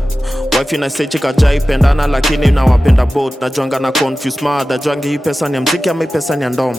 Wifi na sechi kajai pendana lakini nawapenda both. Najuanga na confuse mother jwangi hii pesa ni ya mziki ama hii pesa ni ya ndom?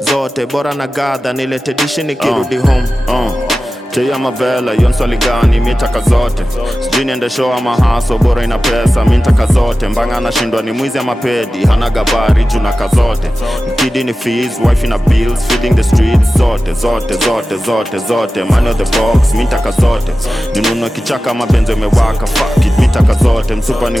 Zote bora na gadha nilete dishi nikirudi uh, home. Uh. Tia mavela hiyo swali gani? Mitaka zote. Sijui niende show ama haso bora ina pesa mintaka zote. Mbanga anashindwa ni mwizi ama pedi hana gabari juu naka zote. Mkidi ni fees wife ina bills feeding the streets zote zote zote zote zote. Money of the box mitaka zote. Ninunue kichaka ama benzo imewaka fuck it mitaka zote. Msupa ni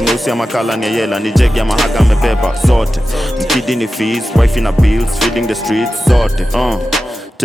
mweusi ama kala ni yela ni jegi ama haga amebeba zote. Mkidi ni fees wife ina bills feeding the streets zote uh.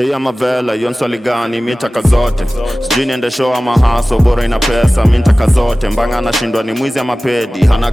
Tia mavela hiyo nswali gani mitaka zote. Sijui niende show bora ina pesa mintaka zote. Mbanga anashindwa ni mwizi ama pedi hana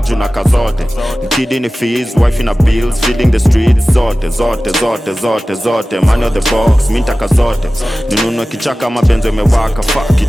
juu naka zote mkidi ni fees wife ina bills feeding the streets zote zote zote zote zote. Money on the box mintaka zote. Ninunue kichaka ama benzo imewaka fuck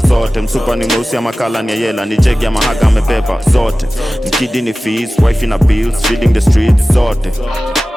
zote. Msupa ni mweusi ama kala ni yela ni jegi ama haga amepepa, zote. Mkidi ni fees wife ina bills feeding the streets zote. seti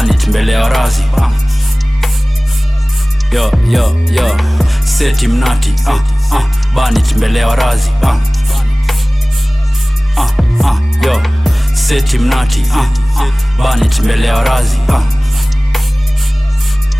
banit mbele ya razi uh. yo yo yo. Seti mnati. Uh, uh, banit mbele ya razi uh. Uh, uh, yo. Seti mnati. Uh, uh, banit mbele ya razi uh.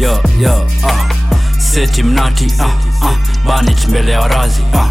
yo yo. Uh. seti mnati. Uh, uh, banit mbele ya razi uh.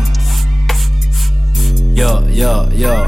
yo yo yo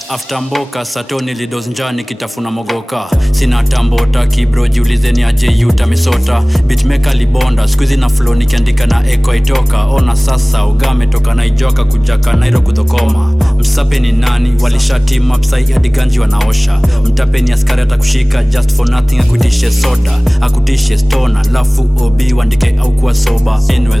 after mboka satoni lidos njani kitafuna mogoka. Sina tambota kibro jiulizeni aje yuta misota bitmeka libonda skuizi na flo nikiandika na eko itoka ona sasa ugame toka naijoka kujaka nairo kudhokoma msape ni nani? Walishatima psai adiganji wanaosha. Mtape ni askari atakushika just for nothing akutishe soda. Akutishe stona lafu obi wandike au kuwa soba anyway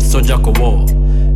soja kowo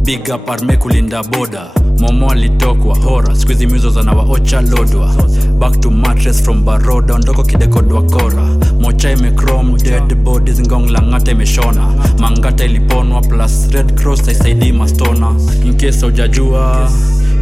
big up arme kulinda boda momo alitokwa hora. Skuizi mizo zanawaocha lodwa. Back to mattress from baroda ndoko kidekodwa kora. Mocha imecrom dead bodies ngong langata imeshona. Mangata iliponwa plus red cross aisaidii mastona. Inkesa ujajua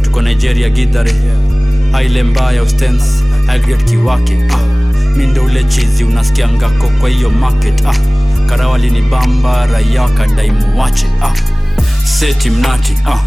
tuko nigeria gidhare aile mbaya ustens agret kiwake. Ah. mi ule chizi unasikia ngako kwa hiyo market. Ah. karawalini bamba raia wakadaimuwache ah. Seti mnati uh,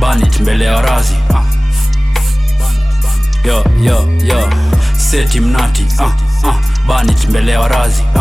banit mbele ya razi uh. yo yo yo seti mnati uh, uh, banit mbele ya razi uh.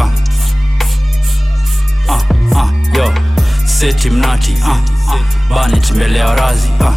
uh, uh, yo seti mnati uh, uh, banit mbele ya razi uh.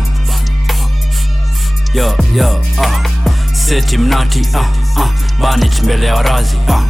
yo yo uh. seti mnati uh, uh, banit mbele ya razi ah.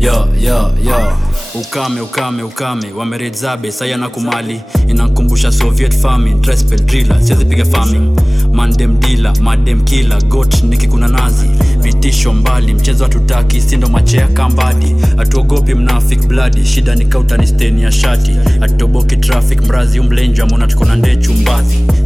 Yo yo yo. Ukame ukame ukame. Wameredzabe saya kumali inankumbusha soviet farming. Trespel driller siwezipiga farming. Mandem dila madem kila got nikikuna nazi vitisho mbali. Mchezo hatutaki sindo machea kambadi. Hatuogopi mnafik bladi shida ni kautani steni ya shati. Hatutoboki traffic mrazi umlenjwa mona tuko na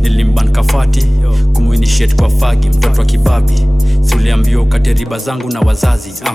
nilimban kafati kumuinishet kwa fagi mtoto wa kibabi. Siuliambiwa ukate riba zangu na wazazi? Ah,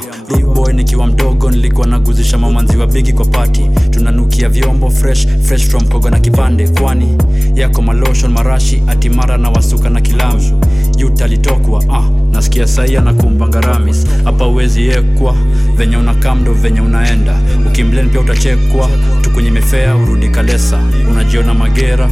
boy nikiwa mdogo nilikuwa naguzisha mamanzi wa bigi kwa pati tunanukia vyombo fresh fresh from kogo na kipande kwani yako maloshon marashi atimara na wasuka na kilami yuta litokwa ah, nasikia saia na kumbangaramis hapa uwezi yekwa venye unakamdo venye unaenda. Ukimlen pia utachekwa. Tukunye mefea urudi kalesa unajiona magera.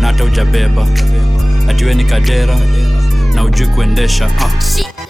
Na hata ujabeba atiwe ni kadera na ujui kuendesha ah.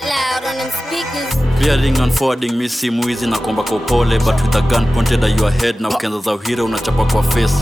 Loud on them. Clearing and forwarding mi si mwizi na komba kwa upole but with a gun pointed at your head na ukianza za uhire unachapa kwa face.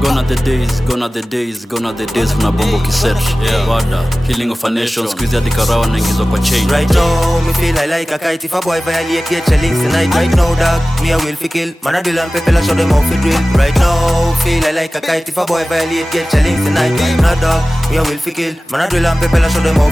Gone are the days gone are the days gone are the days kuna bombo kiset yeah. wada healing of a nation squeeze hadi karawa naingizwa kwa chain. Right now, me feel I like a kite. If a boy violate, get links tonight Right now, dog, me a will fi kill. Man a drill and people a show them how fi drill. Right now, feel I like a kite. If a boy violate, get your links right now dog, me a will fi kill. Man a drill and people a show them how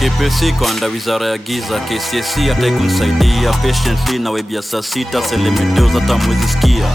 kpc kwanda wizara ya giza kcc ataikumsaidia patiently na webia saa sita selemeteos hata mwezi skia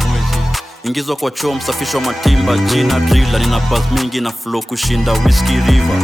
ingizwa kwa choo msafisho wa matimba jina drila nina pas mingi na flo kushinda whisky river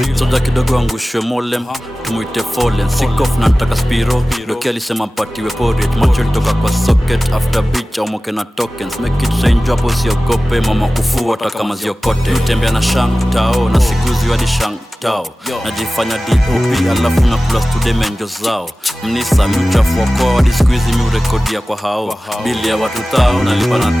soja kidogo angushwe molem tumuite folen sikof na ntaka spiro. Doki alisema patiwe porit macho litoka kwa socket. After beach aumoke na tokens. Make it mama kufua taka maziokote utembea na shang tao na siguzi hadi shang tao. Najifanya dop alafu na kula stude menjo zao. Mnisa miuchafu wakoa wadi skuizi miurekodia kwa hao. Bili ya watu tao nalipa na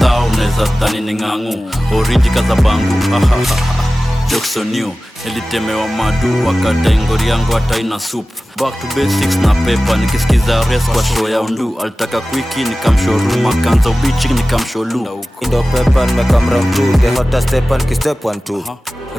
tao unaweza dhani ni ng'ang'u. Orinji kaza bangu joksonew nilitemewa madu wakata ingori yangu hata ina soup. Back to basics na pepa nikisikiza res kwa show ya undu alitaka kwiki nikamshoruma kanza ubichi nikamsholu Indo pepa make come round two The hottest step and kiss one two.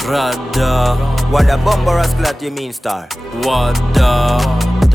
Rada. Wada a bombarous glad you mean star. Wada.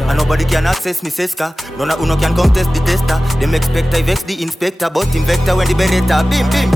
And nobody can access me seska. No na uno can contest the tester. Them expect I vex the inspector But invector when the beretta. Bim bim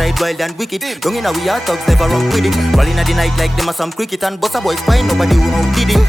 B-side wild and wicked. Don't in a we are thugs never wrong with it. Rolling at the night like them a some cricket And boss a boy spine nobody who know did it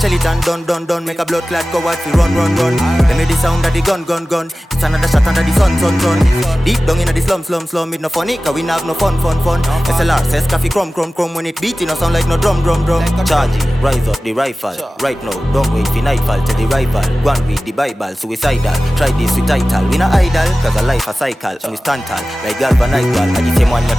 Shell it and done done done Make a blood clot go out fi run run run. Let me the sound of the gun gun gun. It's another shot under the sun sun sun. Deep down in the slum slum slum It no funny cause we have no fun fun fun. SLR says coffee crumb crumb crumb When it beat it no sound like no drum drum drum. Charge rise up the rifle. Right now don't wait for nightfall Tell the rival Go and read the bible Suicidal. Try this with title. We not idle Cause a life a cycle And we stand tall. Like galvanized At the same one you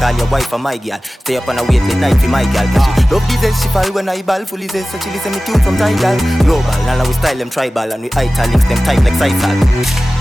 call your wife a my girl. Stay up and wait late night for my girl. Cause she love diesel She fall when I ball Fully zest So she listen me tune from tidal Global Now we style them tribal And we italics them tight like sisal.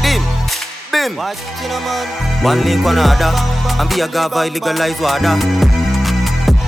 Bim Bim. One link one other And be a gava legalize water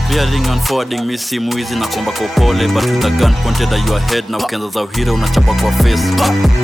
Clearing and forwarding mi si mwizi na komba kwa upole. But with a gun pointed at your head na ukianza za uhira unachapa kwa face.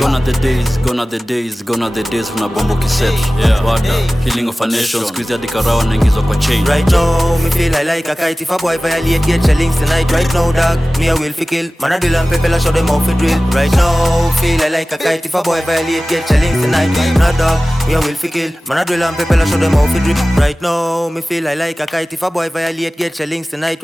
Gone are the days gone are the days gone are the days una bombo kiset yeah. Wada healing of a nation squeeze hadi karawa naingizwa kwa chain. Right now, me feel I like a kite. If a boy violate, get your tonight. Right now, dog, me a will fi kill. Man drill and people a show them fi drill. Right now, feel I like a kite. If a boy violate, get your tonight. Right now, dog, me a will fi kill. Man drill and people a show them fi drill. Right now, me feel I like a kite. If a boy violate, get your links tonight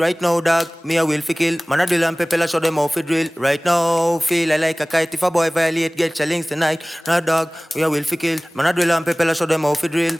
Right now, dog, me a will fi kill Man a drill and people a show them how fi drill Right now, feel I like a kite If a boy violate, get your links tonight Now, dog, me a will fi kill Man a drill and people a show them how fi drill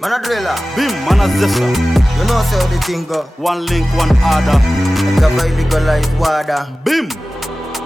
Man a driller. Bim, man a zesta. You know say how the thing go. One link, one other. Like a vibe legalize water. Bim.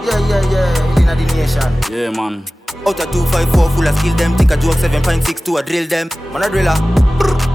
Yeah, yeah, yeah. Inna the nation. yeah man Out of 254 full of skill them. Take a joke 7.62 a drill them. Man a driller.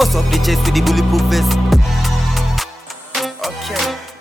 Bust up the chest with the bulletproof vest.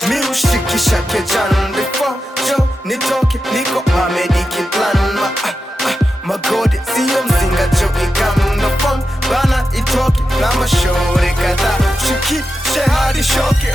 mi ushikisha kejan before. Jo nitoke niko mamediki plan. Ma, ah, ah, magode siyo mzinga jo ikamna fom bana itoke na mashore kadha shikishe hadi shoke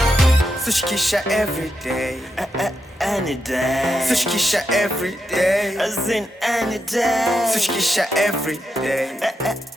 sushikisha everyday Any day. sushikisha everyday As in any day. sushikisha everyday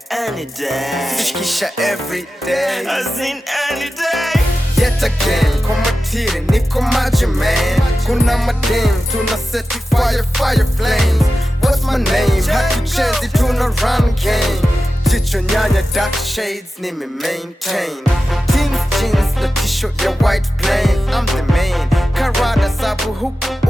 Any day. sushikisha everyday As in any day. Yet again, kwa matiri, niko maji man Kuna madem, tuna seti fire, fire flames What's my name? Hatuchezi, tuna run game Jicho nyanya, dark shades, nime maintain. Jeans, jeans, na t-shirt ya white plain. I'm the main, karada sabu huku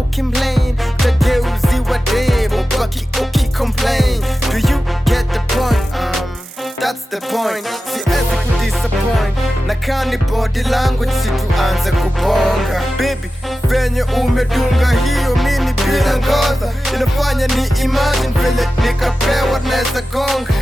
ukimplain Tageuzi wa demo, baki uki complain? Do you get the point? Um, that's the point. Siwezi kudisappoint na kani body language situanze kubonga. Baby venye umedunga hiyo mimi bila ngodha inafanya ni imagine vile nikapewa naweza gonga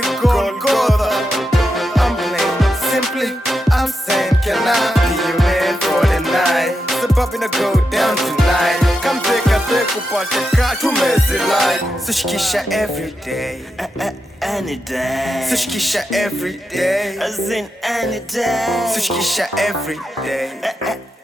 ni golgotha I'm playing simply I'm saying can I be your man for the night So sababu na go down tonight come take a take upate ka tumezilai sushikisha every day Any day. sushikisha every day As in any day. sushikisha every day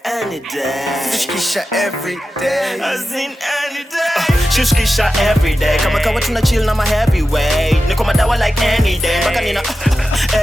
Any day. sushikisha every day As in any day. Shushkisha everyday kama kawa tuna chill na ma heavyweight. Niko madawa like any day. Nina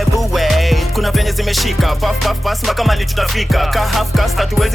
everyweight kuna venye zimeshika. Pafpafpas mpaka mali tutafika. Ka half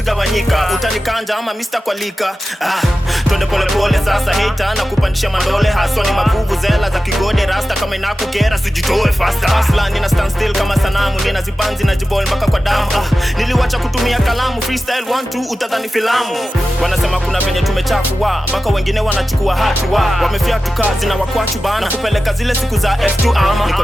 gawanyika. Utanikanja ama mister kwalika. Ah, twende polepole sasa hita na kupandisha mandole. Haswa ni maguvu zela za kigode. Rasta kama inakukera sijitoe fasta asla nina stand still kama sanamu. Nina zibanzi na jibol mpaka kwa damu. Ah, niliwacha kutumia kalamu. Freestyle one two utadhani filamu. Wanasema kuna venye tumechafua mpaka wengine wanachukua hatua. Wamefyatu kazi na wakwachu bana. Kupeleka zile siku za f2 ama. Niko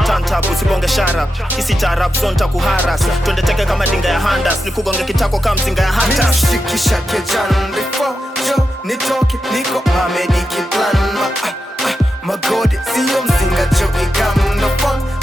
tantabu usibonge sharap isi tarab so ntakuharas twende teke kama dinga ya handas. Nikugonge kitako kama mzinga ya hatashikisha kejan before jo nitoke niko mamediki plan ma, ah, ah, magode siyo mzinga jo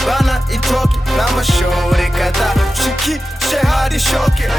bana itoke na mashore kadha. Shikishe hadi shoke.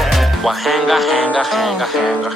Wahenga henga henga henga.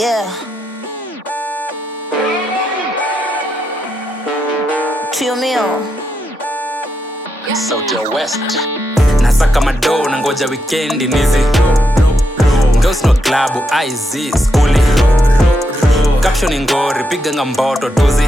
Yeah. Trio mio. Sauti west. Nasaka madoo na ngoja wikendi nizi. Ngosno klabu iz skuli caption ngori piganga mboto tuzi.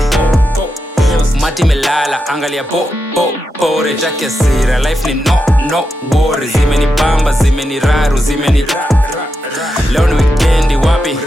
Mati melala angalia po po pore. Jake sira life ni no no wori zimenipamba zimeniraru zimeni leo ni wikendi wapi?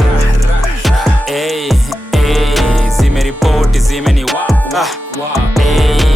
Hey, hey, zimeripoti zimeni wa, wa, wa, hey.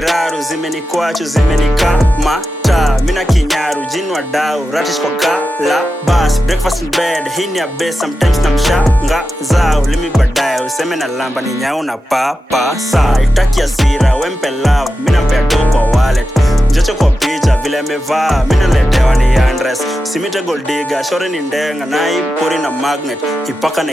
Kana zimeniraru zimenikwachu zimenikamata mina kinyaru jinwa dau ratish kwa kala bas breakfast in bed hii ni ya best sometimes na mshanga zao. Limi baadaye useme na lamba ni nyau na papa. Saa itaki asira wempe love mina mpea do kwa wallet. Njocho kwa picha vile amevaa minaletewa ni andres. Simite goldiga shore ni ndenga naipori na magnet. Ipaka na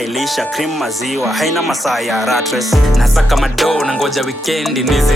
ilisha cream maziwa haina masaa ya ratres. Nasaka madoo na ngoja wikendi nizi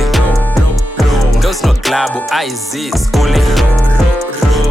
ngosno klabu iz skuli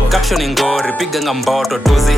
caption ngori piganga mboto tuzi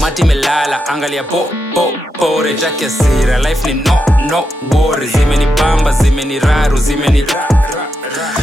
mati melala angalia po po pore take sira. Life ni no no worry. Zimenipamba zimeniraru zimeni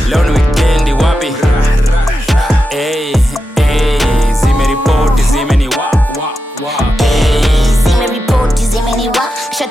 leo ni wikendi wapi? Hey, hey, zimeripoti zimeni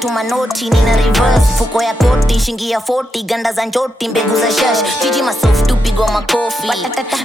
shatuma noti nina reverse. Fuko ya koti shingi ya 40 ganda za njoti mbegu za shash. Jiji masoft tupigwa makofi.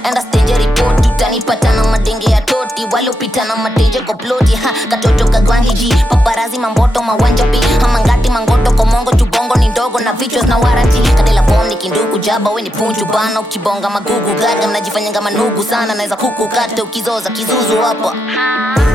Enda stage report utanipata na madenge ya toti. Waliopita na matenje kwa ploti ha. Katoto kagwangi ji paparazi mamboto mawanja pi hamangati mangoto komongo chubongo ni ndogo na vichwa na warati. Kadela form ni kinduku jaba we ni punju bana ukibonga magugu gaga mnajifanyanga manugu sana. Naweza kuku ukizoza kizuzu hapa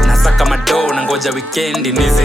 nasaka madoo na ngoja wikendi nizi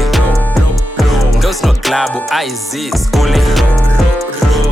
ngosno klabu iz skuli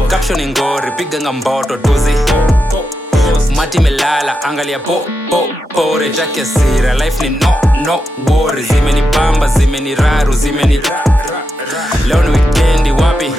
caption ngori piganga mboto tuzi mati melala angalia po po pore. Jake sira life ni no no wori zimenipamba zimeniraru zimeni leo ni wikendi wapi?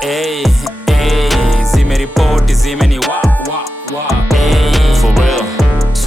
Hey, hey, zimeripoti zimeni wa,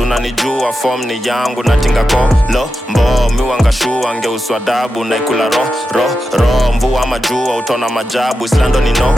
sunanijua fom ni yangu natinga kolo mbo miwangashua ngeuswa dabu naikula ro mvua majua utona majabu islando ni no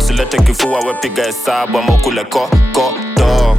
silete kifua wepiga hesabu ama ukule ko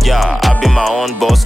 yeah I be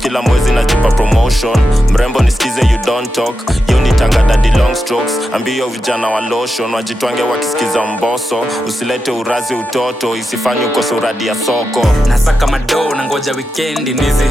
kila mwezi najipa promotion. Mrembo nisikize you don't talk. Yo nitanga dadi long strokes. Ambio vijana wa lotion wajitwange wakisikiza mboso. Usilete urazi utoto isifanye ukose uradi ya soko. Nasaka madoo na ngoja wikendi nizi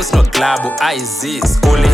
ngosno klabu iz skuli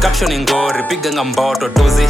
caption ngori piganga mboto tuzi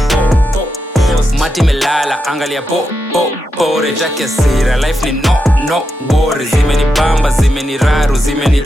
mati melala angalia po po pore. Take sira life ni no no worry. Zimenipamba zimeniraru zimeni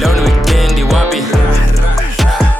leo ni weekendi wapi?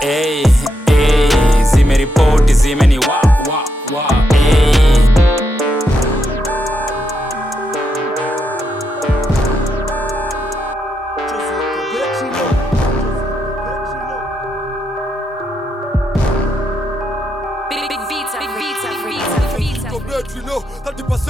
Hey, hey, zimeripoti zimeni wa,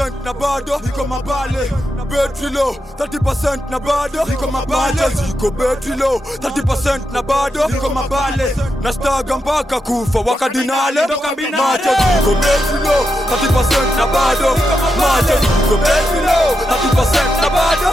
30% na bado iko mabale. Betri low 30% na bado iko mabale. Ziko betri low 30% na bado iko mabale. Na staga mpaka kufa wakadinale. Macho ziko betri low 30% na bado. Macho ziko betri low 30% na bado.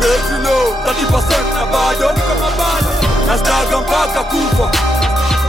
Betri low 30% na bado. Na staga mpaka kufa.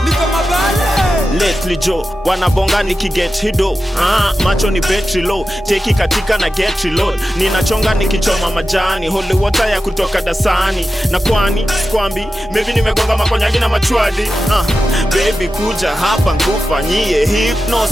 Niko mabale lately jo wanabonga nikiget hido. Ah, macho ni betri low. Teki katika na get reload. Ninachonga nikichoma majani. Holy ya kutoka dasani. Na kwani kwambi mevi nimegonga makonyagi na machwadi. Ah, baby kuja hapa nkufanyie hypnos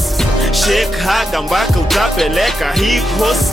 shake haga mpaka utapeleka hipos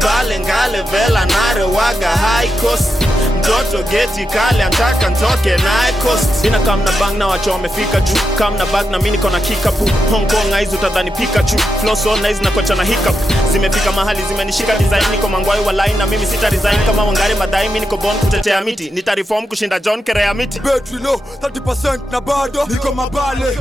pale ngale vela narewaga high cost mtoto geti kale antaka ntoke naye coast. Ina kam na bang na wacho wamefika juu. Kam na bag na mi niko na kikapu. Hong kong aizi utadhani pikachu floso naizi na kocha na hiccup. Zimefika mahali zimenishika design niko mangwai line na mimi sita resign. Kama wangare madai mi niko bon kutetea miti. Nitareform kushinda john kerea miti. Betri low 30% na bado. Niko mabale.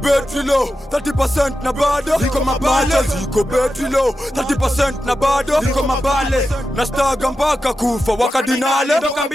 Betri low 30% na bado. Niko mabale. Ziko betri low 30% na bado. Niko mabale. Na staga mpaka kufa wakadinale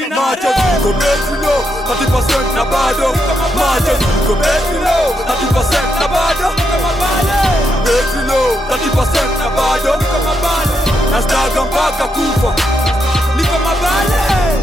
macho ziko betri low 30% na bado. Macho ziko betri low 30% na bado. Betri low 30% na bado. Na staga mpaka kufa. niko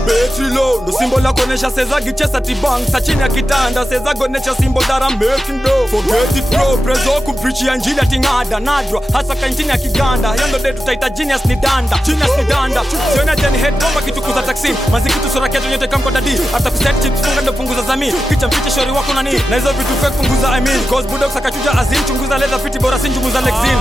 betri ndo simbo la kuonesha seza gichesa tibang. Sa chini ya kitanda seza gonesha simbo dara making do forget it bro. Prezo kumprichi njili atingada nadra hasa kaintini ya kiganda. Hiyo de tutaita genius ni danda. Genius ni danda. Siona jeni head bomba kitukuza taksi mazikitu sura ketu nyote kamko dadi. Hata kuset chips funga ndo punguza zami kicha mfiche shori wako nani? Na hizo vitu fake punguza i mean. Cause budox akachuja azin chunguza leather fiti bora sinjunguza lexin.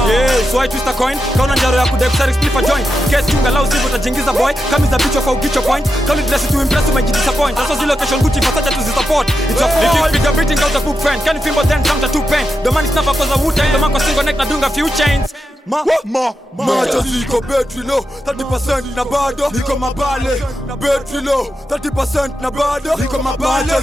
Yeah so I twist coin. Kauna njaro ya kudai kusari split joint. Case chunga lau sivu tajingiza boy. Kamiza bicho fa ukicho point kauli dress to impress you might disappoint. That's why location Gucci for such a to support. It's a if you're beating out a poop friend can you feel but then come to two pen the man is never cause a wood time the man can single neck na dunga few chains. Ma ma macho ziko betri low 30% na bado. Niko mabale betri low 30% na bado. Niko mabale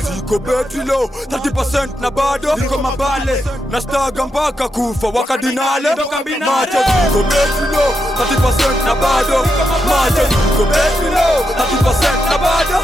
ziko betri low 30% na bado. Niko mabale na staga mpaka kufa wakadinale. Macho ziko betri low 30% na bado. Macho ziko betri low 30% na bado.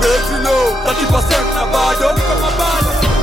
Betri low 30% na bado.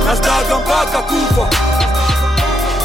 Nastaga mpaka kufa.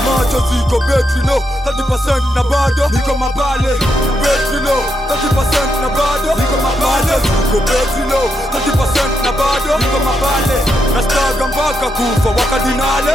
Macho ziko betri low 30% na bado. Niko mabale. Betri low 30% na bado. Niko mabale. Ziko betri low 30% na bado. Niko mabale. Nastaga mpaka kufa wakadinale.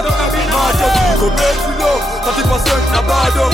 Macho ziko betri low 30% na bado.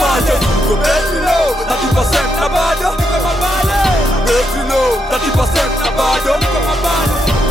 Macho ziko betri low 30% na bado. Niko mabale 30% na bado.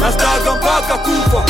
Nastaga mpaka kufa.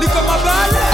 Niko mabale.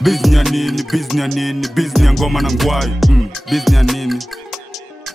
Bizni ya nini bizni ya nini bizni ya ngoma na ngwai. Mm. bizni ya nini?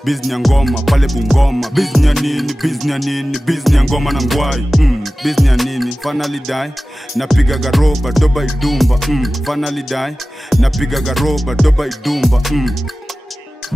Bizni ya ngoma pale bungoma. Bizni ya nini bizni ya nini bizni ya ngoma na ngwai. Mm. bizni ya nini? Finally die. Napiga garoba doba idumba. Mm. fanali dai napiga garoba doba idumba. Mm.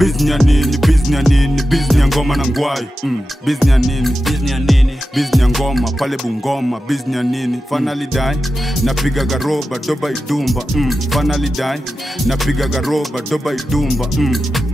Bizni ya nini bizni ya nini bizni ya ngoma na ngwai. Mm. bizni ya nini bizni ya nini. bizni ya ngoma pale bungoma. Bizni ya nini finally die. Napiga garoba doba idumba. Mm. finally die. Napiga garoba doba idumba. Mm.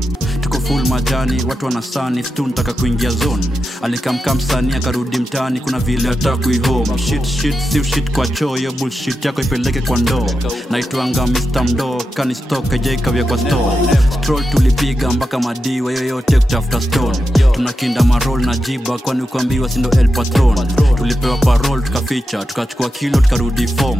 Full majani watu wanasani stu ntaka kuingia zone. Alikamka msanii akarudi mtani kuna vile atakui home shit kwa choyo bullshit yako ipeleke kwa ndoo. Naitwanga mr mdoo kanistok ejaikavya kwa store. Stroll tulipiga mpaka madiwa yoyote kutafuta stone. Tunakinda marol na jiba kwani ukuambiwa sindo el patron. Tulipewa parol tukaficha tukachukua kilo tukarudi form.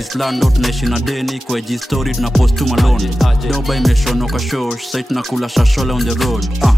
Islando tunaishi na deni kweji story tunapostu tu malone. Doba imeshonwa kwa shosh sai tunakula shashola on road. Uh.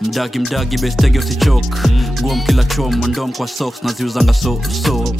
mdagi mdagi bestege usichok guom kila chom mandom kwa socks naziuzanga so so.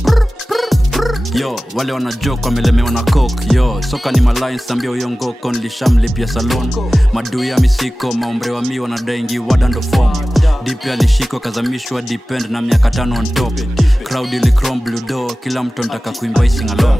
Yo wale wanajok wamelemewa na cok yo soka ni malines ambia uyongoko nilishamlipia salon. Maduya misiko maombrewa mi wanadaingi wadandofom dipi alishikwa kazamishwa depend na miaka tano on top. Crowd ilicrom bludo kila mtu anataka kuimba isingalong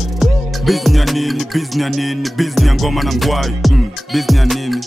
bizni nini bizni nini bizni ngoma na ngwai. Mm. bizni nini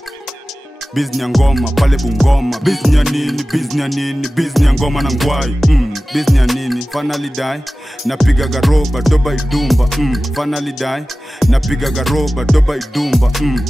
bizni ngoma pale bungoma bizni nini bizni ya nini bizni ya ngoma na ngwai mm. bizni nini finally die napiga garoba doba idumba mm. finally die napiga garoba doba idumba mm.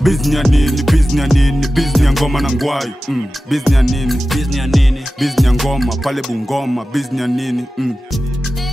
bizni nini bizni nini bizni ya ngoma na ngwai mm. bizni nini bizni nini bizni ngoma pale bungoma bizni ya nini mm.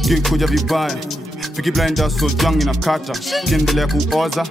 kikuja vibaya Fiki blinder so kiendelea kuoza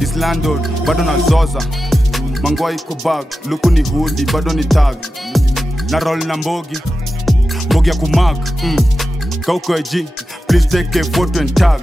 Islandod bado nazoza mangwa iko bag luku ni hudi bado ni tag. Na rol na mbogi mbogi ya kumag. Mm. kauko please take a photo and tag.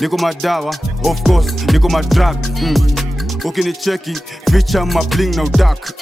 Niko madawa of course niko madrag mm. ukinicheki ficha mabling na udak.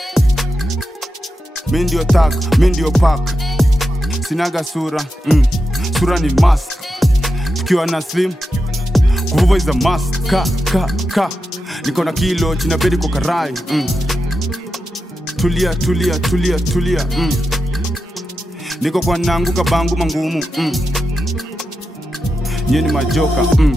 Mi tag mi ndio pak sinaga sura mm. sura ni mask. Tukiwa na slim kuvuva is a must. Ka ka ka niko na kilo chinabedi kwa karai mm. tulia tulia tulia tulia mm. niko kwa nangu kabangu mangumu mm. nyeni majoka mm.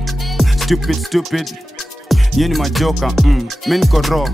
stupid stupid nyeni majoka mm. miniko ro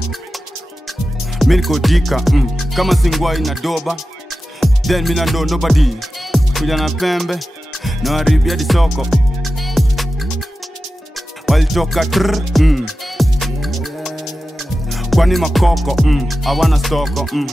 mi dika mm. kama singwai na doba then mina ndo nobody kuja na pembe na disoko walitoka tr mm. Kwani makoko mm. awana stoko mm.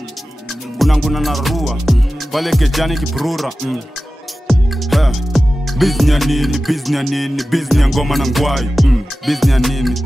kunanguna na rua mm. pale kejani kiprura mm. Ya nini bizni nini bizni ya ngoma na ngwai mm. bizni nini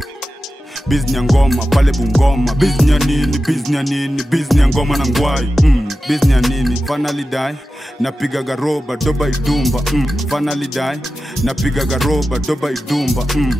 bizni ngoma pale bungoma bizni nini bizni nini bizni ya ngoma na ngwai mm. bizni nini finally die napiga garoba doba idumba mm. finally die napiga garoba doba idumba mm.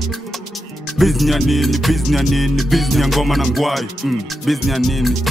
Bizni ya nini bizni ya nini bizni ya ngoma na ngwai. Mm. bizni ya nini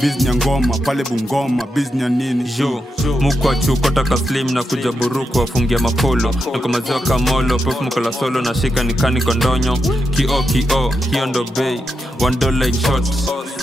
bizni ngoma pale bungoma biznya nini. Jo mukwachukotaka slim na kuja buruku wafungia mapolo. Niko maziwa kamolo pef mkola solo na shika nikani kondonyo. Kio kio hiyo ndo bei. One dollar in short.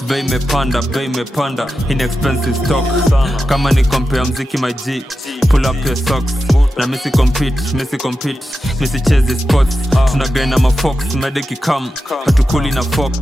Bei imepanda bei imepanda. In expensive stock kama ni kompea mziki my g pull up your socks na misi compete misi compete misi cheze sports tunagaina na mafox medeki kam hatukuli na fok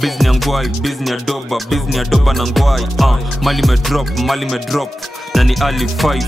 bizni ngwai bizni ya doba bizni ya doba na ngwai. Uh, mali medrop mali medrop na ni ali 5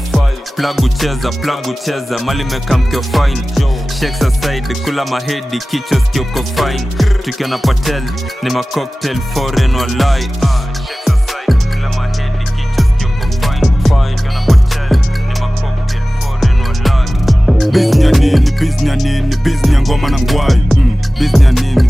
plug ucheza plug ucheza mali mekamkio fine. Shakes aside kula mahedi kichwa skioko fine. Tukiwa na patel ni macocktail foreign walai uh, bizni ya nini? Biznya nini? Biznya ngoma na ngwai. Mm. biznya nini?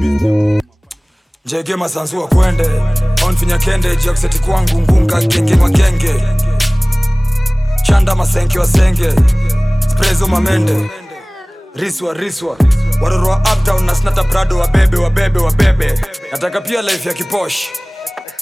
Biznya jege masanzua kwende. Onfinya kende jakseti kwangu ngunga kenge makenge. Chanda masenke wasenge sprezo mamende. Riswa riswa. Waroro wa uptown na snata prado wabebe wabebe wabebe. Nataka pia life ya kiposh.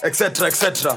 Etc etc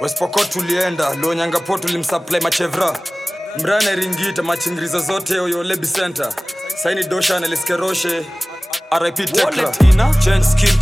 westpokot tulienda luonyangapo tulimsupply machevra mrane ringita machingiriza zote oyolebi center. Saini dosha neliskeroshe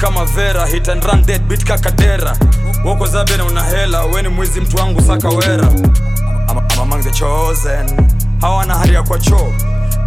kama Vera Hit and run dead beat kakadera Woko zabena una hela Weni mwizi mtu wangu sakawera I'm, I'm among the chosen Hawana haria kwa choo.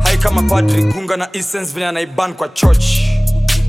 Hai kama padri gunga na essence vile anaiban kwa church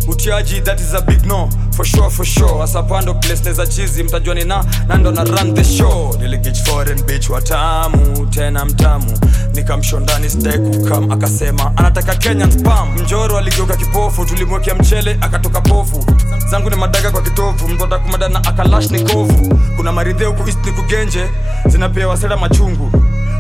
utiaji that is a big no. For sure for sure. Asapando place neza chizi. Mtajua ni na nando na run the show. Niligich foreign bitch watamu tena mtamu. Nikamshondani sidai kukam akasema anataka kenyan spam mjoro aligeuka kipofu. Tulimwekea mchele akatoka pofu. Zangu ni madaga kwa kitovu. Mtu atakumadana akalash ni kovu. Kuna maridhe huku kugenje. Zinapewa sera machungu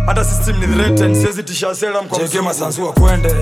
hata system ni threatened siwezi tisha sera mkwa mzungu. Masansua kwende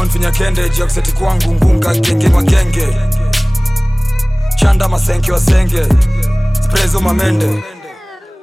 onfinya kende jakseti kwangu ngunga genge magenge chanda masenke wasenge. Sprezo mamende.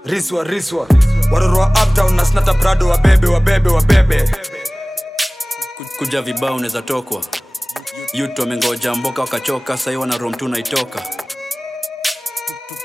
Riswa riswa. Waroro wa uptown na snata prado wabebe wabebe wabebe. Kuja vibao unaweza tokwa. Yutu wamengoja mboka wakachoka sahii wana rom tu naitoka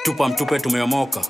tupa mtupe tumeomoka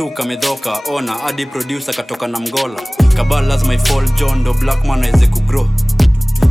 stuka medhoka ona hadi producer katoka na mgola. Kabal lazima ifall john do blackman aweze kugrow.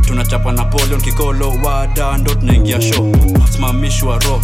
Tunachapa napoleon kikolo wada ndo tunaingia show. Simamishwa ro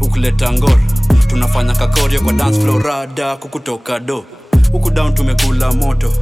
ukuleta ngor tunafanya kakorio kwa dance floor rada kukutoka do. Huku down tumekula moto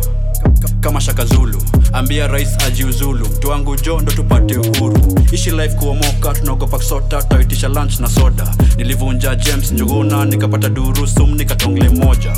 kama shaka zulu. Ambia rais ajiuzulu. Mtu wangu jo ndo tupate uhuru. Ishi life kuomoka tunaogopa kusota tutaitisha lunch na soda. Nilivunja james njuguna nikapata durusum nikatongle moja.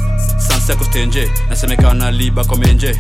Sansa kustenje nasemekana liba kwa menje.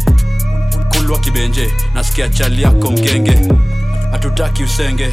Kulwa kibenje nasikia chali yako mgenge. Hatutaki usenge.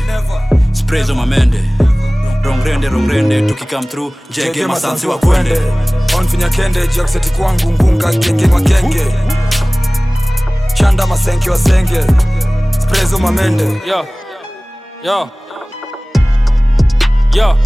Sprezo mamende. Rongrende rongrende tukikam through. Jege masansi wa kwende. onfinya kende jakseti kwangu ngunga genge magenge chanda masenke wasenge sprezo mamende. Yo. Yo. Yo.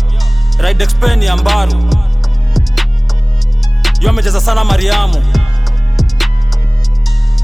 Ridexpen ya yo amecheza sana mariamu.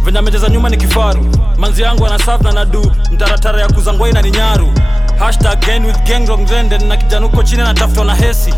Venye amecheza nyuma ni kifaru. Manzi yangu anasaf na nadu. Mtaratara ya kuzangwai ina ni nyaru. Hashtag gang with gang wrong renden na kijana chini anatafutwa na hesi.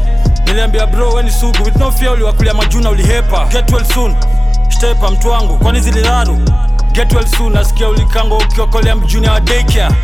Niliambia bro weni sugu. With no fear uliwakulia majuna ulihepa. Get well soon. Stepa mtu wangu. Kwani ziliraru get well soon nasikia ulikango ukiokolea mjunia wa daycare.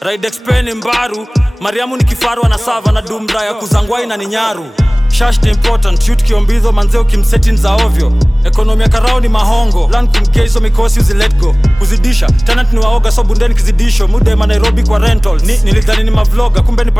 Ridexpen mbaru mariamu ni kifaru anasava na dumra ya kuzangwai na ni nyaru. Shash important shoot kiombizo manzee ukimsetin za ovyo. Ekonomia karao ni mahongo lan kumkeiso mikosi uziletgo kuzidisha tenant ni waoga so bundeni kizidisho. Mudema nairobi kwa rentals. Ni, nilidhani ni mavloga kumbe ni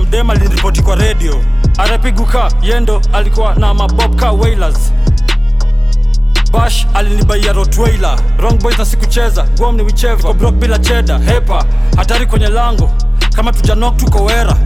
mdema aliniripoti kwa redio arepiguka yendo alikuwa na mabobka wailers bash alinibaia rotweiler wrong boys na sikucheza gwam ni wichevu ko brok bila cheda hepa hatari kwenye lango. Kama tujanok tuko wera.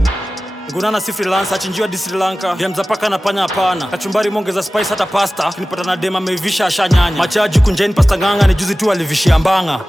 Ngunana si freelance achinjiwa di sri lanka. Demza paka na panya hapana. Kachumbari mongeza spice hata pasta. Kinipata na dem ameivisha ashanyanya machaji kunjeni pasta nganga ni juzi tu alivishia mbanga.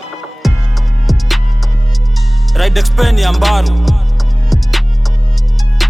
Ridexpen ya mbaru.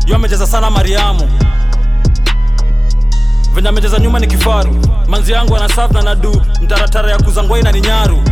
Yo amecheza sana mariamu venye amecheza nyuma ni kifaru. Manzi yangu anasaf na nadu. Mtaratara ya kuzangwai na ni nyaru.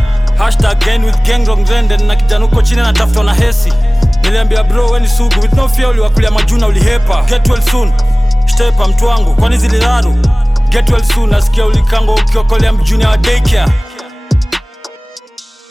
Na kijana huko chini anatafutwa na hesi. Niliambia bro weni sugu. With no fear uliwakulia majuna ulihepa get well soon. Shtepa mtu wangu. Kwani ziliraru? Get well soon. Nasikia ulikango ukiokolea mjunia wa daycare.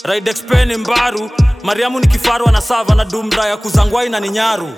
Ridexpen mbaru. Mariamu ni kifaru anasava na dumra ya kuzangwai na ni nyaru.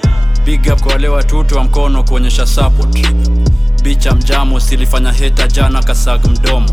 Big up kwa wale watoto wa mkono kuonyesha support bicha mjamo silifanya heta jana kasag mdomo.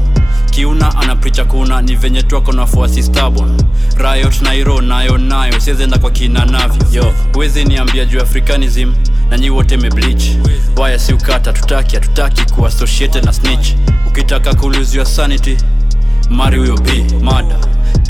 Kiuna anapricha kuna ni venye twako na fuasi stabon riot nairo nayo nayo siezenda kwa kina navyo. Yo. Huwezi niambia juu africanism na nyi wote meblich waya si ukata tutaki hatutaki kuassociated na snitch. Ukitaka kuluziwa sanity mari huyo b mada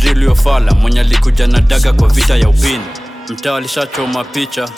drill mwenye alikuja na daga kwa vita ya upini mtaa alishachoma picha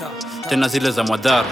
tena zile za madhara.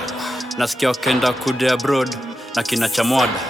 Nasikia wakenda kude abroad na kina chamwada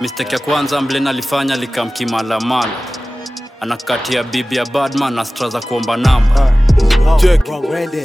mistake ya kwanza mlen alifanya likamkimalamala anakatia bibi ya badman na stra za kuomba namba check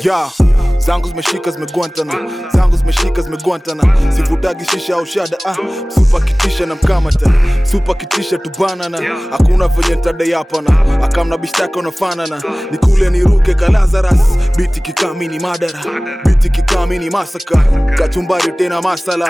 ya. Zangu zimeshika zimegwantana. Zangu zimeshika zimegwantana. Sivutagi shisha au shada ah, supa kitisha na mkamata. Supa kitisha tubanana hakuna venye ntadayapana akamna bishtaka unafanana. Nikule niruke kalazaras biti kikamini madara. Biti kikamini masaka. Kachumbari tena masala.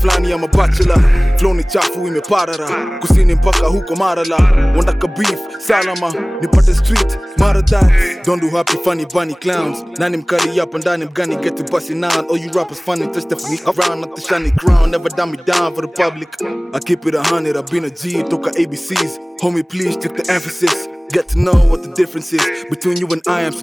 Fulani ya mabachela floni chafu imeparara. Kusini mpaka huko marala. Wandaka beef salama. Nipate street maradha don't do happy funny bunny clowns nani mkali hapa ndani mgani get to bust it now all you rappers funny touch the funny around not the shiny crown never dumb me down for the public I keep it a hundred I've been a G toka ABCs homie please check the emphasis Get to know what the difference is between you and I am so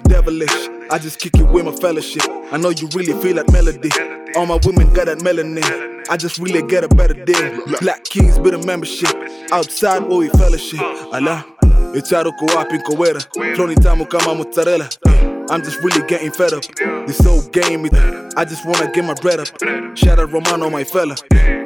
devilish. I just kick it with my fellowship. I know you really feel that melody. All my women got that melanin. I just really get a better deal. Black Kings bit a membership. Outside, oh, we fellowship. Allah. Echaro ko wapi nkowera Cloni tamu kama mozzarella. I'm just really getting fed up. This whole game I just wanna get my bread up. Shout out Romano my fella.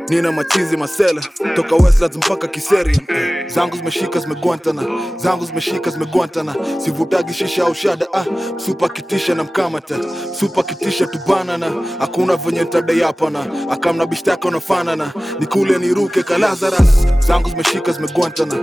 Nina machizi masela Toka Westlands mpaka Kiseri. Zangu zimeshika zimegwantana. Zangu zimeshika zimegwantana. Sivutagi shisha au ah, Supa kitisha na mkamata. Supa kitisha tubanana Hakuna venye ntadayapana Akamna bishtaka unafanana. Nikule niruke kalazaras. Zangu zimeshika zimegwantana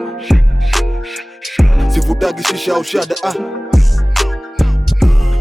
sivutagi shisha au shada ah.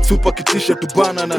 supa kitisha tubanana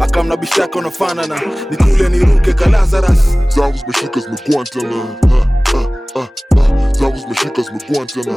akamna bishaka unafanana. Nikule niruke kalazaras zangu zimeshika zimegwantana Ah, ah, ah, ah. zangu zimeshika zimegwantana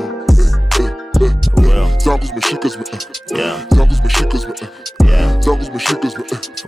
Eh, eh, eh. zangu zimeshika zime zangu zimeshika zime. Zangu zimeshika zime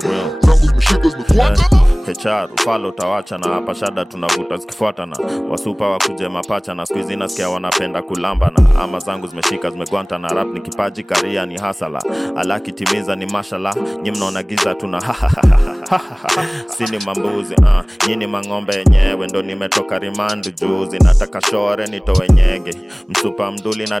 eh. zangu zimeshika zimegwantana HR ufalo utawacha na hapa shada tunavuta zikifuatana wasupa wakuje mapacha na skuizi nasikia wanapenda kulambana ama zangu zimeshika zimegwanta na rap ni kipaji karia ni hasala alakitimiza ni mashala nyi mnaona giza tuna sini mambuzi uh, nyini mang'ombe yenyewe ndo nimetoka rimandu juzi. Nataka shore nitowe nyege. Msupa mduli na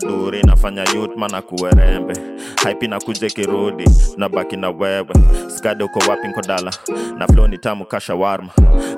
duri nafanya yutma na kuwerembe. Haipi na kuje kirudi tunabaki na wewe. Skade uko wapi nkodala? Na flo ni tamu kashawarma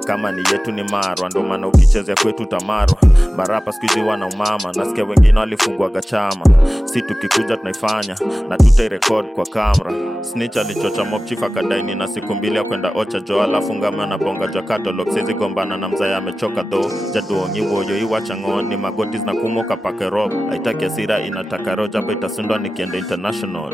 kama ni yetu ni marwa ndo maana ukichezea kwetu tamarwa barapa skuizi wana umama nasikia wengine walifungwaga chama. Si tukikuja tunaifanya na tutairekod kwa kamra snich alichocha mopchifa kadaini na siku mbili ya kwenda ocha jo alafu ngama na bonga jwa katalog sizi gombana na mzaya amechoka dho jaduongi woyo iwachang'oni magoti zinakumoka pake rob aitaki asira inataka roja japo itasundwa nikienda international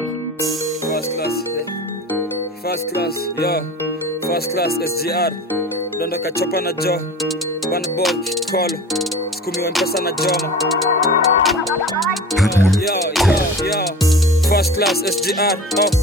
First class, eh. SGR. Dondoka na jo.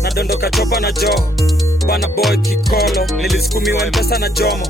Na na chopa na jo. Bana boy kikolo. Nilisukumiwa mpesa na jomo.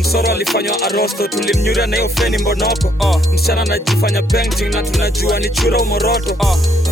Msoro alifanywa arosto. Tulimnyuria na hiyo feni mbonoko. Msichana anajifanya painting na tunajua ni chura umoroto.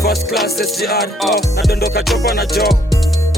First class SGR. Oh, na chopa na jo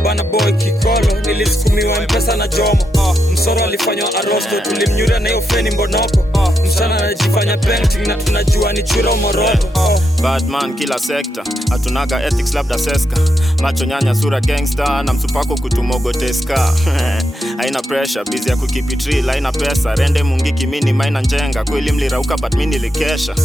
bana boy kikolo nilisukumiwa mpesa na jomo. Uh, msoro alifanywa arosto tulimnyura na hiyo mbonoko uh, msichana anajifanya painting na tunajua ni chura umoroto uh, badman kila sekta hatunaga ethics labda seska. Macho nyanya sura gangsta na msupako kutumogoteska haina presha bizi ya kukipitri haina pesa. Rende mungiki mini maina njenga. Kweli mlirauka but mi nilikesha.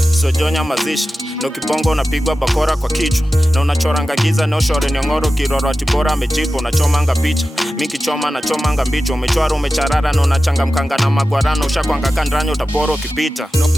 Sojonya mazisha na unapigwa bakora kwa kichwa. Na unachoranga giza neoshore nyongoro kiroro atibora amejipa nachomanga picha mikichoma nachomanga mbicho. Umechwara umecharara na unachangamkanga na magwarano. Ushakwanga kandranyo utapora ukipita. No,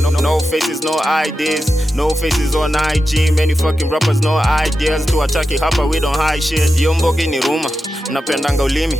hapa we don't hide shit. Yombogi ni ruma. Mnapendanga ulimi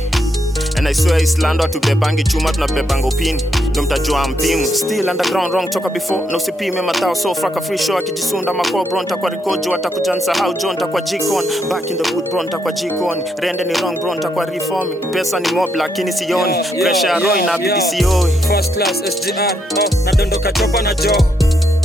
And I swear Islando hatubebangi chuma tunabebanga upini ndo mtajua mpimu still underground wrong toka before. Na usipime matao so fraka free show akijisunda mako bro rigojo atakuja nsahau jo takwa jikon back in the good bro ntakwa jikon rende ni wrong bro ntakwa reforming pesa ni mob lakini sioni. Pressure ya na inabidi sioi first class SGR oh, nadondoka chopa na jo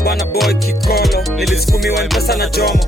bana boy kikolo nilisukumiwa mpesa na jomo.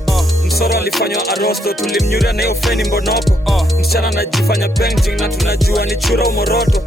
Msoro alifanywa arosto tulimnyura na hiyo mbonoko msichana anajifanya painting na tunajua ni chura umoroto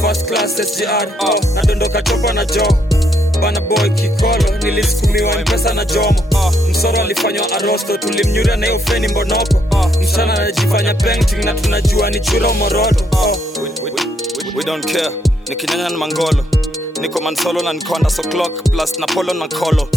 first class SGR nadondoka chopa na jo bana boy kikolo nilisukumiwa mpesa na jomo. Msoro alifanywa arosto tulimnyura na hiyo mbonoko msichana anajifanya painting na tunajua ni chura umoroto we, we, we, we don't care. Nikinyanya na mangolo niko mansolo na nikonda so clock plus napolo na kolo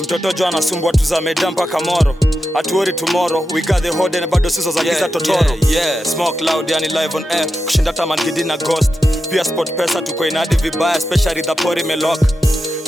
mtoto jo anasumbua tuzameda mpaka moro. Atuori tumoro wigadhe hode na bado sizo za giza Yeah, totoro. yeah, yeah. smoke loud yani live on air. Kushinda tamangidi na ghost. Pia sport pesa tuko inadi vibaya especially dhapori melok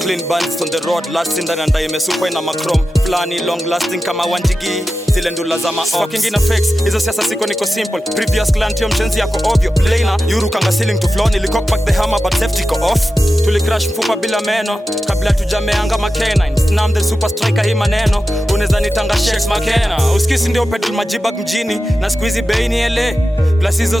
clean bands on the road last ndani anda imesukwa ina macrom. Flani long lasting kama wanjigi. Zile ndula za maokingina fix. Hizo siasa siko niko simple. Previous client yo mchenzi yako ovyo lena yurukanga ceiling to floor nilikok back the hammer but safety ko off. Tulicrash mfupa bila meno. Kabla tujameanga makenine snam the super striker hii maneno. Unaweza nitanga shakes makena. uskisi ndio pedal majibag mjini. Na squeezy beini ele. Plus hizo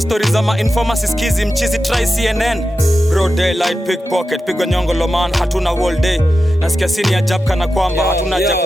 stories za ma informer siskizi mchizi try cnn bro daylight pickpocket pigwa nyongo loman hatuna wall day. Nasikia sini ya jab kana kwamba hatuna ja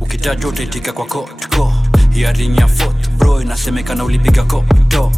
ukitajwa utaitika kwa kotko hiaring ya fourth bro inasemekana ulipiga koto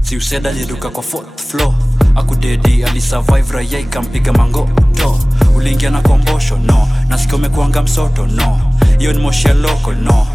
si useda aliruka kwa fourth floor. Akudedi alisurvive raia ikampiga mangoto uliingia na kombosho no. Nasikia umekuanga msoto no. Hiyo ni moshi ya local no.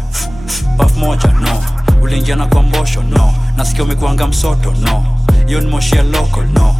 Paf moja no. Uliingia na kombosho no. Nasikia umekuanga msoto no hiyo ni moshi ya local no.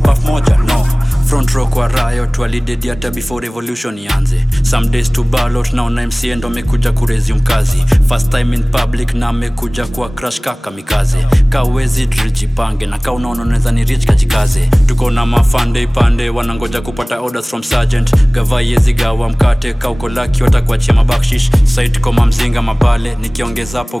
Paf moja no front row kwa riot walidedi hata before revolution ianze. Some days to ballot naona mca ndo amekuja kuresume kazi. First time in public na amekuja kuwa crash kaka mikaze. Kawezi drijipange na ka unaona unaweza ni rich kajikaze. Tuko na mafande ipande wanangoja kupata orders from sergeant. Gava yezi gawa mkate kauko laki watakuachia mabakshish. Site koma mzinga mabale nikiongeza hapo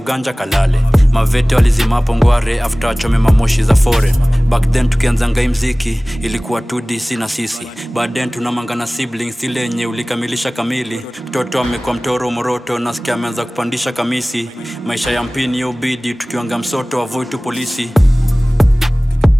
ganja kalale. Mavete walizimapo ngware after achome mamoshi za foreign. Back then tukianzanga hii mziki ilikuwa 2dc na sisi. Baadaye tunamangana siblings ile yenye ulikamilisha kamili. Mtoto amekuwa mtoro moroto nasikia ameanza kupandisha kamisi. Maisha ya mpini ubidi tukiwanga msoto avoitu polisi.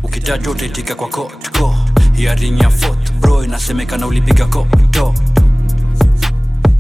Ukitajwa utaitika kwa kotko hiaring ya fot bro inasemekana ulipiga koto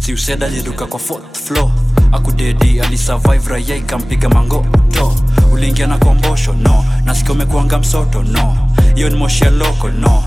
si useda aliruka kwa fourth floor akudedi alisurvive raia ikampiga mangoto. Uliingia na kombosho no. Nasikia umekuanga msoto no. Hiyo ni moshia loko no.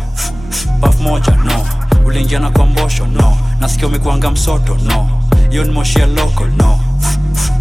Paf moja no. Uliingia na kombosho no. Nasikia umekuanga msoto no. Hiyo ni moshia loko no.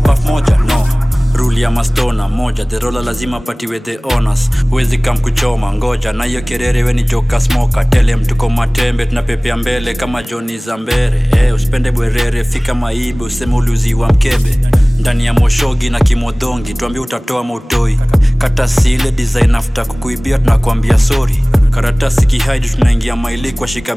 Paf moja no ruli ya mastona moja therola lazima patiwe the onas huwezi kam kuchoma ngoja na hiyo kerere weni joka smoka tele mtuko matembe tunapepea mbele kama joni za mbere hey, usipende bwerere fika maibe useme uliuziwa mkebe. Ndani ya moshogi na kimodhongi tuambie utatoa mautoi kata sile design after kukuibia tunakwambia sori karatasi kihaidi tunaingia maili kwa shika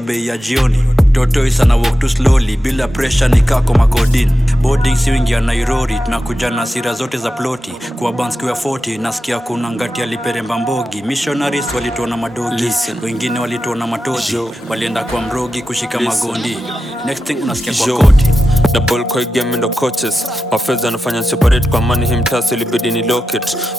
bei ya jioni totoi sana walk too slowly bila pressure nikako makodin. Boarding ya nairori tunakuja na sira zote za ploti. Kuwa bansku ya 40 nasikia kuna ngati aliperemba mbogi missionaries walituona madogi Listen. wengine walituona matozi. Walienda kwa mrogi kushika Listen. magondi. Next thing unasikia kwa koti double kwa hii game ndo coaches. Wafedha anafanya separate kwa money him task ilibidi ni locket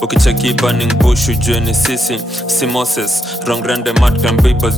ukicheki burning bush ujue ni sisi si moses. Wrong rande mat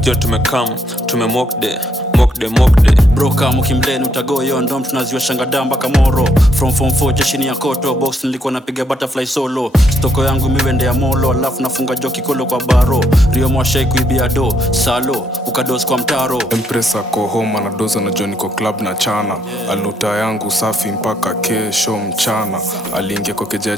jo tumekam tumemokde mokde mokde broka mukimleni utagoyo ndom tunaziwa shangada mpaka moro from form 4 jeshini ya koto. Box nilikuwa napiga butterfly solo. Stoko yangu miwende ya molo alafu nafunga joki kolo kwa baro. Rio kuibia do salo ukados kwa mtaro. Empresa kohoma na doza na joniko club na chana. Aluta yangu safi mpaka kesho mchana. Aliingia kwa keja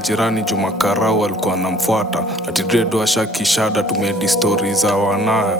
jirani juma karau alikuwa anamfuata. Atidredo ashakishada tumedi stori za wanaya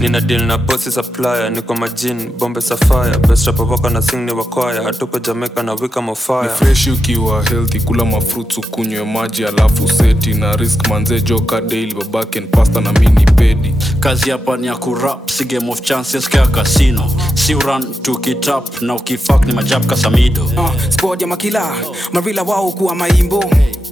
nina deal na bosi supplier niko majin bombe safaya bestrapapaka na sing ni wakwaya hatuko jamaica na wika mofaya fresh ukiwa healthy kula mafruits ukunywe maji alafu seti na risk manze joka daily babaken pasta na mini pedi. Kazi hapa ni ya kurap si game of chances kaya kasino si uran tukitap na ukifak ni majab kasamido. Uh, spod ya makila marila wao kuwa maimbo.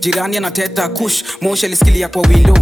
Jirani anateta kush moshi alisikilia kwa window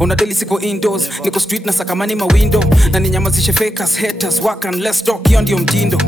unadeli siko indoors niko street na sakamani mawindo. Na ninyamazishe fakers haters work and let's talk hiyo ndio mtindo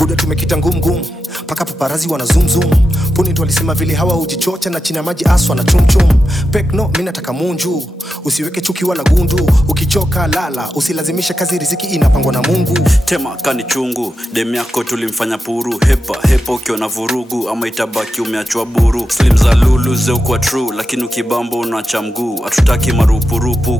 buda tumekita ngumngum mpaka paparazi wana zoomzoom punit alisema vile hawa hujichocha na chini ya maji aswa na chumchum pekno mi nataka munju usiweke chuki wala gundu. Ukichoka lala usilazimishe kazi riziki inapangwa na mungu. Tema kani chungu dem yako tulimfanya puru. Hepa hepa ukiona vurugu ama itabaki umeachwa buru. Slim za lulu zeukwa true lakini ukibambo unacha mguu. Hatutaki marupurupu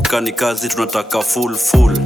kani kazi tunataka full full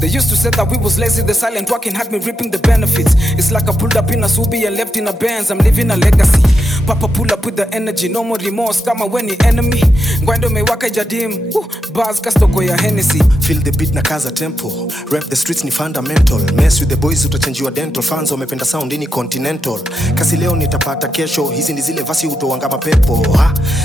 They used to say that we was lazy, the silent working had me reaping the benefits. It's like I pulled up in a Subi and left in a Benz. I'm leaving a legacy. papa pull up with the energy. No more remorse. Kama we ni enemy. Ngwendo umewaka ijadim uh, bas kastoko ya hennessy. Feel the beat na kaza tempo. Rap the streets ni fundamental. Mess with the boys utachanjiwa dental. Fans wamependa sound ini continental. Kasi leo nitapata kesho. Hizi ni zile vasi utoanga mapepo ha?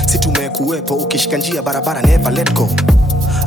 Si tumekuwepo. Ukishika njia barabara never let go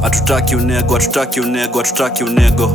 hatutaki unego hatutaki unego hatutaki unego.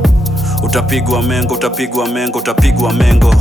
Utapigwa mengo utapigwa mengo utapigwa mengo.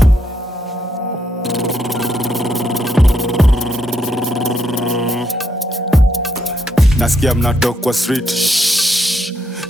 Nasikia mnatok kwa street.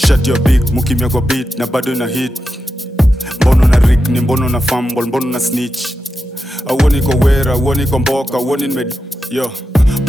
Shut your big mukimya kwa beat na bado na hit. Mbono na rik ni mbono na fumble mbono na snitch. Auoni ko wera auoni mboka auoni nime yo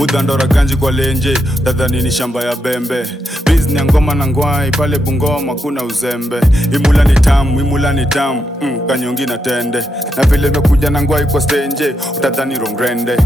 budhandora kanji kwa lenje tadhanini shamba ya bembe. Bizni ya ngoma na ngwai pale bungoma kuna uzembe. Imula ni tamu imula ni tamu mm, kanyongi na tende. Na vile imekuja na ngwai kwa stenje utadhani rongrende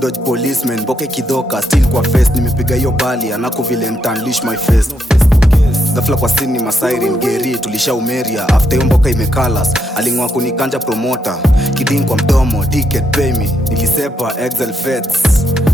Dodge policeman boke kidhoka still kwa face nimepiga hiyo bali anako vile ntanlish my face. Gafla kwa sini masairin geri tulisha umeria after imekalas aling'oa kunikanja promota kidin kwa mdomo ticket pay me. Nilisepa excel feds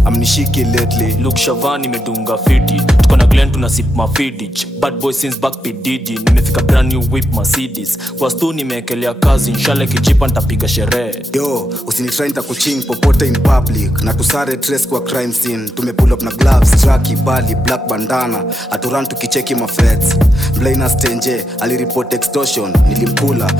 amnishiki lately. Look shavan imedunga fiti tuko na glen tuna sip mafidich bad boy since back pdd nimefika brand new whip mercedes. Wastu nimeekelea kazi. Inshallah kijipa nitapiga sherehe. Yo usinitrai ntakuching popote in public. Na tusare tres kwa crime scene. Tumepull up na gloves traki bali black bandana. Haturan tukicheki mafeds mlaina stenje aliripot extortion. Nilimpula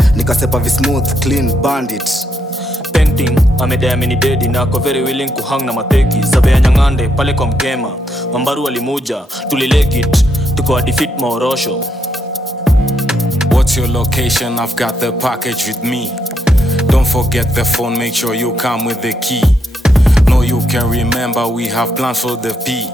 nikasepa vismooth clean bandit painting amedai minibedi na ako very willing kuhang na mateki zabea nyang'ande pale kwa mkema mambaru alimuja tulilegit tuko maorosho What's your location? I've got the package with me. Don't forget the phone, make sure you come with the key. No, you can remember we have plans for the P.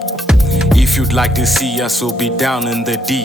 If you'd like to see us, we'll be down in the D.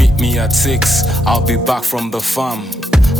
Meet me at 6, I'll be back from the farm.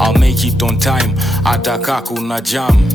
I'll make it on time, ataka kuna jam.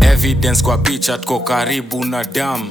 Evidence kwa picha tuko karibu na dam.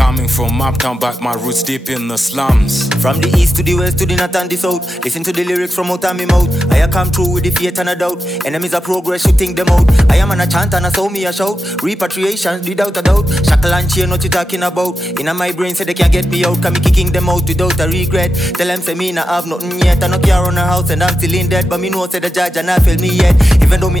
Coming from uptown, but my roots deep in the slums. From the east to the west to the north and the south. Listen to the lyrics from out of me mouth. I come through with the faith and a doubt. Enemies of progress, shooting them out. I am on a chant and I saw me a shout. Repatriation, without a doubt. Shackle and chain, what you talking about? In my brain, say they can't get me out. Come me kicking them out without a regret. Tell them say me nah have nothing yet. I no care on a house and I'm still in debt. But me know say the judge and I feel me yet. Even though me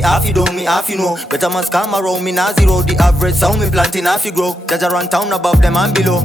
half you don't me half you know. Better must come around me now zero. The average sound me planting half you grow. Judge run town above them below.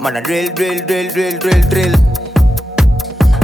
Man a drill, drill, drill, drill, drill, drill.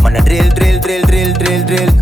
Man a drill, drill, drill, drill, drill, drill.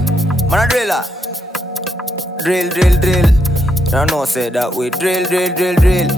Man a driller. Drill, drill, drill. I know say that we drill, drill, drill, drill.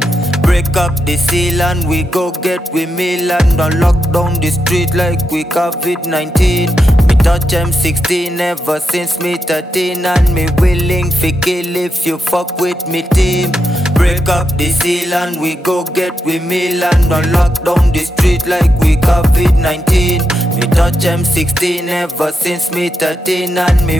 Break up the seal and we go get we meal and don't lock down the street like we COVID-19. Me touch M16 ever since me 13 and me willing fi kill if you fuck with me team. Break up the seal and we go get we meal and don't lock down the street like we COVID-19. Me touch M16 ever since me 13 and me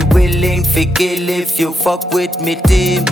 willing fi kill if you fuck with me team.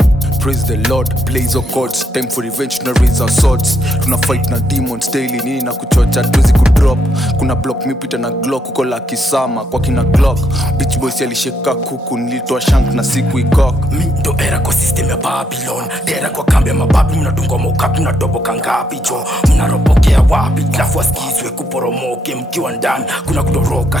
Praise the lord blaze of gods. Time for revenge tuna raise our swords. Tuna fight na demons daily nini na kuchocha tuwezi kudrop. Kuna block mipita na glock uko la kisama kwa kina glock. Bitch boys alisheka kuku nilitoa shank na siku ikok. Ndo era kwa system ya babylon. Tera kwa kambi ya mababi mnadungwa mokapi mnadoboka ngapi jo. Mnaropokea wapi lafu askizwe kuporomoke mkiwa ndani. Kuna kutoroka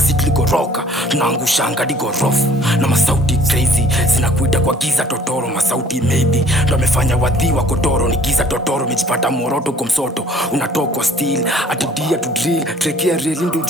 sitligoroka tunaangushanga digorofu na masauti crazy. Zinakuita kwa giza totoro masauti maybe ndo amefanya wadhi wa kotoro ni giza totoro mejipata moroto komsoto msoto. Unatokwa stil atidia tu drill. Trekea reli ndo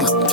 huku?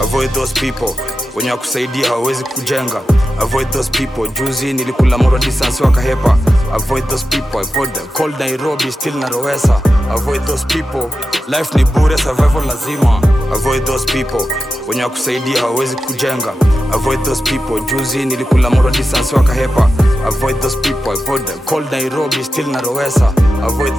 Avoid those people. Wenye wakusaidia hawawezi kujenga. Avoid those people. Juzi nilikula moro distance wakahepa. Avoid those people. Avoid them. cold nairobi still narowesa avoid those people. Life ni bure survival lazima. Avoid those people. Wenye wakusaidia hawawezi kujenga. Avoid those people. Juzi nilikula moro distance wakahepa. Avoid those people. Avoid them. cold nairobi still narowesa avoid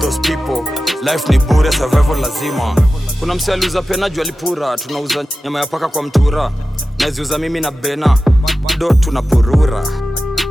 those people. Life ni bure survival lazima. Kuna mse aliuza pena alipura. Tunauza nyama ya paka kwa mtura. Naziuza mimi na bena. Bado tunapurura.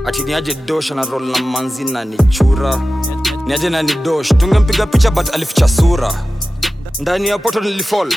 Ati niaje dosh na rol na manzi na nichura niaje na ni dosh? Tungempiga picha but alificha sura. Ndani ya poto nilifall.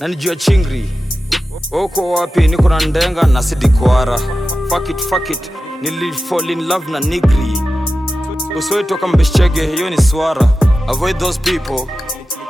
Na nijua chingri. Uko wapi? Niko na ndenga na sidikwara fuck it, fuck it. nilifall in love na nigri. Usiwaitoka mbeshchege hiyo ni swara. Avoid those people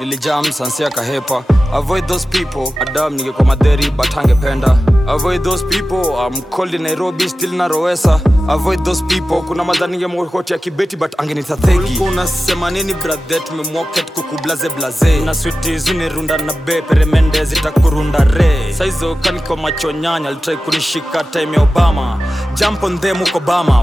nilijam sansia kahepa. Avoid those people. Adam ningekuwa madheri but angependa avoid those people. I'm cold in nairobi still na rowesa. Avoid those people. Kuna madha ningemkoti ya kibeti but angenitathegi unasema nini brathe tumemwoket kukublaze blaze na switizu ni na be peremende zitakurunda re. Saizo kaniko macho nyanya alitrai kunishika time ya obama. Jump on them uko bama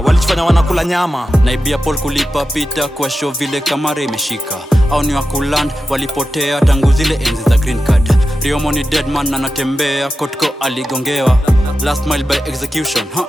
walichifanya wanakula nyama. Naibia Paul kulipa pita kwa show vile kamara imeshika. Au ni wakuland walipotea tangu zile enzi za green card riomo ni dead man anatembea. Kotko aligongewa. Last mile by execution huh?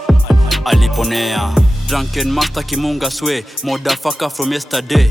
aliponea. Drunken master kimunga swe. Modafaka from yesterday.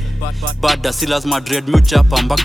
Bada si lazima dread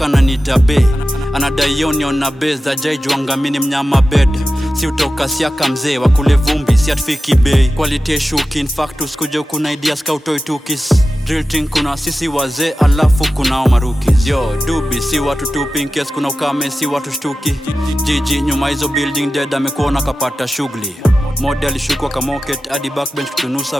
nanitabe anadaionion na be. Za jaijwangamini mnyama bed. Si utoka siaka mzee wakule vumbi siatfiki bei. Quality shuki infactus kuja kuna ideas kautoitukis drilting kuna sisi wazee alafu kunao marukis yo dubi si watu tupinkes kuna ukame si watu shtuki. Jiji nyuma hizo building dead amekuona kapata shughuli mode alishukwa kamoket hadi backbench kutunusa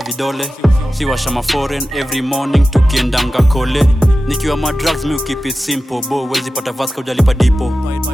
vidole. Si washama foreign every morning tukiendanga kole. Nikiwa madrugs mi keep it simple. Bo wezi pata vaska ujalipa dipo.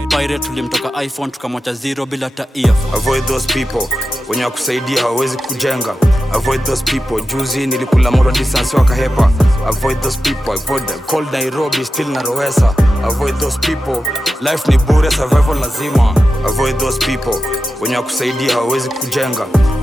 Pirate tulimtoka iphone tukamwacha zero bila ta earphone. avoid those people. Wenye wakusaidia hawawezi kujenga. Avoid those people. Juzi nilikula moro distance wakahepa. Avoid those people. Avoid the cold nairobi still na rowesa. Avoid those people. Life ni bure survival lazima. Avoid those people. Wenye wakusaidia hawawezi kujenga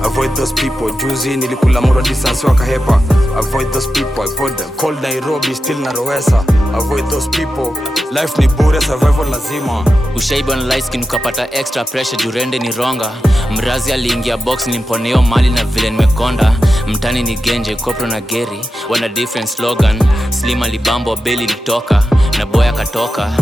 avoid those people. Juzi nilikula moro distance wakahepa avoid those people. Avoid them. cold nairobi still narowesa avoid those people. Life ni bure survival lazima. Ushaiba na ukapata extra pressure jurende ni ronga. Mrazi aliingia box nilimponeo mali na vile nimekonda mtani ni genje kopro na geri. Wana different slogan. Slim alibambo beli litoka na boy akatoka.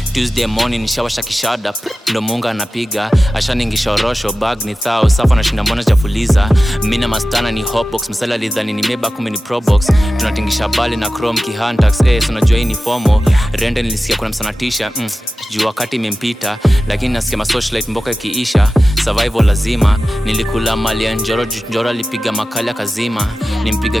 Tuesday morning nishawasha kishada ndo munga anapiga. Ashaningisha orosho bag ni thao safa nashinda mbona chafuliza mina mastana ni hotbox msala lidhani ni meba kume ni probox tunatingisha bali na crom kihantax eh, so hii ni fomo. Rende nilisikia kuna msanatisha mm, juu wakati imempita. Lakini nasikia masocialite mboka ikiisha survival lazima. Nilikula mali ya njoro njoro alipiga makali akazima. Nimpiga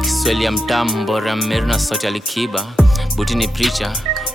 kiswahili ya mtamu mbora na sauti alikiba buti ni preacher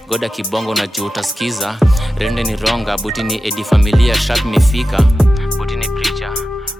goda kibongo na juu utasikiza. Rende ni ronga buti ni edi familia sharp imefika buti ni preacher.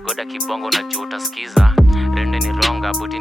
Goda kibongo na juu utasikiza ronga buti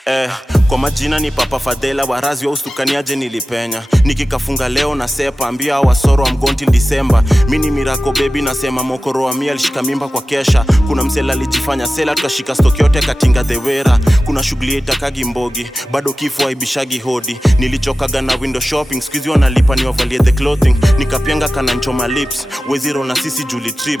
eh, kwa majina ni papa fadhela warazi waustukaniaje nilipenya? Nikikafunga leo na sepa ambia wasoro wa mgonti disemba. Mi ni mirako bebi nasema mokoro wa mi alishika mimba kwa kesha. Kuna msela alijifanya sela tukashika stoki yote katinga dhewera kuna shughuli itakagi mbogi bado kifo aibishagi hodi. Nilichokaga na window shopping skuizi wanalipa niwavalie the clothing. Nikapianga kananchoma lips weziro na sisi juli trip.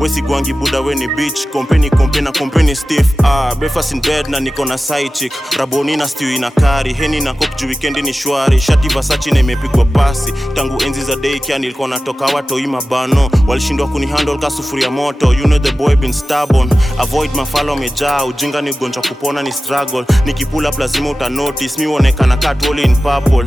Wesigwangi buda weni beach kompeni kompe na kompeni stiff ah, breakfast in bed na niko na side raboni na stew ina kari. Heni na kok juu weekend ni shwari. Shati vasachi na imepigwa pasi. Tangu enzi za daycare nilikuwa natoka watoi mabano. Walishindwa kunihandle ka sufuria moto. You know the boy been stubborn. Avoid mafalo amejaa ujinga ni ugonjwa kupona ni struggle. Nikipula up uta notice mi uonekana kat all in purple.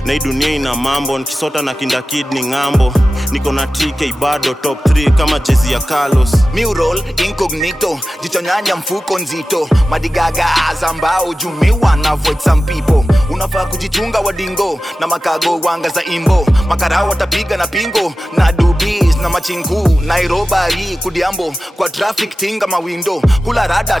Na hii dunia ina mambo. Nikisota na kinda kid ni ng'ambo. Niko na tk bado top 3 kama jezi ya carlos. Mural incognito. Jichonyanya mfuko nzito madigaga azambao jumiwa na avoid some people. Unafaa kujichunga wadingo na makago wanga za imbo. Makarao watapiga na pingo na dubis na machinku nairobari kudiambo. Kwa traffic tinga mawindo. Kula rada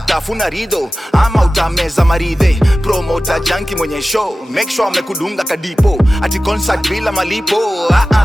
tafuna ridho. Ama utameza maridhe. Promota janki mwenye show. Make sure amekudunga kadipo. Ati concert bila malipo. Ah, ah,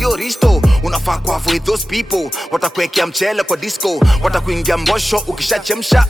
your risto. Unafaa ku avoid those people. Watakuwekea mchele kwa disco. Watakuingia mbosho ukishachemsha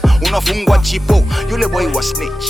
unafungwa chipo yule boy wa snitch.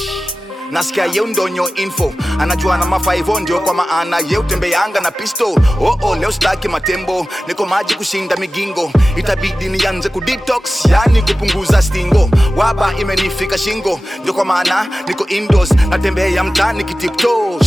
Nasikia ye ndonyo info. Anajua na mafaivo ndio kwa maana ye utembeanga na pistol. Oo oh, leo staki matembo. Niko maji kushinda migingo. Itabidi nianze kudetox yani kupunguza stingo. Waba imenifika shingo. Ndio kwa maana niko indoors natembea mtani kitipto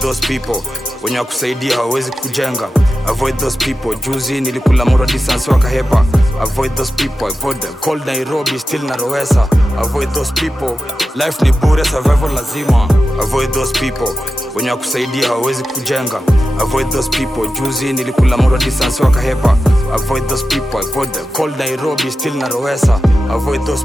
those people. Wenye wakusaidia hawawezi kujenga avoid those people. Juzi nilikula mura distance wakahepa avoid those people. Avoid them. cold nairobi still narowesa avoid those people. Life ni bure survival lazima. Avoid those people. Wenye wakusaidia hawawezi kujenga. Avoid those people. Juzi nilikula mura distance wakahepa avoid those people. Avoid them. Cold nairobi still narowesa avoid those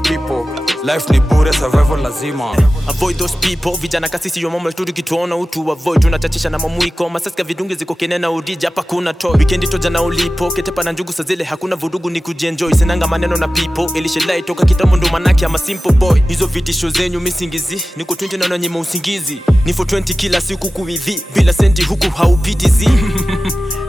people. Life ni bure survival lazima. Avoid those people. Vijana kasisi yomomo tu tukituona utu. Avoid tunachachisha na mamuiko. Masaska vidungi ziko kenena udija hapa kuna to wikendi toja na ulipo. Ketepa na njugu sazile hakuna vurugu ni kujienjoy sinanga maneno na pipo. Ilishelai toka kitambo ndo manake ama simple boy. Hizo vitisho zenyu misingizi. Niko 20 na nanyima usingizi. Ni for 20 kila siku kuivi bila senti huku haupiti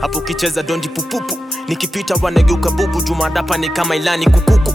hapo kicheza dondi pupupu. Nikipita wanageuka bubu jumadapa ni kama ilani kukuku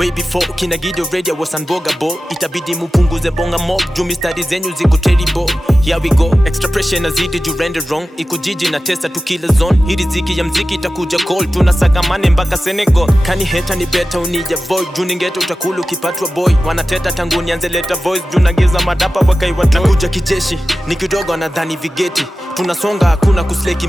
way before kina gido radio was unbogable itabidi mupunguze bonga mob juu mistari zenyu ziko terrible here we go. Extra pressure nazidi juu render wrong. Iko jiji na testa tu kila zone. Hii riziki ya mziki itakuja call tunasagamane mpaka senegal. Kani heta ni beta unija void juu ningeta utakulu ukipatwa boy. Wanateta tangu nianze leta voice. Juu nageza madapa wakaiwatakuja kijeshi ni kidogo anadhani vigeti. Tunasonga hakuna kusleki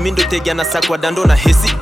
mindo tegi anasakwa dando na hesi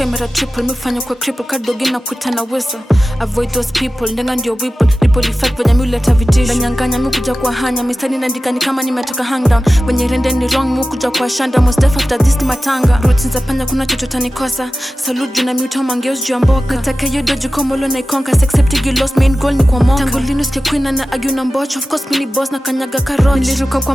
mara triple mifanya kwa cripple kadogi na kuita na wisa avoid those people ndenga ndio whipple lipolifat venye miuleta vitisho nanyanganya mikuja kwa hanya mistari naandika ni kama nimetoka hangdown wenye rende ni wrong mukuja kwa shanda most def after this ni matanga roots za panya kuna chochote nikosa salute juu na miuta mangeos juu ya mboka. Nataka hiyo doji komolo na ikonka accept you lost main goal ni kwa moka tangu linus ke queen na agu na mbocho of course mini boss na kanyaga karoch. Niliruka kwa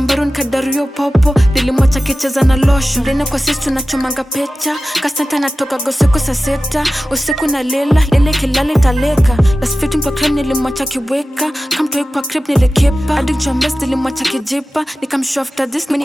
mbaron kadario popo. Nilimwacha kicheza na losho. Ndene kwa sisi tunachomanga pecha. Kasanta natoka goseko saa sita usiku na lela lele kilala italeka lasfiti kwa krem nilimwacha kiweka. Kamtoi kwa krip nilikipa. Jombes nilimwacha kijipa. Nikamshua after this mini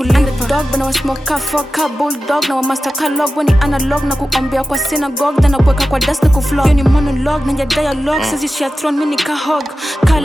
bana wasmoka foka bulldog. Na wamastaka kalog weni analog na kuombea kwa synagogue. Then nakuweka kwa ni kuflog hiyo ni monologue na ya dialogue. Throne mini kahog ka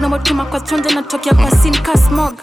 na watuma kwa throne natokea kwa sin ka smog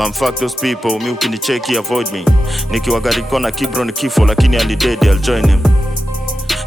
Man, fuck those people, mi ukinicheki avoid me. Nikiwagarikona ni kifo lakini alidedi I'll him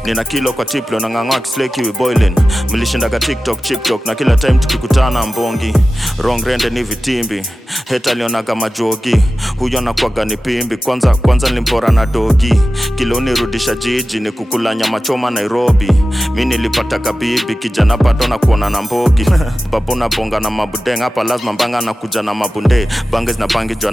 nina kilo kwa tiplo na ng'ang'oa kisleki we boiling. Mlishindaga tiktok chiptok na kila time tukikutana mbongi. Wrong rende ni vitimbi. Heta alionaga majogi. Huyo anakwaga ni pimbi. Kwanza kwanza nilimpora na dogi. Kilo nirudisha jiji ni kukula nyama choma nairobi. Mi nilipata kabibi kijana bado na kuona na mbogi. Babo na bonga na mabudeng hapa lazima mbanga na kuja na mabunde. Bange zina bangi jwa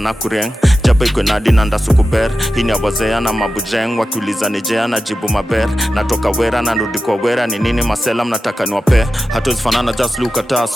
na kureng jaba ikwe nadi na ndasukuber hii ni awazea na mabujeng wakiuliza nijea na jibu maber. Natoka wera na rudi kwa wera ni nini masela mnataka niwape. Hatuwezifanana just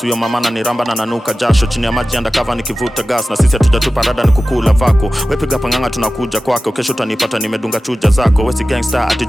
huyo mama na niramba na nanuka jasho. Chini ya maji andakava nikivuta gas na sisi hatujatupa rada ni kukula vako. Wepiga panganga tunakuja kwako kesho utanipata nimedunga chuja zako. Wesi gangsta ati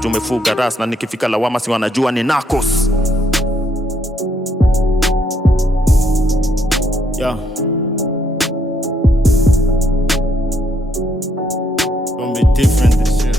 ras na nikifika lawama si wanajua ni nakos Yeah. Be different this year.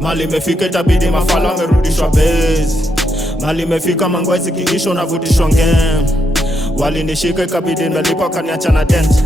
Mali imefika itabidi mafala amerudishwa base. Mali imefika mangwezi kiisho unavutishwa ngem. Walinishika ikabidi nimelipa kaniacha na dent.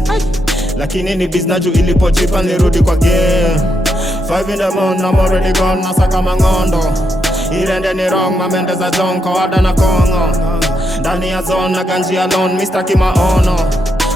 Lakini ni biznaju ilipochipa nirudi kwa game. Nasaka mangondo. Irende ni wrong, mamende za jonko wada na kongo. Ndani ya zone na ganji alone, Mr.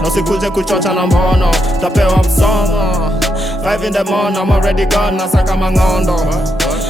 Kimaono nasikuje kuchocha na mbono tapewa msomo Five in the morning, I'm already gone, nasaka mangondo.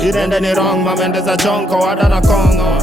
Irende ni wrong, mamende za jonko wada na kongo.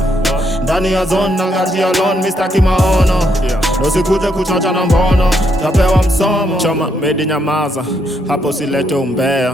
Ndani ya zone na ganji alone, Mr. Kimaono. Nasikuje kuchocha na mbono tapewa msomo. Choma medi nyamaza hapo silete umbea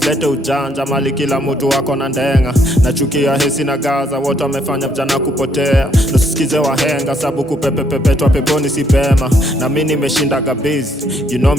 usilete ujanja mali kila mtu wako na ndenga. Nachukia hesi na gaza wote wamefanya vijana kupotea. Nusisikize wahenga sabu kupepepepetwa peponi si pema. Na mi nimeshinda gabizi you know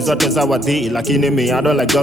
zote za wadhii lakini mi like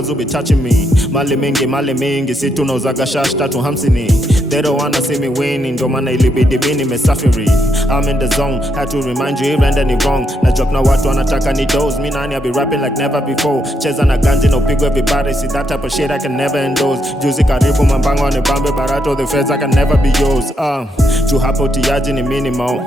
mali mingi mali mingi si tunauzaga shash tatu hamsini they don't wanna see me winning ndo maana ilibidi mi nimesafiri I'm in the zone had to remind you irende ni wrong. Na drop na watu wanataka ni dose mi nani I be rapping like never before. Cheza na ganji na upigwe vibari see that type of shit I can never endorse. Juzi karibu mambango ni bambe barato the feds I can never be yours. Uh, juu hapo tiaji ni minimal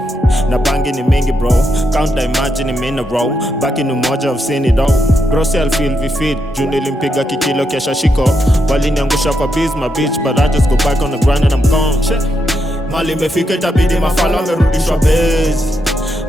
na bangi ni mingi bro. Count the imagine in a row. Baki ni moja of seen it all bro self feel we feed, juu nilimpiga kikilo kesha shiko. Waliniangusha kwa biz my bitch but I just go back on the grind and Gone Shit. mali imefika itabidi mafala amerudishwa bezi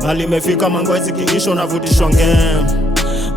mali imefika mangwezi kiisho navutishwa ngem.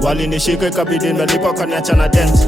Walinishika ikabidi nimelipa kaniacha na dent.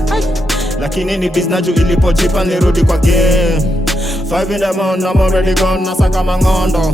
Lakini ni biznaju ilipojipa nirudi kwa game. Nasaka mangondo.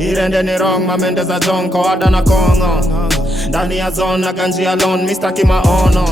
Irende ni wrong mamende za jonko ada na kongo. Ndani ya zone na ganji alone mistaki maono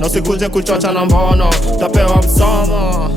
na usikuje kuchocha na mbono tapewa msomo.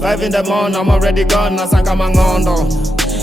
Five in the morning, I'm already gone, nasaka mangondo.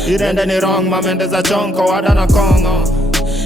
Irende ni wrong mamende za jonko ada na kongo.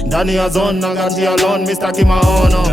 Ndani ya zone na ganji alone mistaki maono.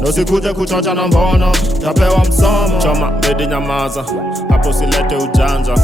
Na kuchocha na mbono tapewa msomo. Choma bedi nyamaza. Hapo silete ujanja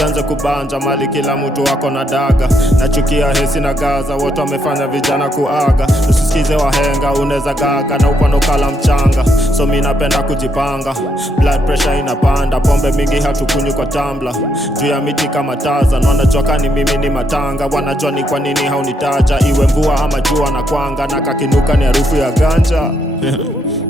usianze kubanja mali kila mtu wako na daga. Nachukia hesi na gaza wote wamefanya vijana kuaga. Usisikize wahenga unaweza gaga na upanokala mchanga. So mi napenda kujipanga. Blood pressure inapanda pombe mingi hatukunywi kwa tambla juu ya miti kama taza wanajua kani mimi ni matanga. Wanajua ni kwa nini haunitaja. Iwe mvua ama jua na kwanga na kakinuka ni harufu ya ganja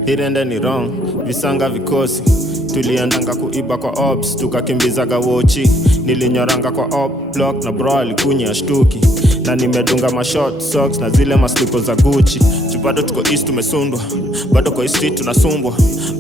irende ni wrong. Visanga vikosi. Tuliendanga kuiba kwa ops tukakimbizaga wochi nilinyoranga kwa op block na bro alikunya shtuki. Na nimedunga mashort socks na zile maslipo za guchi bado tuko east tumesundwa. Bado kwa street tunasumbwa.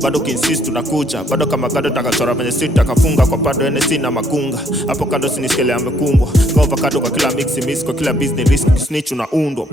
Bado kinsist tunakucha, bado kama gado takachora venye street takafunga kwa pado nsc na makunga. Hapo kando siniskele amekumbwa. Kwa avocado kwa kila mix miss kwa kila business risk snitch unaundwa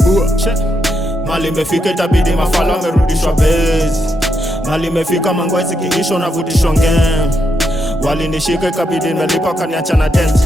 mali imefika itabidi mafala wamerudishwa bezi mali imefika mangwezi kingisho navutishwa ngem. Walinishika ikabidi nimelipa kaniacha na dent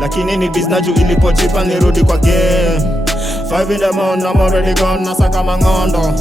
lakini ni biznaju ilipojipa nirudi kwa game. Five in the morning, I'm already gone, nasaka mangondo.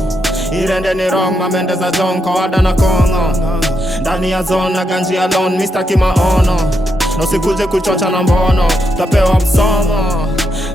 Irende ni wrong mamende za jonko kawada na kongo. Ndani ya zone na ganji alone mistaki maono. Nosikuje kuchocha na mbono tapewa msomo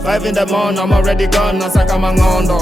Five in the morning, I'm already gone, nasaka mangondo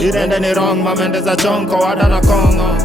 irende ni wrong mamende za wada ada na kongo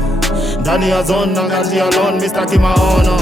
ndani ya zone na ganji alone mistaki maono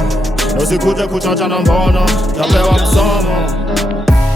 usikuje kuchocha na mbono tapewa msomo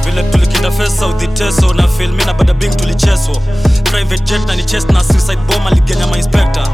vile tulikinda fesa udhiteso na filmi na bada bing tulicheso. Private jet na ni chest na suicide bomb aligenya mainspector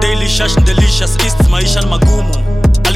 daily shash delicious east maisha magumu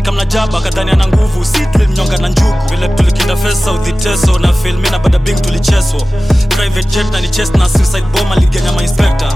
alikamna jaba kadhani ana nguvu. Si tulimnyonga na njuku vile tulikinda fesa udhiteso na filmi na bada bing tulicheswa. Private jet na ni chest na suicide bomb aligenya mainspector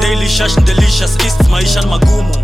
daily shash delicious east maisha magumu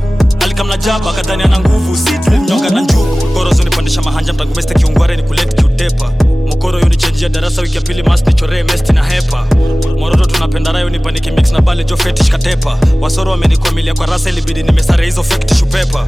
alikamna jaba kadhani ana nguvu. Si na njugu. Gorozo nipandisha mahanja mtangumeste kiungware ni kulet kiutepa mokoro yo nichenjia darasa wiki ya pili mas nichoree mesti na hepa. Moroto tunapenda rayo nipaniki mix na bale jo fetish katepa. Wasoro wamenikwamilia kwa rasa ilibidi nimesare hizo fektishupepa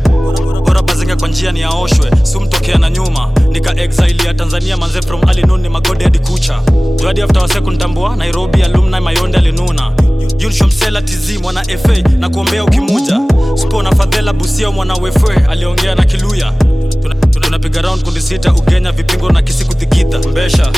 bora bazinga kwa njia ni aoshwe sumtokea na nyuma. Nika exile ya tanzania manze from alinun ni magode hadi kucha. Joadi after nairobi alumni mayonde alinuna yunshomsela tizi mwana fa na kuombea ukimuja. Spo na fadhela busia mwana wefe aliongea na kiluya. Tunapiga tuna, tuna round kundi sita ugenya vipingo na kisi kuthigitha mbesha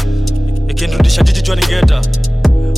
ikinrudisha jiji jua ningeta.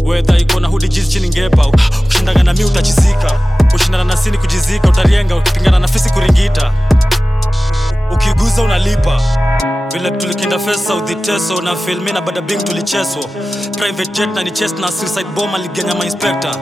Wedha iko na hudi jizi chini ngepa. Na mi utachizika kushindana na sini kujizika utarienga ukipingana na fisi kuringita ukiguza unalipa. Vile tulikinda fesa na filmi na badabing tulicheswa private na ni na suicide bomb aligenya mainspector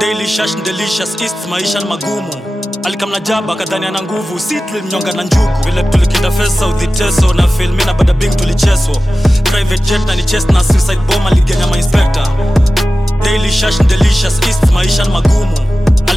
daily shash delicious east maisha ni magumu. Alikamna jaba kadhani ana nguvu si tulimnyonga na njuku vile tulikinda fesa na filmi na badabing tulicheswa private na ni na suicide bomb aligenya mainspector daily shash delicious east maisha ni magumu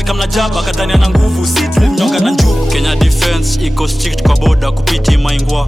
alikamna jaba kadhani ana nguvu si mnyonga na njuu kenya defense iko strict kwa boda kupiti maingwa.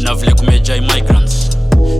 Na vile kumejai migrants.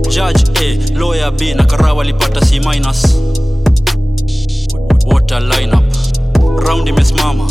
Judge a lawyer b na karawa walipata c minus. Water lineup. Round imesimama.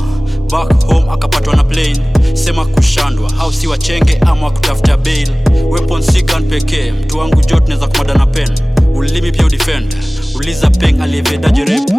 Back home akapatwa na plane. Sema kushandwa. Au si wachenge ama kutafuta bail. Weapon si gun pekee. Mtu wangu jot naweza kumada na pen. Ulimi pia udefend. Uliza peng aliyevedaje rep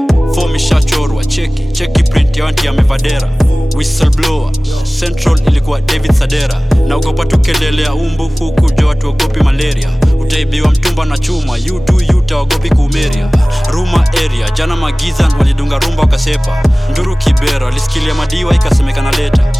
cheki cheki print ya wanti amevadera whistleblower. Central ilikuwa david sadera. Naogopa tukendelea umbu huku jo watuogopi malaria. Utaibiwa mtumba na chuma u utaogopi kuumeria. Ruma area jana magizan walidunga rumba wakasepa. Nduru kibera walisikilia madiwa ikasemekana leta.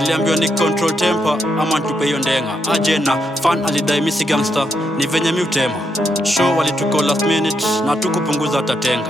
Niliambiwa ni control temper ama ntupe hiyo ndenga. Aje na fan alidai misi gangster ni venye mi utema show walituko last minute na tukupunguza watatenga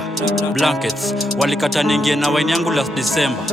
blankets walikata ningie na waini yangu last december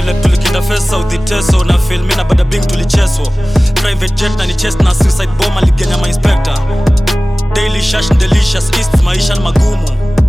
vile tulikinda fesa udhiteso na filmi na bada bing tulicheswa private jet na ni chest na suicide bomb aligenya mainspector daily shash delicious east maisha ni magumu.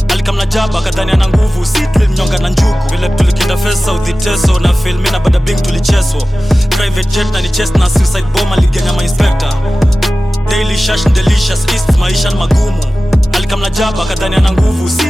Alikamna jaba kadhani ana nguvu si mnyonga na njuku vile tulikinda fesa udhiteso Teso na filmi na bada bing tulicheswa private jet na ni chest na suicide bomb aligenya ma inspector. Daily shash delicious east maisha ni magumu alikamna jaba kadhani ana nguvu si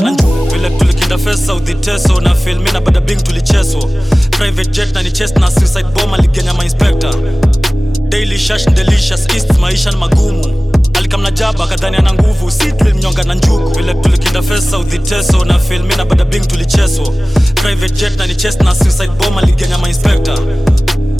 na njuu vile tulikinda fesa South na filmi na bada bing tulicheswa private jet na ni chest na suicide bomb aligenya ma daily shash delicious east maisha ni magumu. Alikamna jaba kadhani ana nguvu si tulimnyonga na njuku vile tulikinda fesa South na filmi na bada bing tulicheswa private jet na ni chest na suicide bomb aligenya ma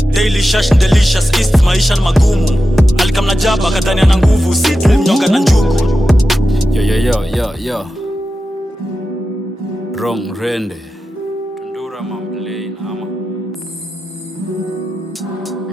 daily shash delicious east maisha ni magumu. Alikamna jaba kadhani ana nguvu si na njugu yo yo yo yo yo. Wrong rende. Tundura mamplain ama.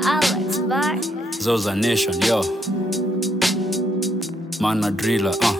Alex Bar. zoza nation yo. Mana driller uh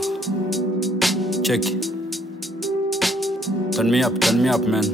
check. Turn me up turn me up man.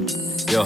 Yo.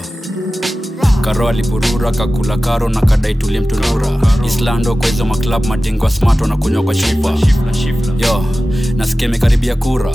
Karo aliburura kakula karo na kadai tulimtundura islando kwa hizo maklab madingwa smart wanakunywa kwa chipa yo nasikia imekaribia kura.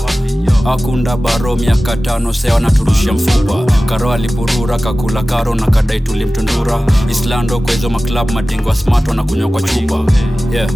Akunda baro miaka tano sea wanaturushia mfupa. Karo alipurura kakula karo na kadai tulimtundura. Islando kwa maklab madingwa smart wanakunywa kwa chupa. Yeah.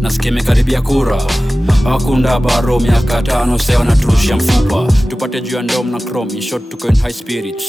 Nasikia imekaribia kura. Akunda baro miaka tano sea wanaturushia mfupa. Tupate juu ya ndom na crom short tuko in high spirits.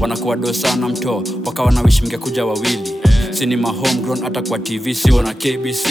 Wanakuwa do sana mto wakawa na wishi mngekuja wawili sinima homegrown hata kwa tv sio na kbc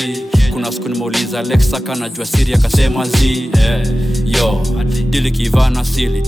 kuna siku nimeuliza alexa kanajua siri akasema z. Yeah. yo dili kivana silit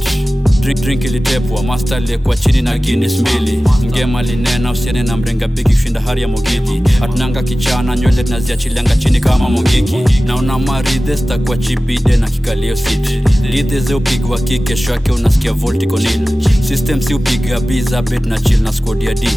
drink, drink ilitepwa master aliyekuwa chini na guinness mbili. Mgema linena usiene na mrenga bigi kushinda hari ya mogiki hatunanga kichana nywele tunaziachilianga chini kama mogiki naona maridhe sitakuwa chibide na kikalio siti. Lidhe ze upigwa ki kesho yake unasikia volticonil system si upiga biza bet na chill na squad ya d.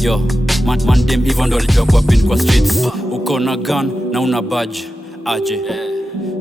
Yo man, mandem hivyo ndo alijua kuwa pin kwa streets. Uko na gun na una badge. Aje.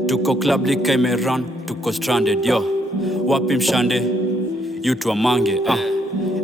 Tuko club lika imeran tuko stranded yo. Wapi mshande? Yutu amange ah.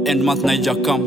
end month naija kam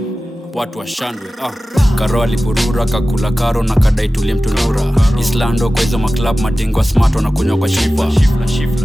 watu washandwe ah. karo alipurura kakula karo na kadai tulimtundura islando kwa hizo maklab madingo smart wanakunywa kwa shifa.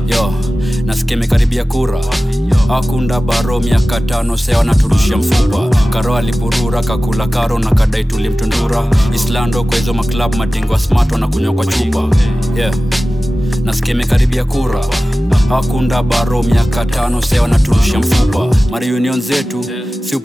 Yo nasikia imekaribia kura. Akunda baro miaka tano sea wanaturushia mfupa. Karo alipurura kakula karo na kadai tulimtundura. Islando kwa maklab madingwa smart wanakunywa kwa chupa. Yeah. Nasikia imekaribia kura. Akunda baro miaka tano sea wanaturushia mfupa. Mariunion zetu si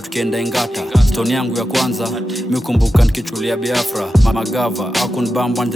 tukienda ingata stoni yangu ya kwanza mikumbuka nikichulia biafra mamagava akunbamba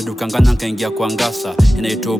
nkaingia kwa ngasa. Inaitwa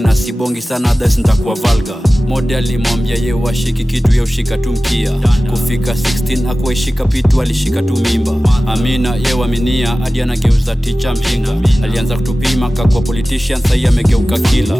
na sibongi sana thes ntakuwa valga mode alimwambia ye washiki kitu ye ushika tu mkia. Kufika 16 akuwaishika pitu alishika tu mimba. Amina ye waminia hadi anageuza ticha mjinga. Alianza kutupima kakwa politician sahii amegeuka kila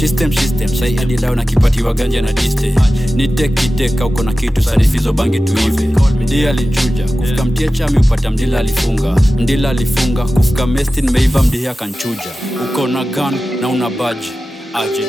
system system sai hadi lao na kipatiwa ganja na diste. Nitekiteka uko na kitu sarifizo bangi tuive mdia alichuja kufika mtia chami upata mdila alifunga. Mdila alifunga kufika mestin meiva mdihi akanchuja. Uko na gan na una baji aje.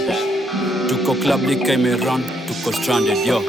Tuko club lika imeran tuko stranded yo.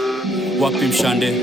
Wapi mshande?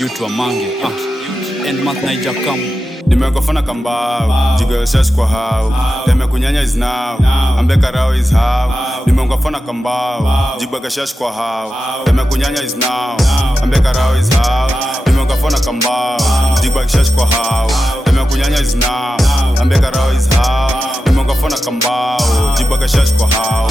Yutwa mange ah. end naija kam nimekofana kambao jigoshash kwa hao. Temekunyanya is now ambe karao is hao nimeungafana kambao jibakashash kwa hao. Temekunyanya is now ambe karao is hao nimeungafana kambao jibakashash kwa hao. Temekunyanya is now ambe karao is hao nimeungafana kambao jibakashash kwa hao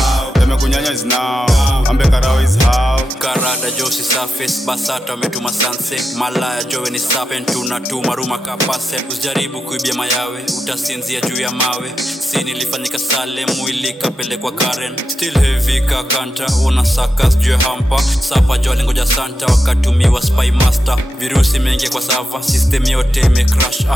temekunyanya is now. Ambe karao is how karada josi surface basata ametuma sanse malaya jowe ni sapen tunatuma ruma kapase usijaribu kuibia mayawe utasinzia juu ya mawe. Si nilifanyika sale mwili kapelekwa karen. Still heavy kakanta una sakas juu ya hampa. Sapa jo alingoja santa wakatumiwa spy master. Virusi mengi kwa sava system yote imecrash ah,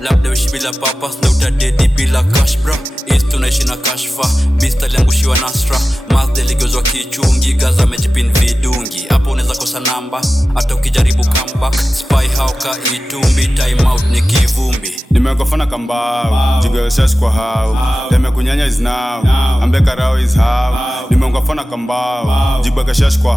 labda uishi bila papas na utadedi bila cash bra. Is tunaishi na kashfa bist aliangushiwa nasra math kichungi gaza amejipin vidungi. Hapo unaweza kosa namba hata ukijaribu comeback spy hauka itumbi time out ni kivumbi. Nimekofana kambao jigoshash kwa hao temekunyanya is now ambekarao is how. Nimeungafana kambao jibakashash kwa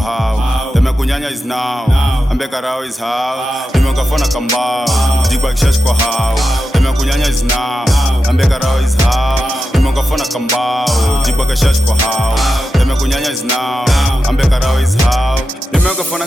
hao temekunyanya is now ambekarao is how. Nimeungafana kambao jibakashash kwa hao nimekunyanya is now ambekarao is how nimekafona kambao jibaga kwa hao. Nimekunyanya is now ambe is how.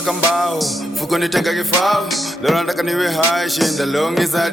Kambao fuko nitenga kifao. Leo niwe hai shinda longi za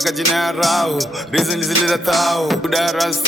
kajina ya rao reason thao.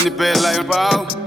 Nipela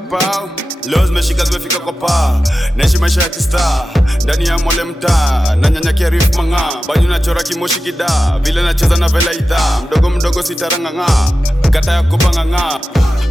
pao leo zimeshika zimefika kwa paa naishi maisha ya kistaa. Ndani ya mole mtaa na nyanyakia rif mang'aa. Banyu nachora kimoshi kidaa vile nacheza na vela idhaa. Mdogo mdogo sitarang'ang'aa kata ya kopa ng'ang'aa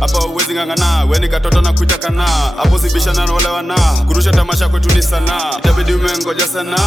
hapa uwezi ng'ang'ana weni katoto na kuita kana hapo sibishana na wale wana kurusha tamasha kwetu ni sana, itabidi umengoja sana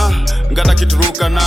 ngata kiturukana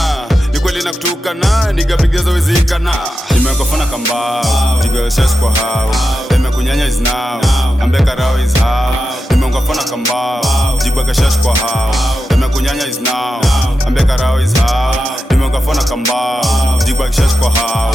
ni kweli na kutukana nigapigezo wezikana nimekofana kambao nigaweshes kwa hao. Nimekunyanya is now ambe karao is how. Nimeungafana kambao jibagashash kwa hao. Nimekunyanya is now ambe karao is how. Nimeungafana kambao jibagashash kwa hao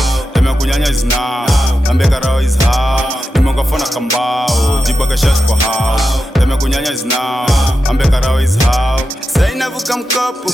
nimekunyanya is now. Ambe karao is how. Nimeungafana kambao jibagashash kwa hao nimekunyanya is now. Ambe karao is how. Sainavuka mkopo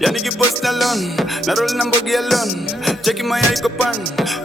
yani kipost alone lon na roll na mbogi alone. Cheki maya iko pan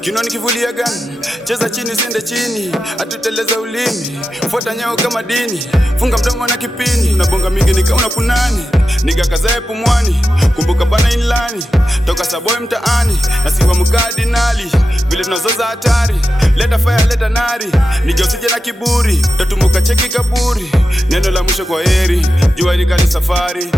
kinoni kivulia gan cheza chini sende chini atuteleza ulimi. Fuata nyao kama dini funga mdomo na kipini. Nabonga mingi nikaona kunani nigakazae pumwani. Kumbuka bana inlani toka saboy mtaani. Na mkadinali vile tunazoza hatari. Leta faya leta nari nigeusije na kiburi. Tatumbuka cheki kaburi neno la mwisho kwa heri. Jua likali safari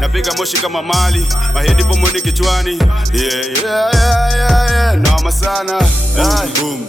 napiga moshi kama mali mahedi pomoni kichwani yeah, yeah, yeah, yeah, yeah. noma sana boom, boom.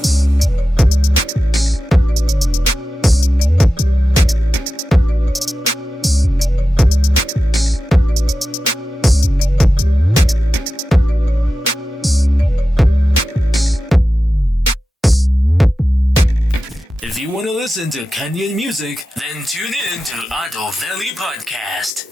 If you want to listen to Kenyan music, then tune in to Ado Valley Podcast.